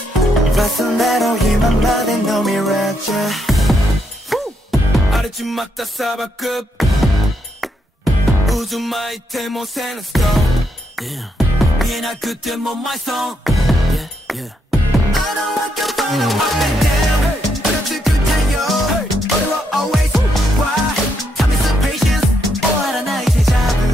Rasın ver o yemen madem no mirage Aracı maktasa bakıp Uzunma itemo sen stone my nakıtım on my song yeah, yeah. I don't like your phone, I've been down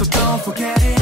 So don't forget it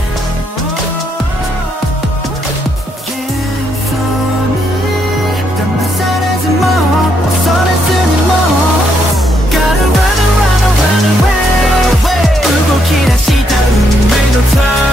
사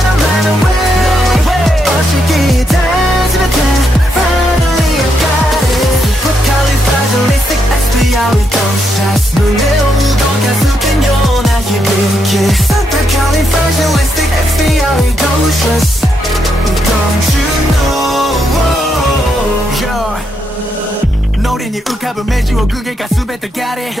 多分名人を具現化全てギャレフ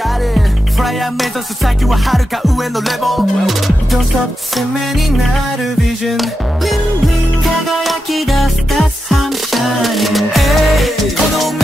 ライヤー目指す先は遥か上のレベル Don't stop 攻めになるビジョン Win win 輝き出す That's how I'm shining、hey, この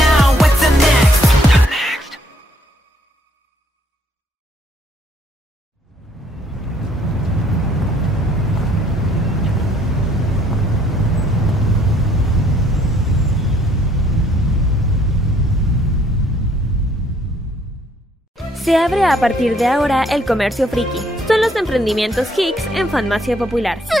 partir de ahora el comercio friki. Son los emprendimientos Hicks en Farmacia Popular. Oh,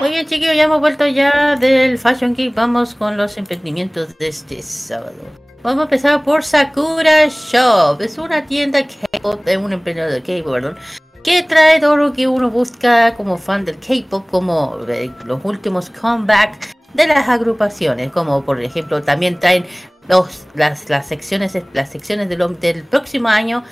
Muy bien, chiquillos, ya hemos vuelto ya del Fashion Kick. Vamos con los emprendimientos de este sábado. Vamos a empezar por Sakura Shop. Es una tienda K-pop, es un emprendedor de K-pop, perdón, que trae todo lo que uno busca como fan del K-pop, como eh, los últimos comebacks de las agrupaciones, como por ejemplo también traen los, las, las secciones las secciones del, del próximo año.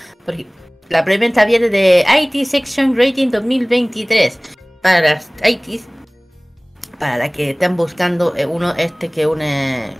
Porque la preventa viene de IT Section Rating 2023 para las ITs para la que están buscando eh, uno este que une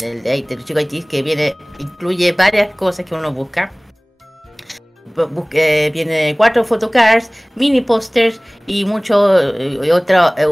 el de IT, chico IT que viene incluye varias cosas que uno busca. Bu- busque- viene cuatro photocards, mini posters y muchos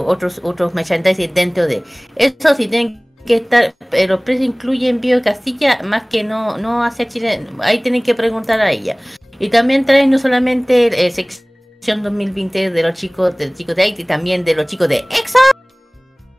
otros otros merchandising dentro de. Eso sí tienen que estar pero los precios incluyen envío de Castilla más que no no hacia Chile ahí tienen que preguntar a ella. Y también traen no solamente eh, sección 2020 de los chicos de los chicos de IT también de los chicos de EXO.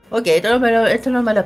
Ok, esto no me lo, esto no me lo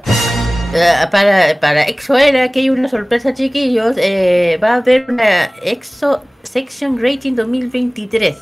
Eh, para, para EXO era que hay una sorpresa, chiquillos. eh, va a haber una EXO Section Rating 2023.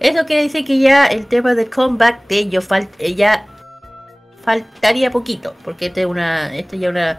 Eso quiere decir que ya el tema del comeback de ellos fal- eh, ya faltaría poquito. Porque esto es una, esto ya una,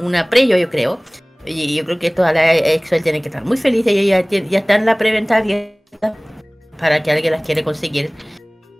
una previo, yo creo. Y yo creo que toda la EXO tiene que estar muy feliz. Ellos ya, tien- ya están la preventa abierta para que alguien las quiere conseguir.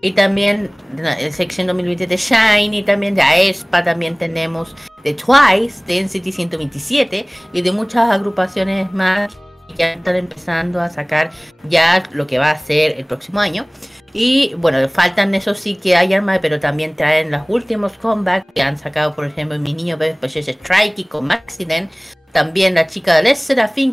Y también la el sección 2020 de Shine y también de aespa también tenemos de Twice, de NCT 127 y de muchas agrupaciones más que ya están empezando a sacar ya lo que va a ser el próximo año. Y bueno, faltan eso sí que hay armas, pero también traen los últimos comebacks que han sacado, por ejemplo, mi niño Bebé Strike y con Maxiden. También la chica de Les Serafín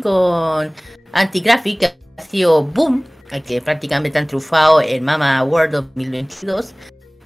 con Antigraphic, que ha sido boom, que prácticamente han triunfado en Mama World 2022.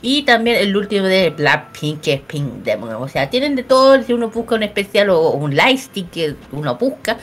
Y también el último de Blackpink, que es Pink Demon. O sea, tienen de todo. Si uno busca un especial o un lightstick que uno busca,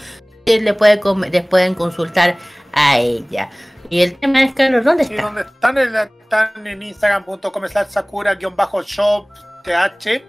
le puede les pueden consultar a ella. Y el tema es, Carlos, ¿dónde está? donde están, están en instagram.com sakura-shop th.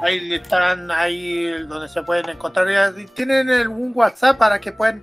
Ahí están, ahí donde se pueden encontrar. Y Tienen un WhatsApp para que puedan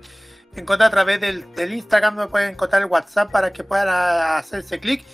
encontrar a través del, del Instagram, donde pueden encontrar el WhatsApp para que puedan hacerse clic.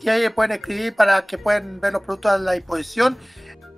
Y ahí pueden escribir para que puedan ver los productos a la disposición.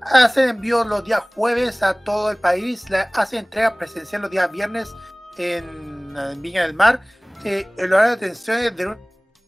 Hacen envíos los días jueves a todo el país. hacen entrega presencial los días viernes en, en Viña del Mar. Eh, el horario de atención es de lunes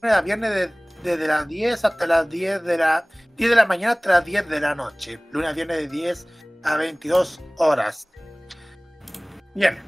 a viernes de- desde las 10 hasta las 10 de la 10 de la mañana hasta las 10 de la noche. Lunes a viernes de 10 a 22 horas. Bien.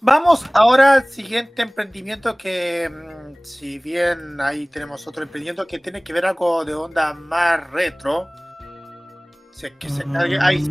Vamos ahora al siguiente emprendimiento que, mm, si bien ahí tenemos otro emprendimiento que tiene que ver algo de onda más retro. Si es que se cargue, ahí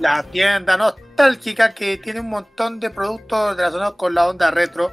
la tienda nostálgica que tiene un montón de productos relacionados con la onda retro.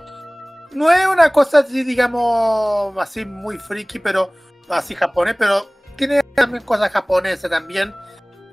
No es una cosa así, digamos, así muy friki, pero así japonés, pero tiene también cosas japonesas también,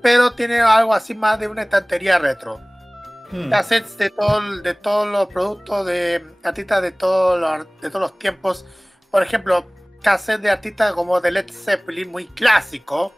pero tiene algo así más de una estantería retro. Hmm. Cassettes de, todo, de todos los productos de artistas de todos los, de todos los tiempos. Por ejemplo, cassettes de artistas como de Led Zeppelin, muy clásico.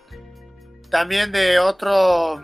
También de otro,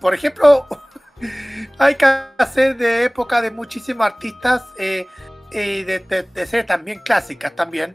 por ejemplo, hay cassettes de época de muchísimos artistas eh, y de, de series también clásicas también.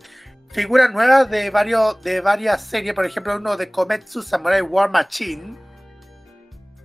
Figuras nuevas de varios de varias series, por ejemplo, uno de Kometsu Samurai War Machine.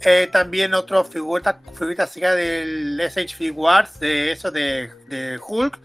Eh, también otro figurita, figurita así del SH Figuarts, de eso de, de Hulk,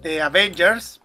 de Avengers.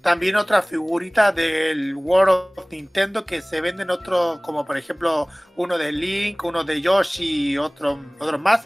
También otra figurita del World of Nintendo que se venden otros, como por ejemplo uno de Link, uno de Yoshi otro, otros más.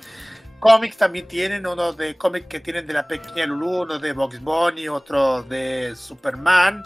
Cómics también tienen, unos de cómics que tienen de la pequeña Lulu, uno de Box Bunny, otro de Superman.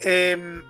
Eh,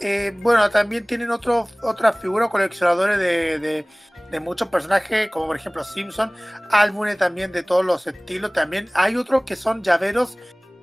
eh, bueno, también tienen otro, otras figuras coleccionadores de, de, muchos personajes, como por ejemplo Simpson, álbumes también de todos los estilos. También hay otros que son llaveros,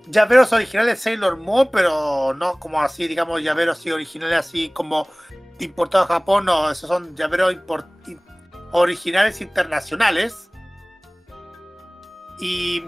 llaveros originales Sailor Moon, pero no como así, digamos, llaveros así originales, así como importados a Japón. No, esos son llaveros originales internacionales. Y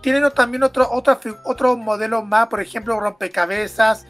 tienen también otro, otro, otros modelos más, por ejemplo, rompecabezas,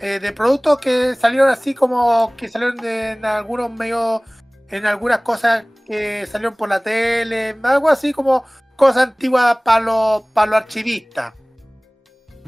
eh, de productos que salieron así como que salieron de, en algunos medios, en algunas cosas que salieron por la tele, algo así como cosas antiguas para los, para los archivistas.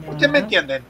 Ustedes me entienden.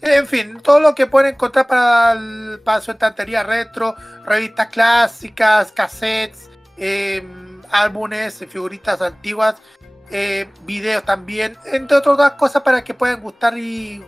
En fin, todo lo que pueden encontrar para, el- para su estantería retro, revistas clásicas, cassettes, eh, álbumes, figuritas antiguas, eh, videos también, entre otras cosas para que puedan gustar y,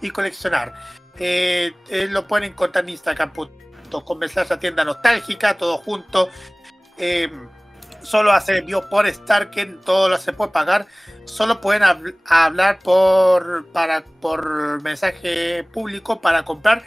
y coleccionar. Eh, eh, lo pueden encontrar en Instagram.com, esa tienda nostálgica, todo junto. Eh, solo hacer envío por Starken, todo lo se puede pagar. Solo pueden habl- hablar por, para, por mensaje público para comprar.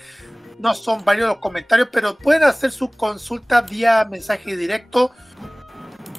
No son varios los comentarios, pero pueden hacer sus consultas vía mensaje directo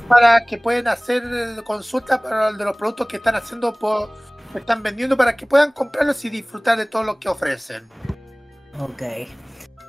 para que pueden hacer consultas para el de los productos que están haciendo por están vendiendo para que puedan comprarlos y disfrutar de todo lo que ofrecen. Ok.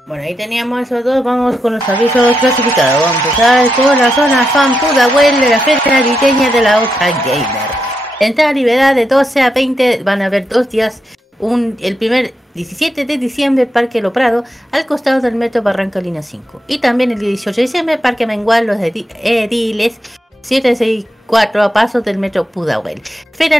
Bueno, ahí teníamos esos dos. Vamos con los avisos clasificados. Vamos a empezar con la zona fan Pudahuel de la feria navideña de la Ultra Gamer. Entrada liberada de 12 a 20. Van a haber dos días. Un, el primer 17 de diciembre, Parque Lo Prado, al costado del metro Barranca Línea 5. Y también el 18 de diciembre, Parque Mengual, Los Edi- Ediles, 764 a pasos del metro Pudahuel. Feria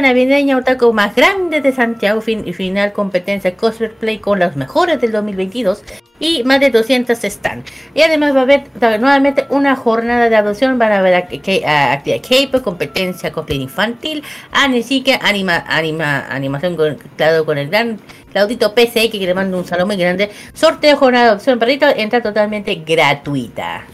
navideña otaku más grande de Santiago fin, y final competencia cosplay con los mejores del 2022 y más de 200 están. Y además va a haber nuevamente una jornada de adopción, van a haber actividad K-pop, competencia cosplay infantil, anime, anima, anima, animación con, claro, con el gran Claudito PCX que le mando un saludo muy grande. Sorteo jornada de adopción perrito, entra totalmente gratuita.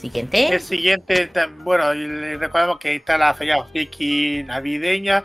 Siguiente. El siguiente, bueno, recordamos que ahí está la feria friki navideña,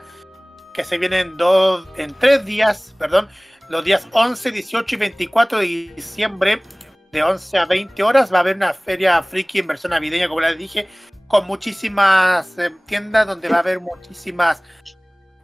que se viene en, dos, en tres días, perdón, los días 11, 18 y 24 de diciembre, de 11 a 20 horas, va a haber una feria friki en versión navideña, como les dije, con muchísimas eh, tiendas, donde va a haber muchísimas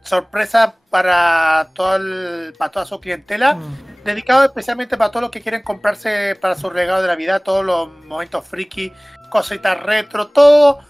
sorpresas para, todo el- para toda su clientela dedicado especialmente para todos los que quieren comprarse para su regalo de Navidad, todos los momentos friki, cositas retro, todo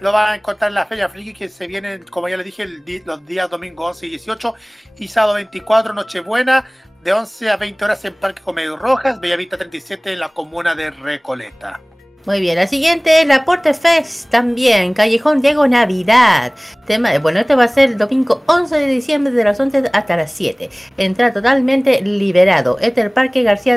lo van a encontrar en la Feria Friki que se vienen, como ya les dije, el los días domingo 11 y 18 y sábado 24, Nochebuena, de 11 a 20 horas en Parque Comedio Rojas, Bellavista 37 en la comuna de Recoleta. Muy bien, la siguiente es la Porte Fest también, Callejón Diego Navidad. Tema, bueno, este va a ser el domingo 11 de diciembre de las 11 hasta las 7. Entra totalmente liberado. Este es el Parque García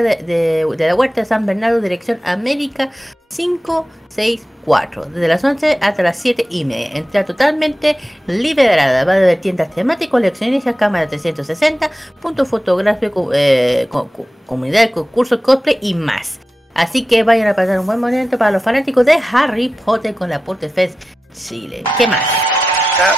de, la Huerta de San Bernardo, dirección América 564. Desde las 11 hasta las 7 y media. Entra totalmente liberada. Va a haber tiendas temáticas, coleccionistas, cámara 360, punto fotográfico, eh, co- co- comunidad, concursos, cosplay y más. Así que vayan a pasar un buen momento para los fanáticos de Harry Potter con la Porte Fest Chile. ¿Qué más?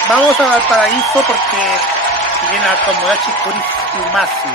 Vamos a Valparaíso porque viene a Tomodachi Kurismasu.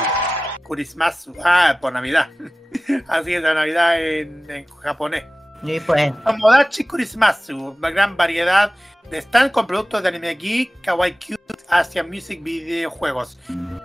Kurismasu, ah, por Navidad. Así es, la Navidad en, en japonés. Y pues, Tomodachi Kurismasu, una gran variedad de stand con productos de anime geek, kawaii cute, Asia Music, videojuegos.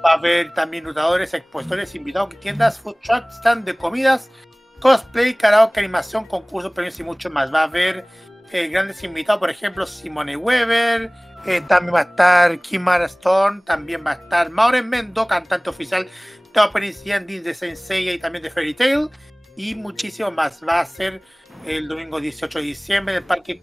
Va a haber también notadores, expositores, invitados, tiendas, food truck, stand de comidas, cosplay, karaoke, animación, concursos, premios y mucho más. Va a haber eh, grandes invitados, por ejemplo, Simone Weber, eh, también va a estar Kimara Stone, también va a estar Maureen Mendo, cantante oficial de Openings y Endings de Sensei y también de Fairy Tail, y muchísimo más. Va a ser el domingo 18 de diciembre en el Parque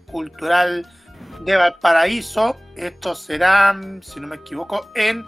Cultural de Valparaíso. Esto será, si no me equivoco, en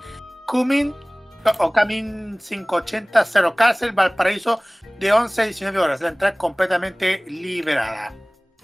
Cumin o Camin 580 Cero Castle, Valparaíso, de 11 a 19 horas. La entrada completamente liberada.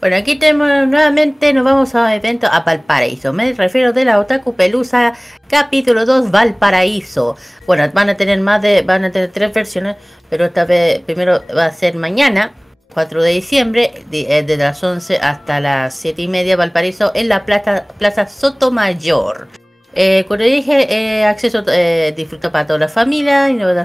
bueno, aquí tenemos nuevamente, nos vamos a evento a Valparaíso. Me refiero de la Otaku Pelusa, capítulo 2, Valparaíso. Bueno, van a tener más de, van a tener tres versiones, pero esta vez primero va a ser mañana. 4 de diciembre, de- eh, las 11 hasta las 7 y media, Valparaíso, en la plaza, plaza Sotomayor. Eh, dije, eh, acceso eh, disfruta para toda la familia, nueva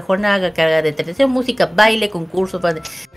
jornada carga de entretención, música, baile, concursos,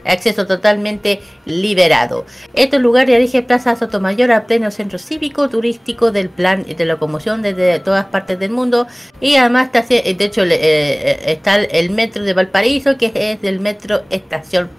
acceso totalmente liberado. Este lugar, ya dije, Plaza Sotomayor, a pleno centro cívico, turístico del plan de locomoción desde todas partes del mundo. Y además, está, de hecho, eh, está el metro de Valparaíso, que es del metro Estación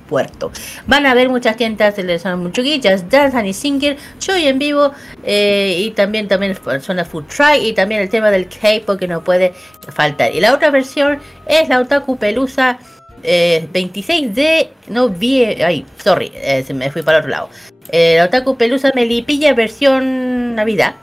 Van a haber muchas tiendas de son mucho guillas, Dance and Singer, show en vivo eh, y también también zona food try y también el tema del K-pop que no puede faltar. Y la otra versión es la Otaku Pelusa eh, 26 de no vi ay sorry eh, se me fui para otro lado. Eh, la Otaku Pelusa Melipilla versión Navidad.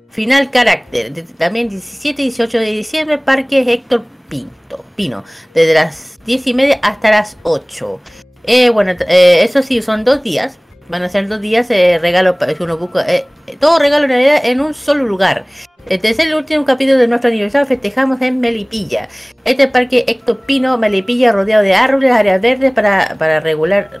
Final carácter también 17 y 18 de diciembre Parque Héctor Pinto Pino desde las 10 y media hasta las 8 Eh, bueno eh, eso sí son dos días van a ser dos días eh, regalo para que uno busca eh, todo regalo en realidad en un solo lugar este es el último capítulo de nuestro aniversario. Festejamos en Melipilla. Este parque Héctor Pino, Melipilla, rodeado de árboles, áreas verdes para, para regular,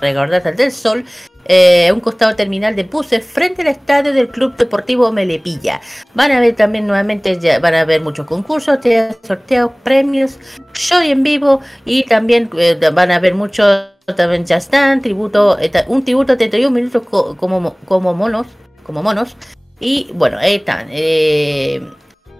resguardarse del sol. eh, un costado terminal de buses frente al estadio del Club Deportivo Melepilla. Van a ver también nuevamente, ya, van a haber muchos concursos, te- sorteos, premios, show en vivo y también eh, van a haber muchos también Dance, tributo, un tributo de 31 minutos co- como, mo- como monos, como monos. Y bueno, ahí están. Eh,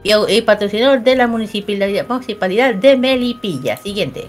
y, y patrocinador de la municipalidad, municipalidad de Melipilla. Siguiente.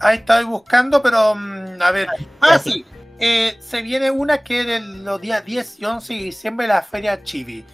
Ahí estoy buscando, pero mm, a ver. Ah, sí. Eh, se viene una que es de los días 10 y 11 de diciembre, la Feria Chivi.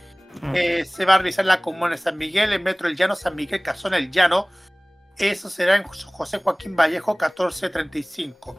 Eh, se va a realizar la comuna de San Miguel, en Metro El Llano, San Miguel, Casona El Llano. Eso será en José Joaquín Vallejo, 1435.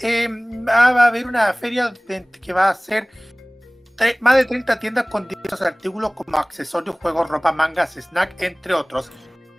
Eh, va va a haber una feria que va a ser más de 30 tiendas con diversos artículos como accesorios, juegos, ropa, mangas, snack, entre otros.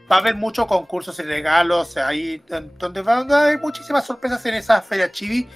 Va a haber muchos concursos y regalos ahí, don- donde van a haber muchísimas sorpresas en esa feria chivi.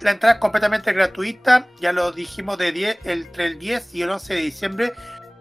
La entrada es completamente gratuita, ya lo dijimos, de 10, entre el 10 y el 11 de diciembre,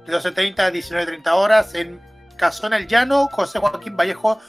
de 12.30 a 19.30 horas, en Casona El Llano, José Joaquín Vallejo,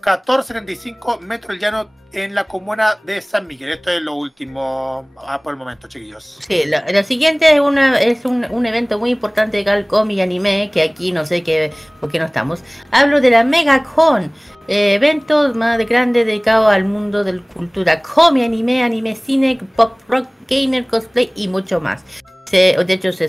1435 Metro El Llano, en la comuna de San Miguel. Esto es lo último ah, por el momento, chiquillos. Sí, lo, siguiente es, una, es un, un evento muy importante de Calcom y Anime, que aquí no sé qué, por qué no estamos. Hablo de la MegaCon, eh, evento más grande dedicado al mundo de la cultura comi, anime, anime, cine, pop, rock, gamer, cosplay y mucho más. Se- de hecho, se,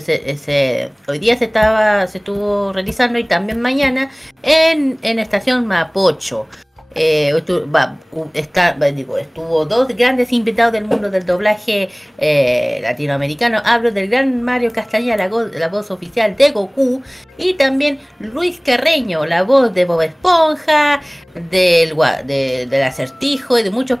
se- hoy día se estaba se estuvo realizando y también mañana en, en Estación Mapocho. Eh, estu- va, u- está, digo, estuvo dos grandes invitados del mundo del doblaje eh, latinoamericano. Hablo del gran Mario Castañeda, la, la voz oficial de Goku, y también Luis Carreño, la voz de Bob Esponja, del, de- del acertijo y de muchos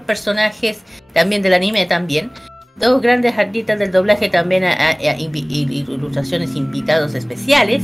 personajes, también del anime también. Dos grandes artistas del doblaje también a, ilustraciones invitados especiales,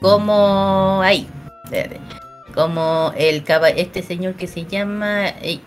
como ahí, como el este señor que se llama ey,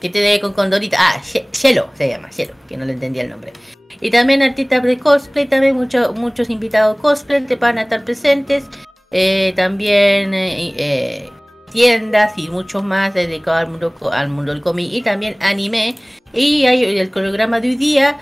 que tiene con Condorita, ah, She- Shelo se llama, Shelo, que no le entendía el nombre. Y también artistas de cosplay, también muchos muchos invitados cosplay que van a estar presentes. Eh, también eh, eh, tiendas y mucho más dedicados al mundo, al mundo del cómic y también anime. Y hay el programa de hoy día,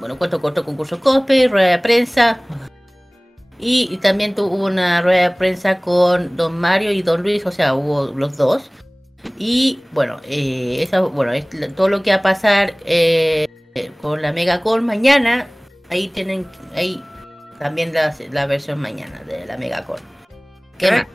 bueno, cuento corto concurso cosplay, rueda de prensa. Y, y también tuvo una rueda de prensa con Don Mario y Don Luis, o sea, hubo los dos. Y bueno, eh, esa, bueno, es todo lo que va a pasar eh, con la Megacon mañana, ahí tienen, ahí también la, la versión mañana de la Megacon. ¿Qué ¿Crees,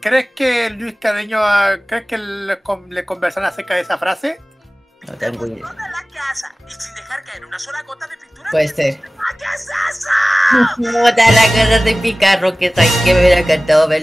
crees que Luis Carreño, crees que le, le conversaron acerca de esa frase? No tengo idea. casa y sin dejar caer una sola gota de pintura. Puede ser. ¿Qué es eso? No, da la cara de picarro que sabes que me hubiera cantado, me,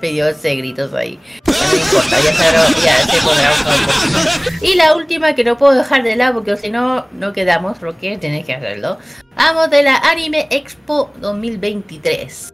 pidió ese gritos ahí. No me importa, ya, se, ya se podrá un. Y la última que no puedo dejar de lado porque si no, no quedamos, Roque, tienes que hacerlo. Vamos de la Anime Expo 2023.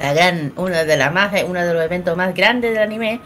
La gran, una de las más, uno de los eventos más grandes del anime.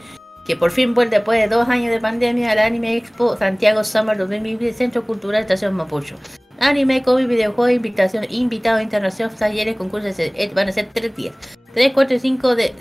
Que por fin vuelve después de dos años de pandemia a la Anime Expo Santiago Summer 2020 Centro Cultural Estación Mapucho. Anime, cómic, videojuegos, invitación, invitados internacionales, talleres, concursos, eh, van a ser tres días. 3, 4 y 5 de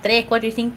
3, 4 y 5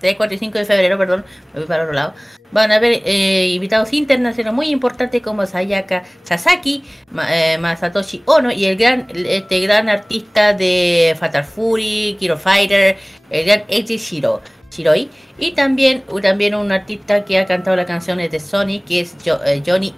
3, 4 y 5 de febrero, perdón, me voy para otro lado. Van a haber eh, invitados internacionales muy importantes como Sayaka Sasaki, Ma- eh, Masatoshi Ono y el gran este gran artista de Fatal Fury, Kiro Fighter, el gran Eiji Shiro, Shiroi y también también un artista que ha cantado las canciones de Sonic que es Jo- eh, Johnny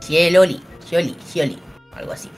Cieloli, Cioli, Cioli, algo así.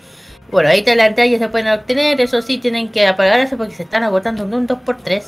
Bueno, ahí te la ya se pueden obtener, eso sí, tienen que apagarse porque se están agotando en un 2x3.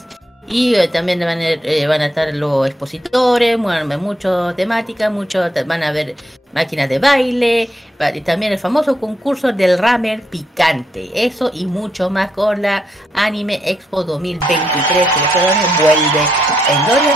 Y eh, también eh, van a, estar los expositores, bueno, muchas temáticas, muchos van a haber máquinas de baile, y también el famoso concurso del ramen picante. Eso y mucho más con la Anime Expo 2023, que este nos vuelve en gloria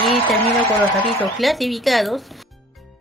y termino con los avisos clasificados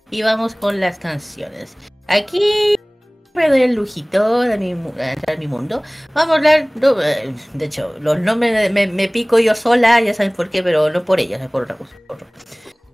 y vamos con las canciones. Aquí pero el lujito eh, de mi, mundo. Vamos a hablar, eh, de hecho, los nombres me, me, pico yo sola, ya saben por qué, pero no por ellas, es por otra cosa.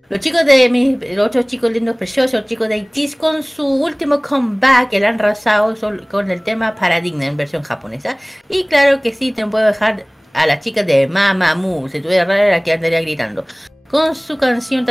Los chicos de mis, otros chicos lindos preciosos, los chicos de Haití con su último comeback que le han rasado con el tema Paradigma en versión japonesa. Y claro que sí, te puedo dejar a las chicas de Mamamoo, si tuviera rara la que andaría gritando con su canción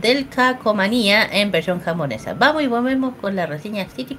del Cacomanía en versión japonesa. Vamos y volvemos con la reseña City.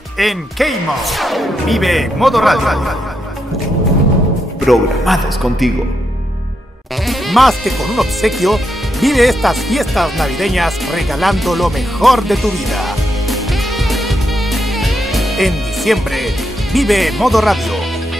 en Keimo. Vive Modo Radio. Programados contigo. Más que con un obsequio, vive estas fiestas navideñas regalando lo mejor de tu vida. En diciembre, vive Modo Radio.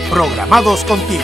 Programados contigo.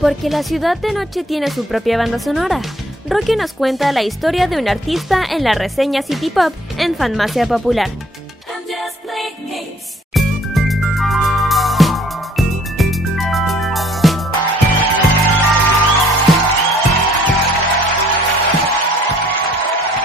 Porque la ciudad de noche tiene su propia banda sonora. Rocky nos cuenta la historia de un artista en la reseña City Pop en Fanmacia Popular.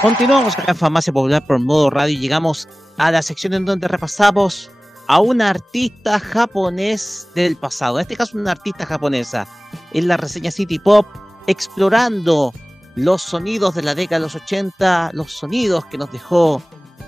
Continuamos acá en Farmacia Popular por modo radio y llegamos a la sección en donde repasamos a un artista japonés del pasado. En este caso, una artista japonesa. En la reseña City Pop, explorando los sonidos de la década de los 80, los sonidos que nos dejó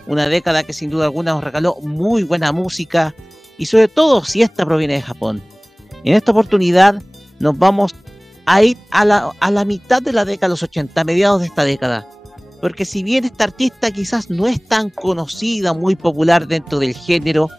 una década que sin duda alguna nos regaló muy buena música y sobre todo si esta proviene de Japón. En esta oportunidad nos vamos a ir a la, a la mitad de la década de los 80, a mediados de esta década. Porque si bien esta artista quizás no es tan conocida, muy popular dentro del género,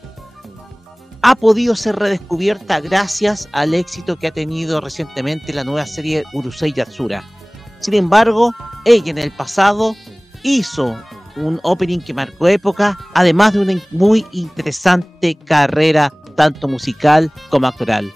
ha podido ser redescubierta gracias al éxito que ha tenido recientemente la nueva serie Urusei Yatsura. Sin embargo, ella en el pasado hizo un opening que marcó época, además de una muy interesante carrera tanto musical como actoral.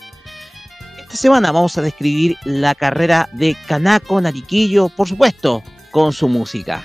Esta semana vamos a describir la carrera de Kanako Nariquillo, por supuesto, con su música.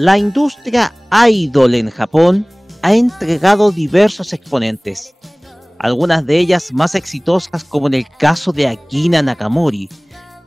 La industria idol en Japón ha entregado diversos exponentes, algunas de ellas más exitosas como en el caso de Akina Nakamori,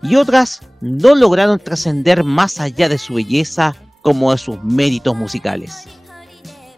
y otras no lograron trascender más allá de su belleza como de sus méritos musicales.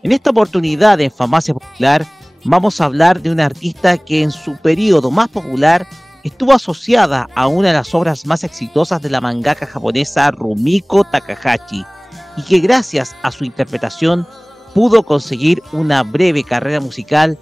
En esta oportunidad en Famacia Popular vamos a hablar de una artista que en su periodo más popular estuvo asociada a una de las obras más exitosas de la mangaka japonesa Rumiko Takahashi y que gracias a su interpretación pudo conseguir una breve carrera musical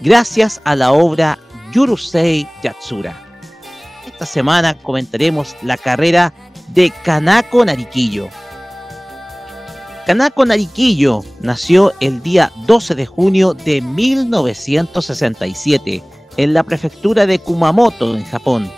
gracias a la obra Yurusei Yatsura. Esta semana comentaremos la carrera de Kanako Nariquillo. Kanako Nariquillo nació el día 12 de junio de 1967 en la prefectura de Kumamoto, en Japón.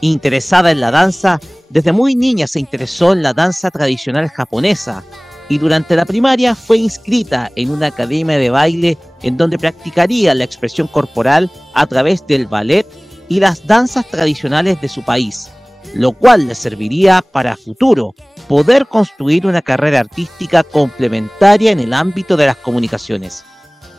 Interesada en la danza, desde muy niña se interesó en la danza tradicional japonesa y durante la primaria fue inscrita en una academia de baile en donde practicaría la expresión corporal a través del ballet y las danzas tradicionales de su país, lo cual le serviría para futuro poder construir una carrera artística complementaria en el ámbito de las comunicaciones.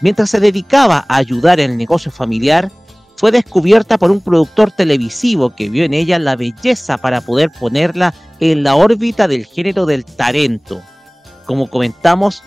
Mientras se dedicaba a ayudar en el negocio familiar, fue descubierta por un productor televisivo que vio en ella la belleza para poder ponerla en la órbita del género del talento. Como comentamos,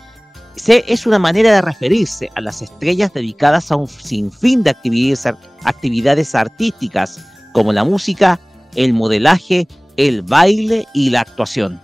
es una manera de referirse a las estrellas dedicadas a un sinfín de actividades, actividades artísticas, como la música, el modelaje, el baile y la actuación.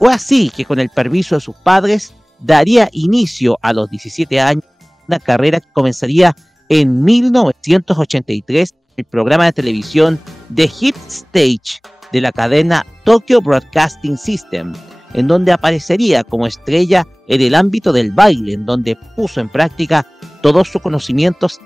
Fue así que con el permiso de sus padres daría inicio a los 17 años una carrera que comenzaría en 1983 el programa de televisión The Hit Stage de la cadena Tokyo Broadcasting System, en donde aparecería como estrella en el ámbito del baile, en donde puso en práctica todos sus conocimientos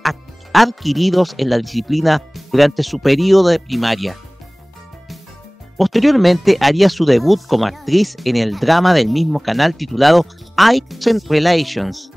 adquiridos en la disciplina durante su periodo de primaria. Posteriormente haría su debut como actriz en el drama del mismo canal titulado and Relations,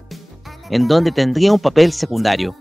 en donde tendría un papel secundario.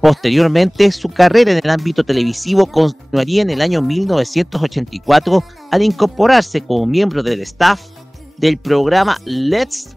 Posteriormente, su carrera en el ámbito televisivo continuaría en el año 1984 al incorporarse como miembro del staff del programa Let's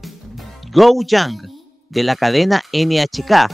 Go Young de la cadena NHK,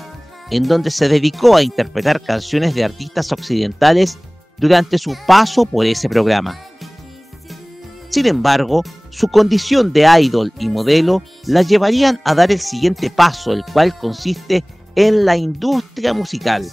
en donde se dedicó a interpretar canciones de artistas occidentales durante su paso por ese programa. Sin embargo, su condición de idol y modelo la llevarían a dar el siguiente paso, el cual consiste en la industria musical.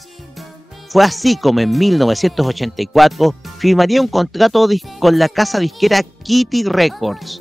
Fue así como en 1984 firmaría un contrato con la casa disquera Kitty Records,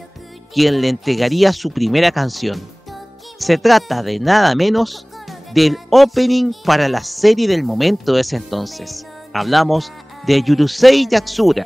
quien le entregaría su primera canción. Se trata de nada menos del opening para la serie del momento de ese entonces. Hablamos de Yurusei Yatsura.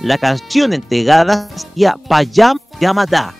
La canción entregada sería Payam Yamada,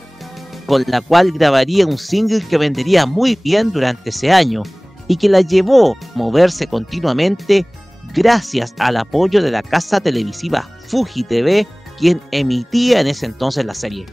con la cual grabaría un single que vendería muy bien durante ese año y que la llevó a moverse continuamente gracias al apoyo de la casa televisiva Fuji TV, quien emitía en ese entonces la serie.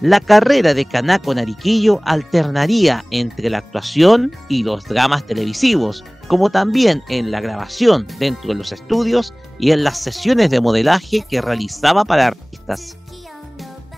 La carrera de Kanako Nariquillo alternaría entre la actuación y los dramas televisivos, como también en la grabación dentro de los estudios y en las sesiones de modelaje que realizaba para artistas.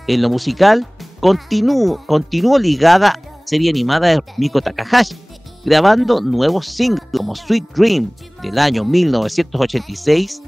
En lo musical, continuó, ligada a la serie animada de Miko Takahashi, grabando nuevos singles como Sweet Dream del año 1986,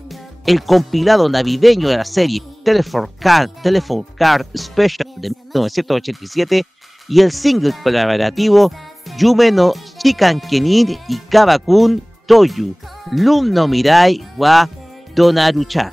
el compilado navideño de la serie Telephone Card, Telephone Card Special de 1987 y el single colaborativo Yume no y Kabakun Toyu, Lum no Mirai wa Donaruchan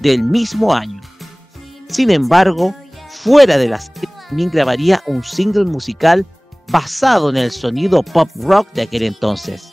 del mismo año. Sin embargo, fuera de la serie también grabaría un single musical basado en el sonido pop rock de aquel entonces.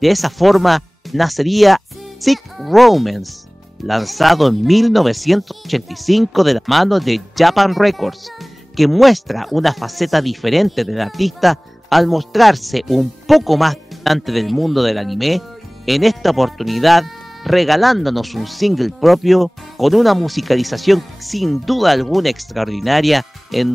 De esa forma nacería Sick Romance, lanzado en 1985 de la mano de Japan Records, que muestra una faceta diferente del artista al mostrarse un poco más distante del mundo del anime, en esta oportunidad regalándonos un single propio con una musicalización sin duda alguna extraordinaria en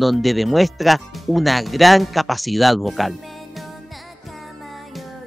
donde demuestra una gran capacidad vocal.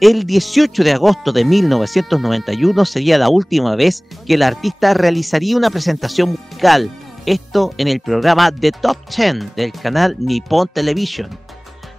El 18 de agosto de 1991 sería la última vez que el artista realizaría una presentación musical, esto en el programa The Top 10 del canal Nippon Television,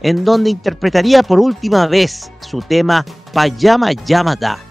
en donde interpretaría por última vez su tema Payama Yamada.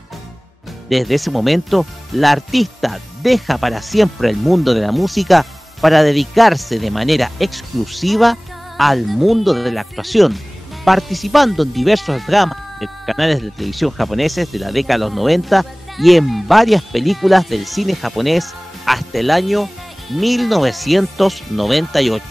Desde ese momento, la artista deja para siempre el mundo de la música para dedicarse de manera exclusiva al mundo de la actuación, participando en diversos dramas de canales de televisión japoneses de la década de los 90 y en varias películas del cine japonés hasta el año 1998.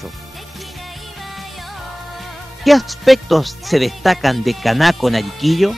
¿Qué aspectos se destacan de Kanako Nariquillo?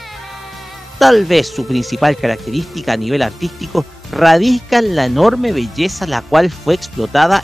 Tal vez su principal característica a nivel artístico radica en la enorme belleza la cual fue explotada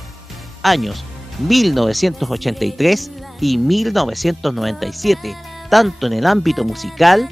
años 1983 y 1997, tanto en el ámbito musical,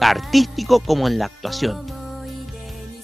artístico como en la actuación.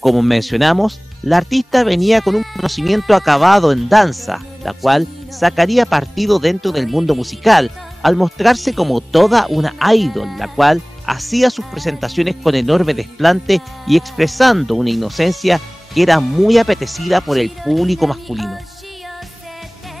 Como mencionamos, la artista venía con un conocimiento acabado en danza, la cual sacaría partido dentro del mundo musical, al mostrarse como toda una idol, la cual hacía sus presentaciones con enorme desplante y expresando una inocencia que era muy apetecida por el público masculino.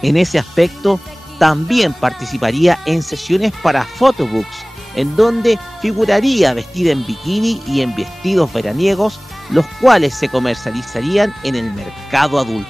En ese aspecto, también participaría en sesiones para photobooks, en donde figuraría vestida en bikini y en vestidos veraniegos, los cuales se comercializarían en el mercado adulto.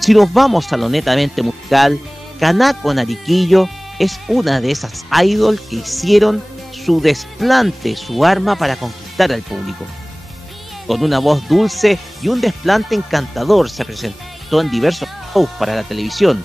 Si nos vamos a lo netamente musical, Kanako Nariquillo es una de esas idols que hicieron su desplante, su arma para conquistar al público. Con una voz dulce y un desplante encantador se presentó en diversos shows para la televisión,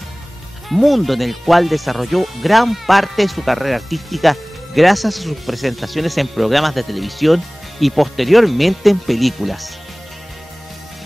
mundo en el cual desarrolló gran parte de su carrera artística gracias a sus presentaciones en programas de televisión y posteriormente en películas.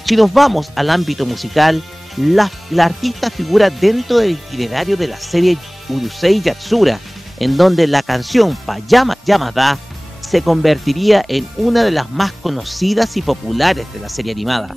Si nos vamos al ámbito musical, la, artista figura dentro del itinerario de la serie Urusei Yatsura, en donde la canción Payama Yamada se convertiría en una de las más conocidas y populares de la serie animada,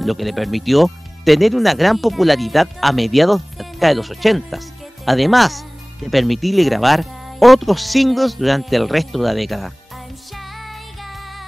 lo que le permitió tener una gran popularidad a mediados de los 80, además de permitirle grabar otros singles durante el resto de la década.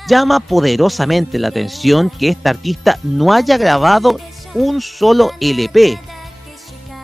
Llama poderosamente la atención que esta artista no haya grabado un solo LP,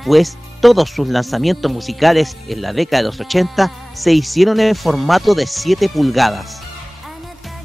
pues todos sus lanzamientos musicales en la década de los 80 se hicieron en formato de 7 pulgadas.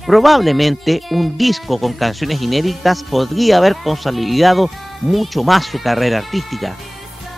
Probablemente un disco con canciones inéditas podría haber consolidado mucho más su carrera artística,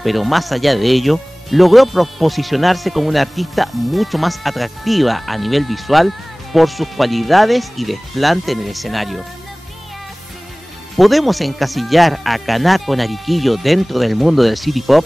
pero más allá de ello, logró posicionarse como una artista mucho más atractiva a nivel visual por sus cualidades y desplante en el escenario. Podemos encasillar a Kanako Nariquillo dentro del mundo del city pop.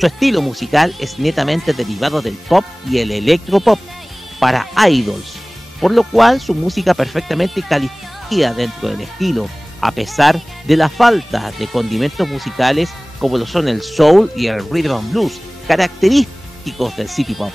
Su estilo musical es netamente derivado del pop y el electropop para idols, por lo cual su música perfectamente calificaría dentro del estilo, a pesar de la falta de condimentos musicales como lo son el soul y el rhythm and blues, característicos del city pop.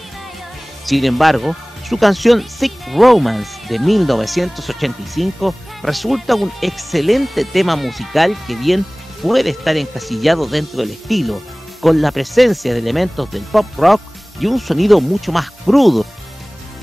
Sin embargo, su canción Sick Romance de 1985 resulta un excelente tema musical que bien puede estar encasillado dentro del estilo, con la presencia de elementos del pop rock y un sonido mucho más crudo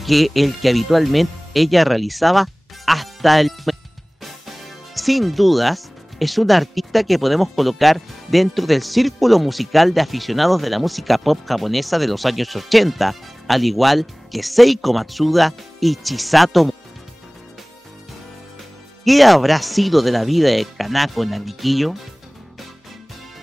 que el que habitualmente ella realizaba hasta el sin dudas es una artista que podemos colocar dentro del círculo musical de aficionados de la música pop japonesa de los años 80, al igual que Seiko Matsuda y Chisato. ¿Qué habrá sido de la vida de Kanako Nariquillo?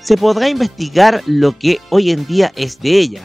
Se podrá investigar lo que hoy en día es de ella,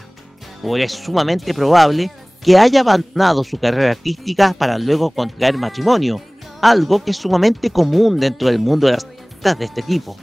pues es sumamente probable que haya abandonado su carrera artística para luego contraer matrimonio, algo que es sumamente común dentro del mundo de las artistas de este tipo.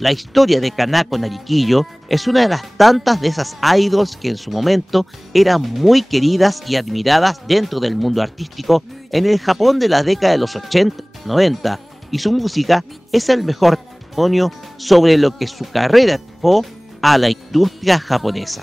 La historia de Kanako Nariquillo es una de las tantas de esas idols que en su momento eran muy queridas y admiradas dentro del mundo artístico en el Japón de la década de los 80 90 y su música es el mejor testimonio sobre lo que su carrera dejó a la industria japonesa.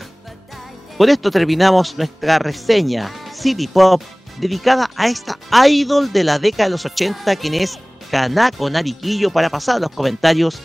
Con esto terminamos nuestra reseña City Pop dedicada a esta idol de la década de los 80 quien es Kanako Nariquillo para pasar a los comentarios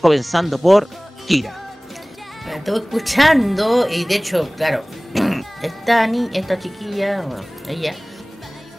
comenzando por Kira. La estuve escuchando y de hecho, claro, esta, ni esta chiquilla, bueno, ella,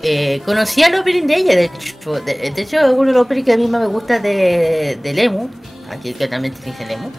eh, conocía el opening de ella, de hecho, de, de hecho uno de los openings que a mí más me gusta de, de Lemu, aquí que también dice Lemu,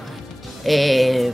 eh,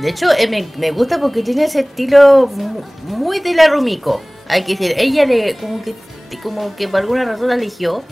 de hecho eh, me, me gusta porque tiene ese estilo mu- muy de la Rumiko, hay que decir, ella le como que, como que por alguna razón la eligió,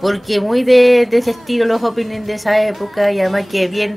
porque muy de, de ese estilo los openings de esa época y además que bien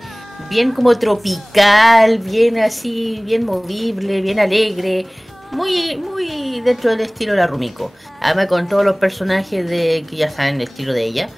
bien como tropical, bien así, bien movible, bien alegre, muy muy dentro del estilo de la Rumiko. Además con todos los personajes de que ya saben el estilo de ella.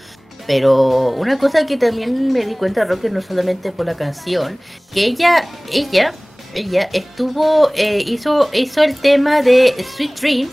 Pero una cosa que también me di cuenta, Roque, no solamente por la canción, que ella, ella, ella estuvo, eh, hizo, hizo el tema de Sweet Dreams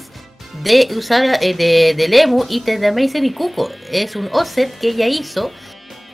de usar eh, de, de Lemu y de Amazing y Cuco. Es un offset que ella hizo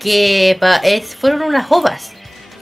que pa- es, fueron unas ovas.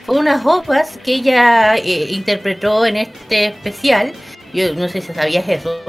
Fueron unas ovas que ella eh, interpretó en este especial. Yo no sé si sabías eso,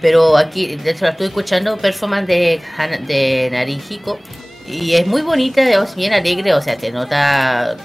pero aquí, de hecho, la estoy escuchando, performance de, de Narihiko. Y es muy bonita, es bien alegre, o sea, te nota.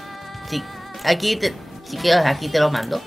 Sí, aquí si quieres, aquí te lo mando.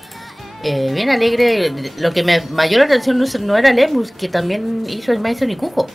Eh, bien alegre, lo que me mayor atención no, era Lemus, que también hizo el Maison y Cuco.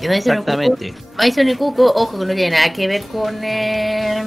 Y Maison y Cuco- Exactamente. Maison y Cuco, ojo, que no tiene nada que ver con eh,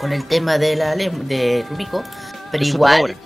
con el tema de la de Rumiko, pero Es igual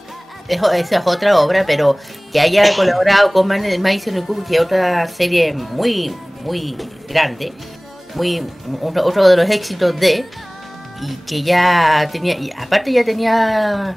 es esa es otra obra, pero que haya colaborado con Maison y Cuco, que es otra serie muy muy grande, muy uno- otro de los éxitos de y que ya tenía y aparte ya tenía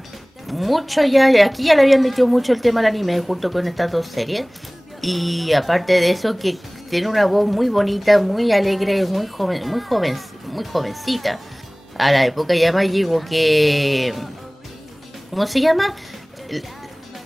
mucho ya aquí ya le habían metido mucho el tema del anime junto con estas dos series. Y aparte de eso que tiene una voz muy bonita muy alegre muy joven muy joven muy jovencita. A la época ya más llegó que cómo se llama el,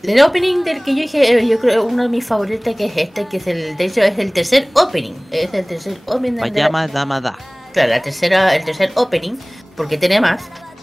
el opening del que yo dije eh, yo creo uno de mis favoritos que es este que es el de hecho es el tercer opening es el tercer opening de la- Mayama Damada. Claro, la tercera, el tercer opening, porque tiene más,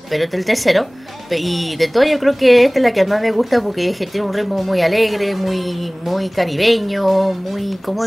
pero este es el tercero. Y de todo yo creo que esta es la que más me gusta porque dije, tiene un ritmo muy alegre, muy muy caribeño, muy como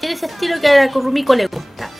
tiene ese estilo que a la Kurumiko le gusta.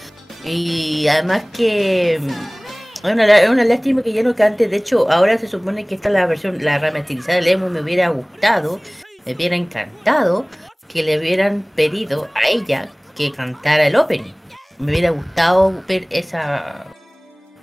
Y además que mm, es una, es una lástima que ya no cante, de hecho ahora se supone que esta es la versión, la remasterizada de Lemo me hubiera gustado, me hubiera encantado que le hubieran pedido a ella que cantara el opening. Me hubiera gustado ver esa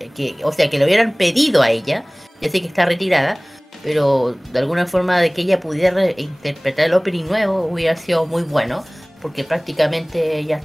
que, o sea, que le hubieran pedido a ella, ya sé que está retirada, pero de alguna forma de que ella pudiera interpretar el opening nuevo hubiera sido muy bueno, porque prácticamente ella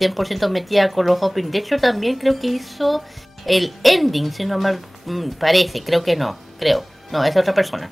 100% metida con los openings. De hecho, también creo que hizo el ending, si no mal mm, parece, creo que no, creo, no, es otra persona.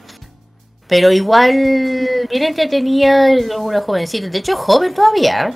Pero igual, bien entretenida, una jovencita, de hecho, joven todavía,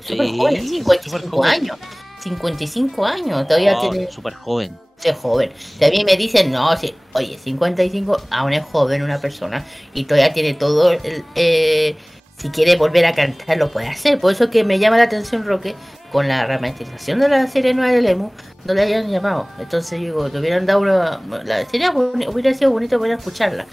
súper Sí, joven, 55 súper joven. años. 55 años, todavía Oh, tiene. Súper joven. Es joven. Si a mí me dicen, no, si, oye, 55, aún es joven una persona y todavía tiene todo. El, eh, si quiere volver a cantar, lo puede hacer. Por eso que me llama la atención, Roque, con la remasterización de la serie nueva de Lemu, no le hayan llamado. Entonces, digo, te hubieran dado una. La serie hubiera sido bonito poder escucharla.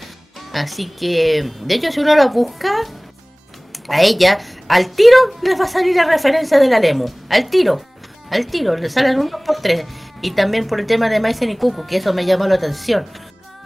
Así que, de hecho, si uno la busca, a ella, al tiro les va a salir la referencia de la Lemu. Al tiro. Al tiro. Le salen uno por tres. Y también por el tema de Maisen y Cucu, que eso me llamó la atención.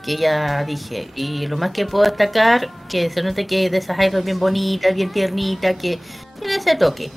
Que ya dije. Y lo más que puedo destacar, que se note que es de esas idols bien bonitas, bien tiernitas, que tiene ese toque.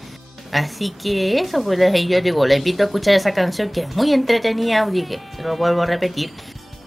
Así que eso, pues y yo digo, le invito a escuchar esa canción que es muy entretenida, dije, se lo vuelvo a repetir,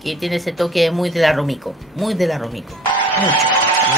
que tiene ese toque muy de la Rumiko, muy de la Rumiko. Mucho.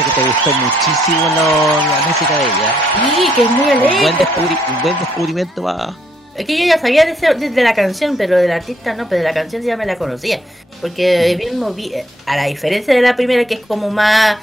Que te gustó muchísimo lo- la música de ella. Sí, que es muy Un alegre. buen, descubri- un buen descubrimiento va. Es que yo ya sabía de, la canción, pero del artista no, pero de la canción ya me la conocía. Porque mismo vi, a la diferencia de la primera que es como más...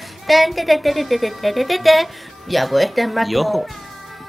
Ya, pues esta es más... Y ojo,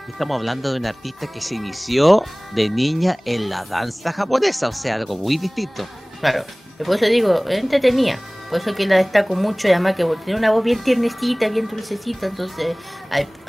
estamos hablando de un artista que se inició de niña en la danza japonesa, o sea, algo muy distinto. Claro, por eso digo, entretenía. Por eso que la destaco mucho, y además que tiene una voz bien tiernecita, bien dulcecita, entonces,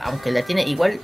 aunque la tiene igual,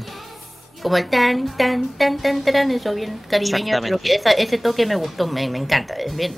como el tan, tan, tan, tan, tan, eso bien caribeño, pero esa- ese toque me gustó, me, me encanta, es bien,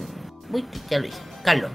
muy, ya lo dije, Carlos.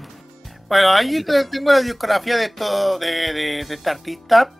Bueno, ahí te- tengo la discografía de esto de, de, de este artista.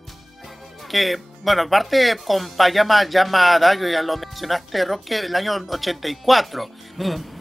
Que, bueno, parte con Payama Yamada, que ya lo mencionaste, Roque, del año 84.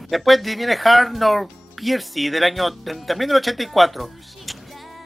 Después viene Harnor Piercy del año también del 84.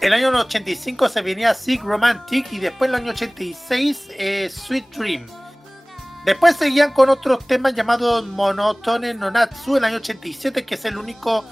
el año 85 se venía Sick Romantic y después el año 86 eh, Sweet Dream. Después seguían con otros temas llamados Monotone no Natsu el año 87, que es el único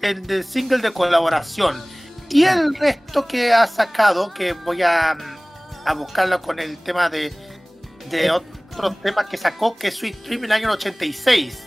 el de single de colaboración. Y el resto que ha sacado, que voy a, a buscarlo con el tema de, de otros temas que sacó, que es Sweet Dream el año 86.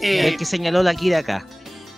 Eh, el que señaló la Kira acá.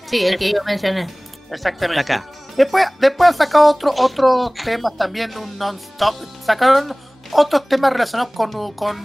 Sí, el que yo mencioné. Exactamente. Acá. Después, después han sacado otro, otros temas también, un non-stop. Sacaron otros temas relacionados con, con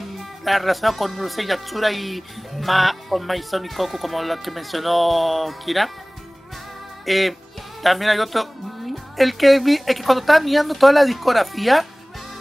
relacionados con Urusei Yatsura y ma, con Maison y Koku, como lo que mencionó Kira. Eh, también hay otro. El que vi, es que cuando estaba mirando toda la discografía,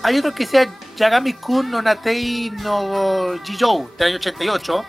hay otro que sea Yagami Kun no Natei no Jijou del año 88.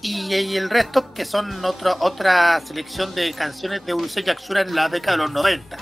Y, y el resto que son otra otra selección de canciones de Urusei Yatsura en la década de los 90.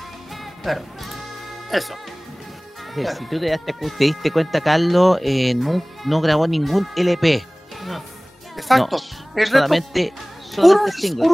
Claro. Eso. Si tú te, daste te diste cuenta, Carlos, eh, no, no grabó ningún LP. Exacto. No, El resto- solamente, solamente Urus- singles.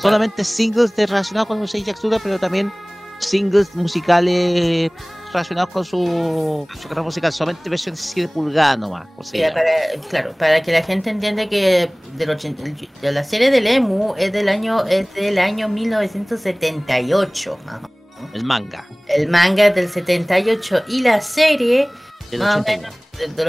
Solamente singles de- relacionados con Urusei Yatsura, pero también singles musicales relacionados con su, su carrera musical. Solamente versiones así de pulgada nomás. O sea, Mira, para, claro, para que la gente entienda que del 80 el- de la serie del Emu es del año es del año 1978, más o menos. El manga. El manga es del 78 y la serie Del más o 81. menos del, del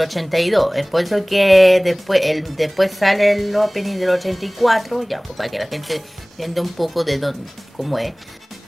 82. Es por eso que después el, después sale el opening del 84, ya pues, para que la gente entienda un poco de dónde, cómo es.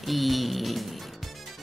Y,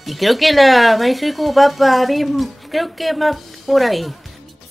y creo que la Maizuriku va para mí, creo que más por ahí.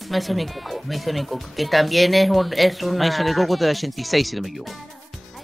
Maizuriku, que también es un es una Maison de Coco del 86, si no me equivoco.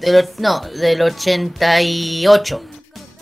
del no, del 88.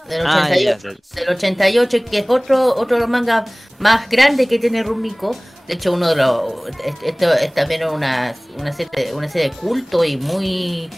Del Ah, 88, ya, del 88, que es otro otro de los mangas más grande que tiene Rumiko. De hecho, uno de los. es- Esto es también una, una, serie, una serie de culto y muy.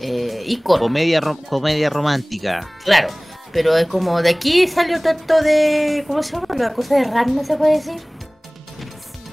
Eh, ícono. Comedia, rom- comedia romántica. Claro. Pero es como de aquí salió tanto de. ¿Cómo se llama? La cosa de Ranma, se puede decir.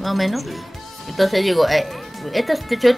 Más o menos. Entonces digo, eh, estos, de hecho,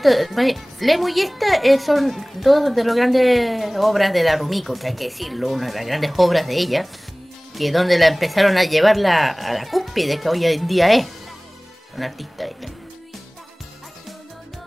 Lemu y esta eh, son dos de las grandes obras de la Rumiko, que hay que decirlo, una de las grandes obras de ella, que donde la empezaron a llevarla a la cúspide que hoy en día es. Una artista ella.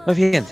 Muy bien,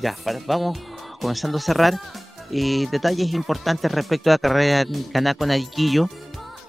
ya, vamos comenzando a cerrar. Eh, detalles importantes respecto a la carrera de Kanako Nariquillo.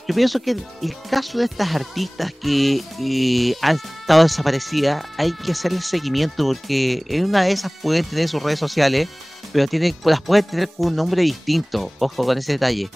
Yo pienso que el caso de estas artistas que han estado desaparecidas, hay que hacerles seguimiento porque en una de esas pueden tener sus redes sociales, pero tienen, las pueden tener con un nombre distinto. Ojo con ese detalle.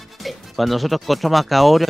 Cuando nosotros encontramos a Kaoru,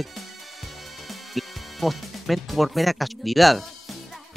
por mera casualidad.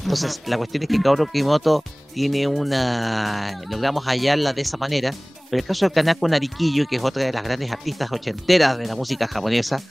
Entonces, la cuestión es que Kaoru Kimoto tiene una. logramos hallarla de esa manera. Pero el caso de Kanako Nariquillo, que es otra de las grandes artistas ochenteras de la música japonesa,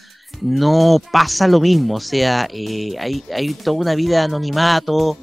no pasa lo mismo. O sea, eh, hay, toda una vida de anonimato.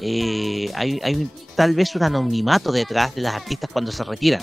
eh, hay, tal vez un anonimato detrás de las artistas cuando se retiran.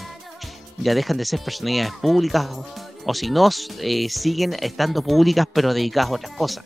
Ya dejan de ser personalidades públicas o, si no, eh, siguen estando públicas pero dedicadas a otras cosas.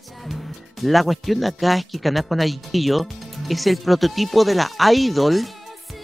La cuestión acá es que Kanako Nariquillo es el prototipo de la idol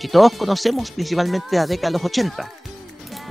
que todos conocemos principalmente de la década de los 80.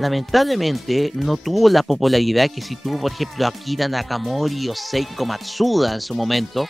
Lamentablemente no tuvo la popularidad que si tuvo, por ejemplo, Akira Nakamori o Seiko Matsuda en su momento,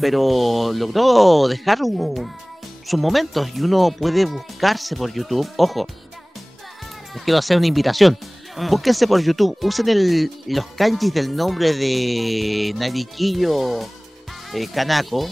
pero logró dejar un- sus momentos y uno puede buscarse por YouTube. Ojo, les quiero hacer una invitación. Búsquense por YouTube, usen el- los kanjis del nombre de Nariquillo eh, Kanako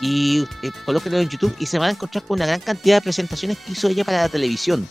y eh, colóquenlo en YouTube y se van a encontrar con una gran cantidad de presentaciones que hizo ella para la televisión.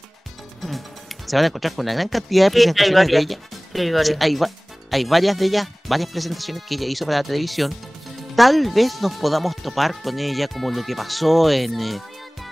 Se van a encontrar con una gran cantidad de Sí, presentaciones de ella. Sí, hay varias. Sí, hay, va- hay varias de ellas, varias presentaciones que ella hizo para la televisión. Tal vez nos podamos topar con ella como lo que pasó en, eh,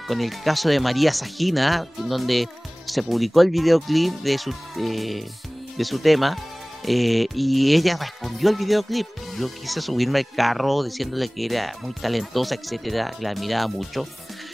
con el caso de María Sajina, donde se publicó el videoclip de su, eh, de su tema eh, y ella respondió al videoclip. Yo quise subirme al carro diciéndole que era muy talentosa, etcétera, la admiraba mucho.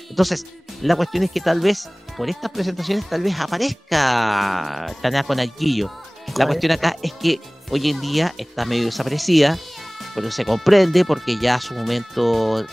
Entonces, la cuestión es que tal vez por estas presentaciones tal vez aparezca Tanako Narquillo. La cuestión acá es que hoy en día está medio desaparecida, pero se comprende porque ya su momento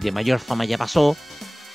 de mayor fama ya pasó.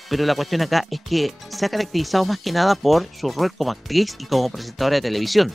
pero la cuestión acá es que se ha caracterizado más que nada por su rol como actriz y como presentadora de televisión,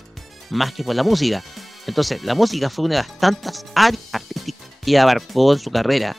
más que por la música. Entonces, la música fue una de las tantas áreas artísticas que abarcó en su carrera.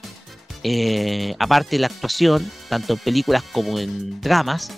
Eh, aparte de la actuación, tanto en películas como en dramas.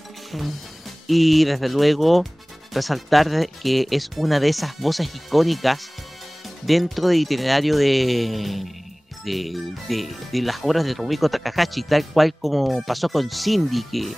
Y desde luego, resaltar que es una de esas voces icónicas dentro del itinerario de, de, de- de las obras de Rumiko Takahashi, tal cual como pasó con Cindy, que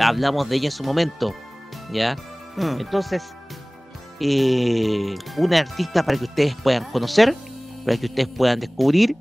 hablamos de ella en su momento. ¿ya? Mm. Entonces, eh, una artista para que ustedes puedan conocer, para que ustedes puedan descubrir,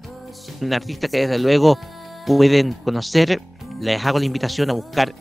una artista que desde luego pueden conocer. Les hago la invitación a buscar,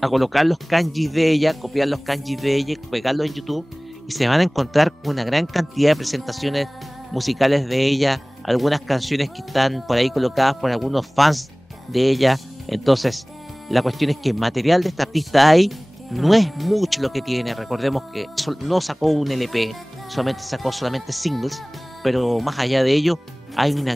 a colocar los kanjis de ella, copiar los kanjis de ella, pegarlos en YouTube y se van a encontrar con una gran cantidad de presentaciones musicales de ella, algunas canciones que están por ahí colocadas por algunos fans de ella. Entonces, la cuestión es que material de esta artista hay, no es mucho lo que tiene. Recordemos que no sacó un LP, solamente sacó solamente singles, pero más allá de ello, hay una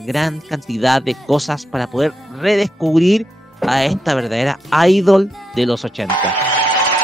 gran cantidad de cosas para poder redescubrir a esta verdadera idol de los 80.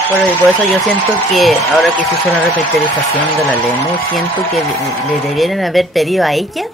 Bueno, y por eso yo siento que ahora que se hizo una repertorización de la Lemo, siento que le- le deberían haber pedido a ella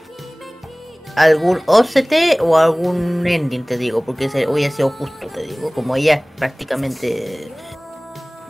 algún OCT o algún ending, te digo, porque se hubiera sido justo, te digo, como ella prácticamente...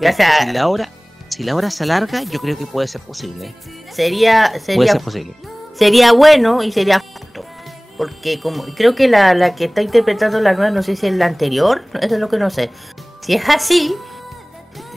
Ya sea, Si la hora, si la hora se alarga, yo creo que puede ser posible. sería, Puede sería, ser posible. sería bueno y sería justo. Porque como creo que la, la que está interpretando la nueva, no sé si es la anterior, eso es lo que no sé. Si es así,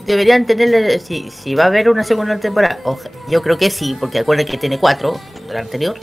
deberían tenerle, si, si va a haber una segunda temporada, oja- yo creo que sí, porque acuerden que tiene cuatro la anterior.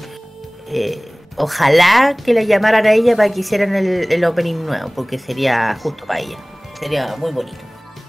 Eh, ojalá que la llamaran a ella para que hicieran el, el opening nuevo, porque sería justo para ella. Sería muy bonito.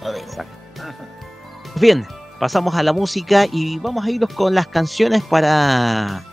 lo digo. Bien, pasamos a la música y vamos a irnos con las canciones para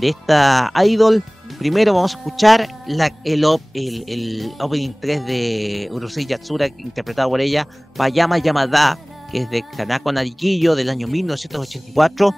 esta idol. Primero vamos a escuchar la, el, op- el, el opening 3 de Urusei Yatsura, interpretado por ella, Payama Yamada, que es de Kanako Narikiyo del año 1984.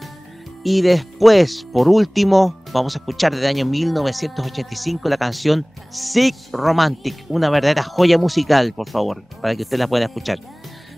Y después, por último, vamos a escuchar del año 1985 la canción Sick Romantic, una verdadera joya musical, por favor, para que usted la pueda escuchar.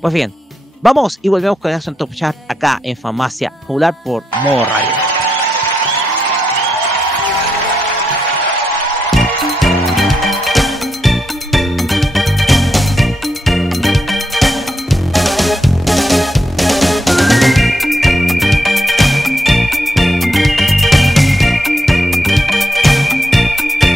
Pues bien, vamos y volvemos con el Top Chart acá en Farmacia Popular por Modo Radio.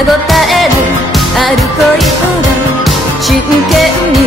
えるアルコリほど真剣に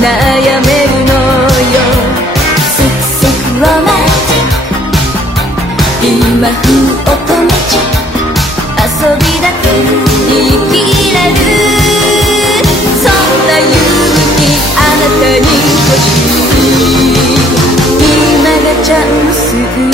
悩めるのよ。スクスクロマンチック。今風乙女チック遊びだけ生きられるそんな勇気あなたに欲しい今がチャンス。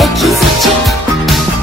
エキスチ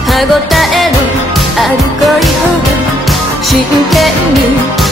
歯ごたえのある恋ほど真剣に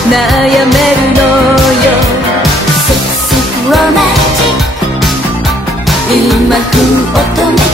悩めるのよセクシーロマンチック今風乙女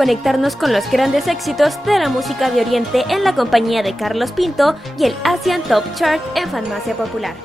conectarnos con los grandes éxitos de la música de Oriente en la compañía de Carlos Pinto y el Asian Top Chart en Farmacia Popular.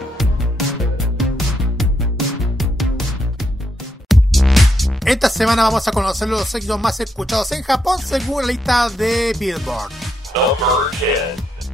Esta semana vamos a conocer los éxitos más escuchados en Japón según la lista de Billboard.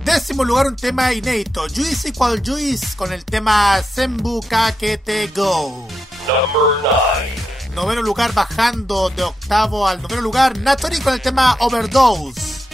Décimo lugar un tema inédito, Juicy Qual Juice con el tema Senbuka Kete Go. Number 9. Noveno lugar bajando de octavo al noveno lugar, Natori con el tema Overdose.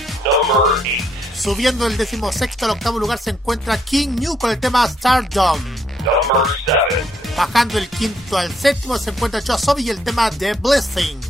Subiendo del decimosexto al octavo lugar se encuentra King New con el tema Stardom. Bajando el quinto al séptimo se encuentra Joasobi y el tema The Blessing.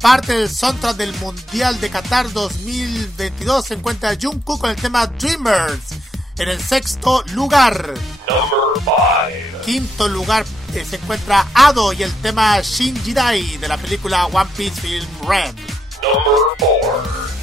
Parte del soundtrack del Mundial de Qatar 2022 se encuentra Jungkook con el tema Dreamers. En el sexto lugar. Quinto lugar eh, se encuentra Ado y el tema Shin Jidai de la película One Piece Film Red.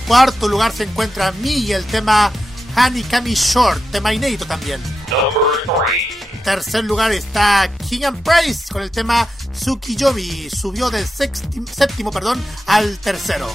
Cuarto lugar se encuentra Mi y el tema Honey Kami Short, tema inédito también. Tercer lugar está King and Price con el tema Tsukiyomi. Subió del séptimo perdón, al tercero.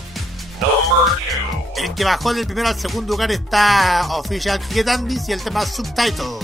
El que bajó del primero al segundo lugar está Official Cricket Andes y el tema Subtitle.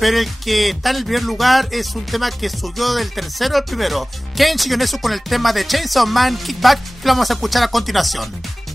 Pero el que está en el primer lugar es un tema que subió del tercero al primero. Kenshi Yonezu con el tema de Chainsaw Man Kickback que lo vamos a escuchar a continuación.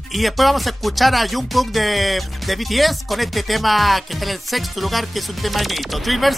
Y después vamos a escuchar a Jungkook de, de BTS con este tema que está en el sexto lugar, que es un tema inédito. Dreamers,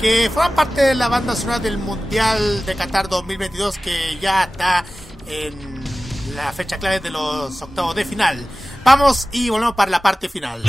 que forma parte de la banda sonora del Mundial de Qatar 2022, que ya está en la fecha clave de los octavos de final. Vamos y volvemos para la parte final.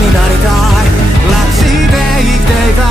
になりたい。街で生きていた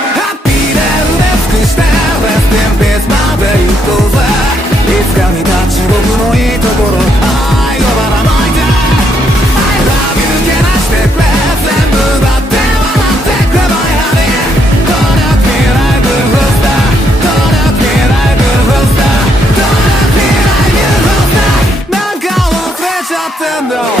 now.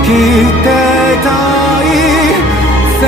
きてい全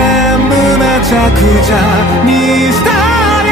部めちゃくちゃにしたい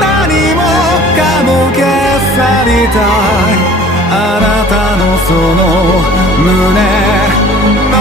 何もかも消さりたいあなたのその胸の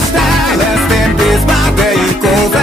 したレスティンピースまでこうぜ。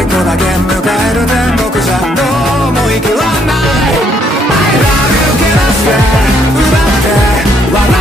い子だけかえる天国じゃどうも生きらない。I love you けなして奪って笑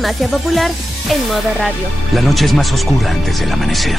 Farmacia Popular en modo radio. La noche es más oscura antes del amanecer.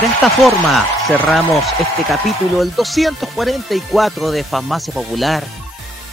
De esta forma cerramos este capítulo, el 244 de Farmacia Popular,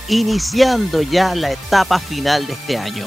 iniciando ya la etapa final de este año.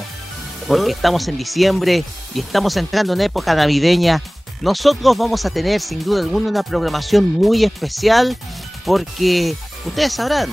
Porque estamos en diciembre y estamos entrando en época navideña. Nosotros vamos a tener sin duda alguna una programación muy especial porque ustedes sabrán,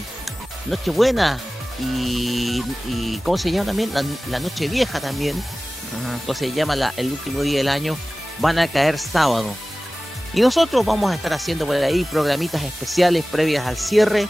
Nochebuena y, y ¿cómo se llama también? La, la Noche Vieja también, entonces se llama la- el último día del año, van a caer sábado. Y nosotros vamos a estar haciendo por ahí programitas especiales previas al cierre.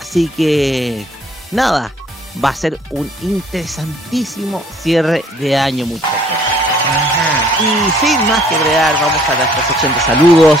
Así que nada, va a ser un interesantísimo cierre de año, muchachos. Y sin más que bregar, vamos a nuestra sección de saludos,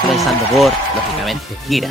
comenzando por, lógicamente, Kira.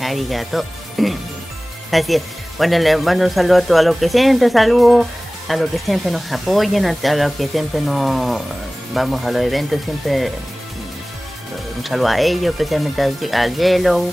Arigato. Así es. Bueno, les mando un saludo a todos los que siempre saludo, a los que siempre nos apoyan, a, los que siempre nos vamos a los eventos, siempre mm, un saludo a ellos, especialmente al, Ye- al Yellow,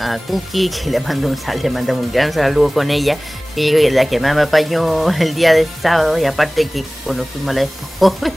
a Cookie, que le mando un sal, le mandamos un gran saludo con ella, y la que más me apañó el día del sábado, y aparte que cuando fuimos a la expo,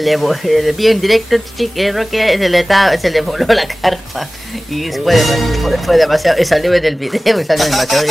se le vi en directo chiquero que se le estaba- se le voló la carpa. Y fue, demasiado y salió en el video y salió demasiado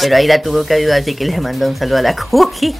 pero ahí la tuvo que ayudar así que le mandó un saludo a la cookie.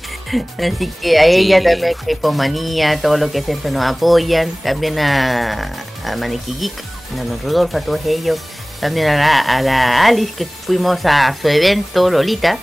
Así que a ella Sí. también que Pomanía todo lo que siempre nos apoyan. También a, a Maneki Geek a don Rudolfo a todos ellos. También a la, a la Alice que fuimos a su evento Lolita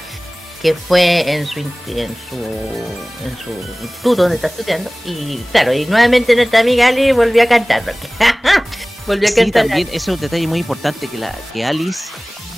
que fue en su en su en su instituto donde está estudiando y claro y nuevamente nuestra amiga Ali volvió a cantar porque volvió a Sí, cantar también ese es un detalle muy importante que la que Alice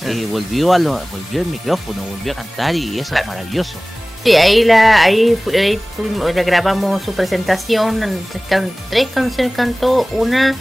eh, volvió a lo, volvió el micrófono, volvió a cantar y eso es maravilloso. Sí, ahí la ahí, ahí tuvimos- grabamos su presentación, tres, can- tres canciones cantó, una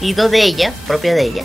y dos de ella, propia de ella.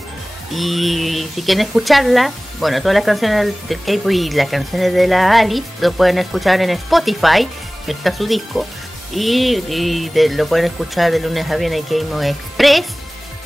Y si quieren escucharla, bueno, todas las canciones del, K-pop y las canciones de la Alice lo pueden escuchar en Spotify, que está su disco. Y, lo pueden escuchar de lunes a viernes en K-Mo Express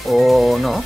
o no.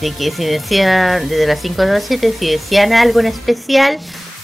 De que si desean, desde las 5 de las 7, si desean algo en especial,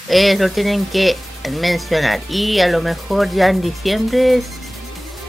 eh, lo tienen que mencionar. Y a lo mejor ya en diciembre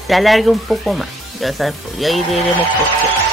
se alarga un poco más. Ya saben, pues, y ahí diremos por qué.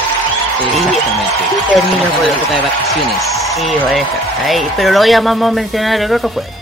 Exactamente. Y termino Estamos con en la época de vacaciones. Sí, por eso. Ahí, pero lo llamamos a mencionar el otro jueves.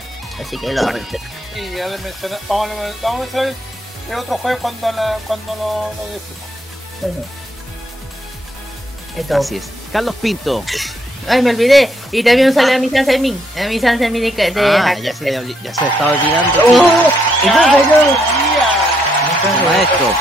Así que lo vamos a mencionar. Y ya le vamos, a, vamos a mencionar el otro jueves cuando, la, cuando lo, lo decimos. Bueno. Esto. Así es. Carlos Pinto. Ay, me olvidé. Y también sale a mi San Fermín. A mi San Fermín de, de Ah, ya se, ya se estaba olvidando. Oh, y no, no. Su maestro.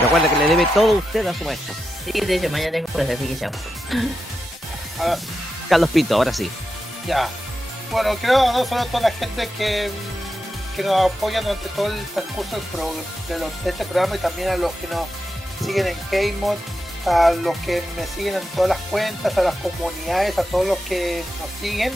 Recuerda que le debe todo usted a su maestro. Sí, de hecho, mañana tengo clase, así que chao. Ahora, Carlos Pinto, ahora sí. ya. Bueno, creo no solo a toda la gente que, que nos apoya durante todo el transcurso del pro- de, los- de este programa y también a los que nos siguen en K-Mod, a los que me siguen en todas las cuentas, a las comunidades, a todos los que nos siguen.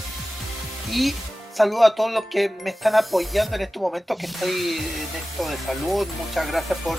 Y saludo a todos los que me están apoyando en estos momentos que estoy en esto de salud. Muchas gracias por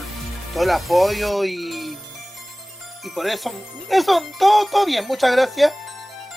todo el apoyo y, y por eso, eso, todo, todo bien, muchas gracias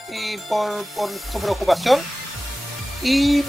y por, por su preocupación. Y,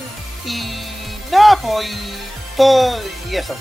y nada, pues, y todo, y eso.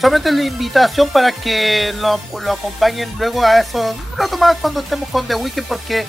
Solamente la invitación para que lo, lo acompañen luego a eso, un rato más cuando estemos con The Weeknd porque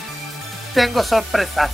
tengo sorpresas.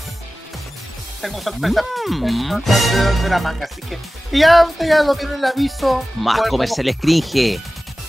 tengo sorpresa de, de la manga, así que. Y ya usted ya lo tiene el aviso. Más Bueno, comercial cringe.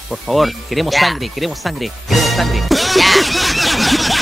Por favor, queremos Ya. sangre, queremos sangre, queremos sangre.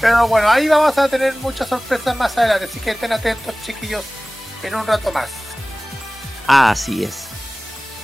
Pero bueno, ahí vamos a tener muchas sorpresas más adelante, así que estén atentos, chiquillos, en un rato más. Así es.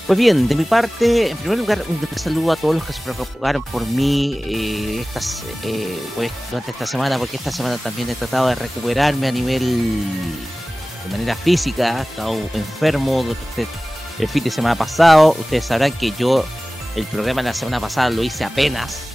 Pues bien, de mi parte, en primer lugar, un gran saludo a todos los que se preocuparon por mí eh, estas, eh, pues, durante esta semana, porque esta semana también he tratado de recuperarme a nivel de manera física. He estado enfermo durante el fin de semana pasado. Ustedes sabrán que yo el programa de la semana pasada lo hice apenas.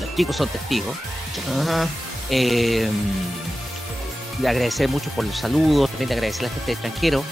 Los chicos son testigos. Eh, le agradecer mucho por los saludos, también le agradecer a la gente de extranjero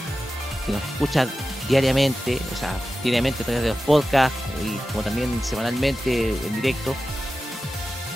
que nos escucha diariamente, o sea, diariamente a través de los podcasts y como también semanalmente en directo.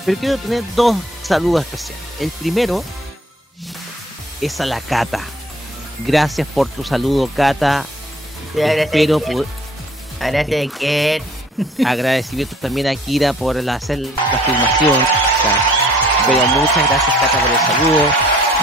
Pero quiero tener dos saludos especiales. El primero es a la Cata. Gracias por tu saludo, Cata. Espero Ken. poder- Gracias, que Agradecimiento también a Kira por el hacer la filmación. Pero muchas gracias, Cata, por el saludo.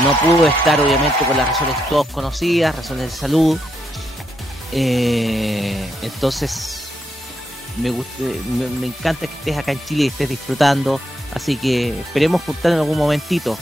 No pudo estar, obviamente, por las razones todos conocidas, razones de salud. Eh, entonces, me, gusta, me, me encanta que estés acá en Chile y estés disfrutando. Así que esperemos juntar en algún momentito.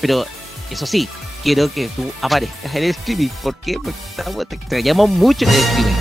Pero, eso sí, quiero que tú aparezcas en el streaming. ¿Por qué? Porque te extrañamos mucho en el streaming.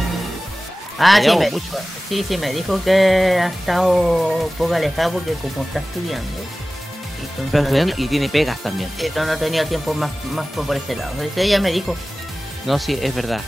Ah, sí me, dijo, sí, sí, me dijo que ha estado un poco alejado porque como está estudiando. entonces Pero y tiene pegas también. entonces no tenía tiempo más, más por ese lado. Entonces ella me dijo, No, sí, es verdad.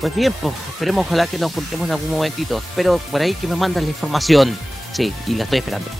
Pues bien, pues esperemos, ojalá que nos juntemos en algún momentito. Espero por ahí que me mandas la información. Sí, y la estoy esperando.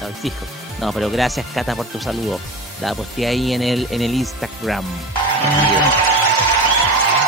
No, fijo. No, pero gracias, Cata, por tu saludo. La posté ahí en el, en el Instagram.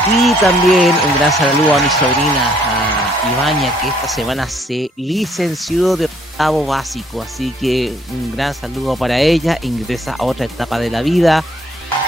Y también un gran saludo a mi sobrina, a Ibaña, que esta semana se licenció de octavo básico. Así que un gran saludo para ella. Ingresa a otra etapa de la vida.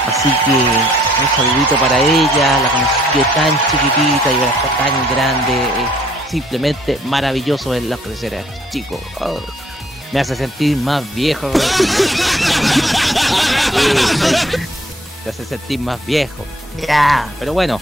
Así que un saludito para ella. La conocí tan chiquitita y ahora está tan grande. Es simplemente maravilloso verla crecer a este chico. Me hace sentir más viejo. Sí, me hace sentir más viejo. Ya. Pero bueno.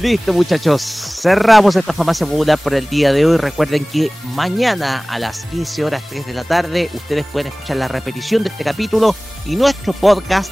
Listo muchachos, cerramos esta farmacia popular por el día de hoy. Recuerden que mañana a las 15 horas 3 de la tarde ustedes pueden escuchar la repetición de este capítulo y nuestro podcast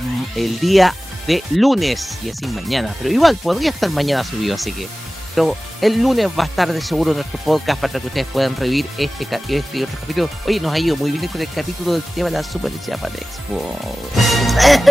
mm, el día de lunes y así mañana. Pero igual podría estar mañana subido, así que pero el lunes va a estar de seguro nuestro podcast para que ustedes puedan revivir este, este y otro capítulo. Oye, nos ha ido muy bien con el capítulo del tema de la Super Japan Expo.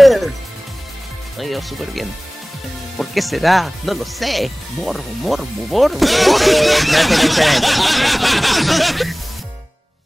Nos ha ido súper bien. ¿Por qué será? No lo sé. Morbo, morbo, morbo,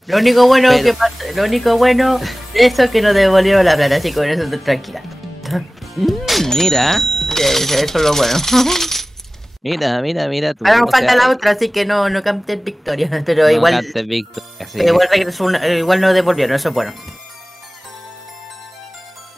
lo único bueno Pero- que pasa- lo único bueno de eso es que nos devolvieron la plata, así que con eso estoy tranquila. Mm, Mira, Eso es lo bueno. mira, mira, mira. Tú, Ahora nos sea, falta la otra, así que no, no victoria, pero no igual, así pero igual regresó una- igual nos devolvieron, eso es bueno.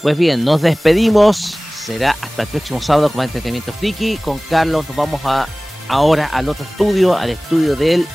Pues bien, nos despedimos. Será hasta el próximo sábado con entretenimiento friki. Con Carlos nos vamos a ahora al otro estudio, al estudio del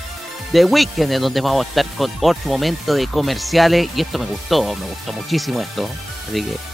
The Weekend, en donde vamos a estar con otro momento de comerciales. Y esto me gustó, me gustó muchísimo esto. Así que.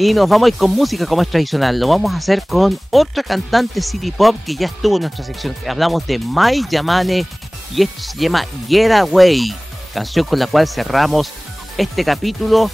Y nos vamos a ir con música como es tradicional. Lo vamos a hacer con otra cantante city pop que ya estuvo en nuestra sección. Hablamos de Mai Yamane y esto se llama Get Away, canción con la cual cerramos este capítulo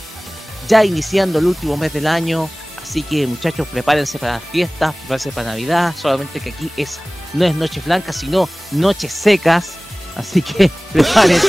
ya iniciando el último mes del año. Así que muchachos, prepárense para las fiestas, prepárense para Navidad. Solamente que aquí es no es noche blanca, sino noches secas. Así que prepárense.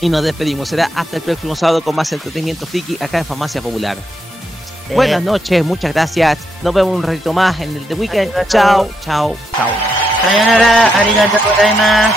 Y nos despedimos. Será hasta el próximo sábado con más entretenimiento friki acá en Farmacia Popular. Eh. Buenas noches, muchas gracias. Nos vemos un ratito más en el The Weekend. Chao, chao, chao. Sayonara, arigato gozaimasu.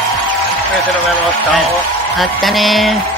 Nos vemos, chao. Hasta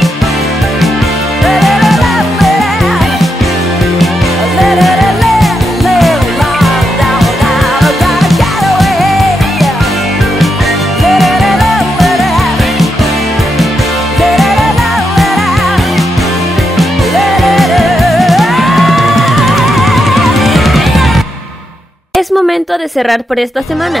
cerrar por esta semana.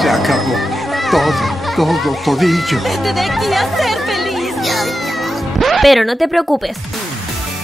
Se acabó. Todo, todo, todillo. Vete de aquí a ser feliz. Pero no te preocupes.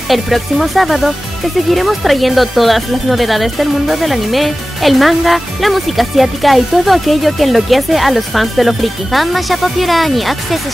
El próximo sábado te seguiremos trayendo todas las novedades del mundo del anime, el manga, la música asiática y todo aquello que enloquece a los fans de lo friki. Popular ni acceso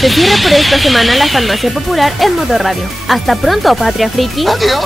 Se cierra por esta semana la Farmacia Popular en modo radio. Hasta pronto, Patria Friki. ¡Adiós!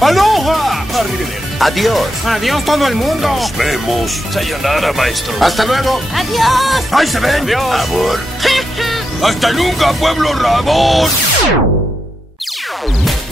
¡Aloha! Adiós. Adiós todo el mundo. Nos vemos. Sayonara, maestro. Hasta luego. Adiós. ¡Ahí se ven! Adiós. Amor. ¡Hasta nunca, pueblo rabón!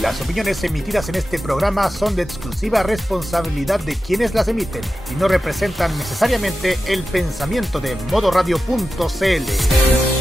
Las opiniones emitidas en este programa son de exclusiva responsabilidad de quienes las emiten y no representan necesariamente el pensamiento de modoradio.cl.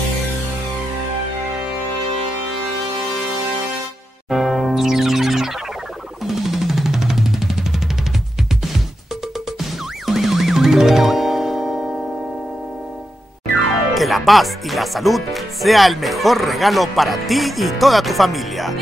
salud sea el mejor regalo para ti y toda tu familia.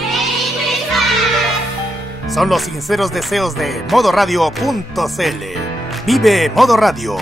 Son los sinceros deseos de modoradio.cl. Vive Modo Radio,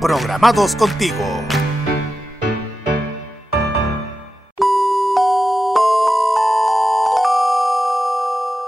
programados contigo.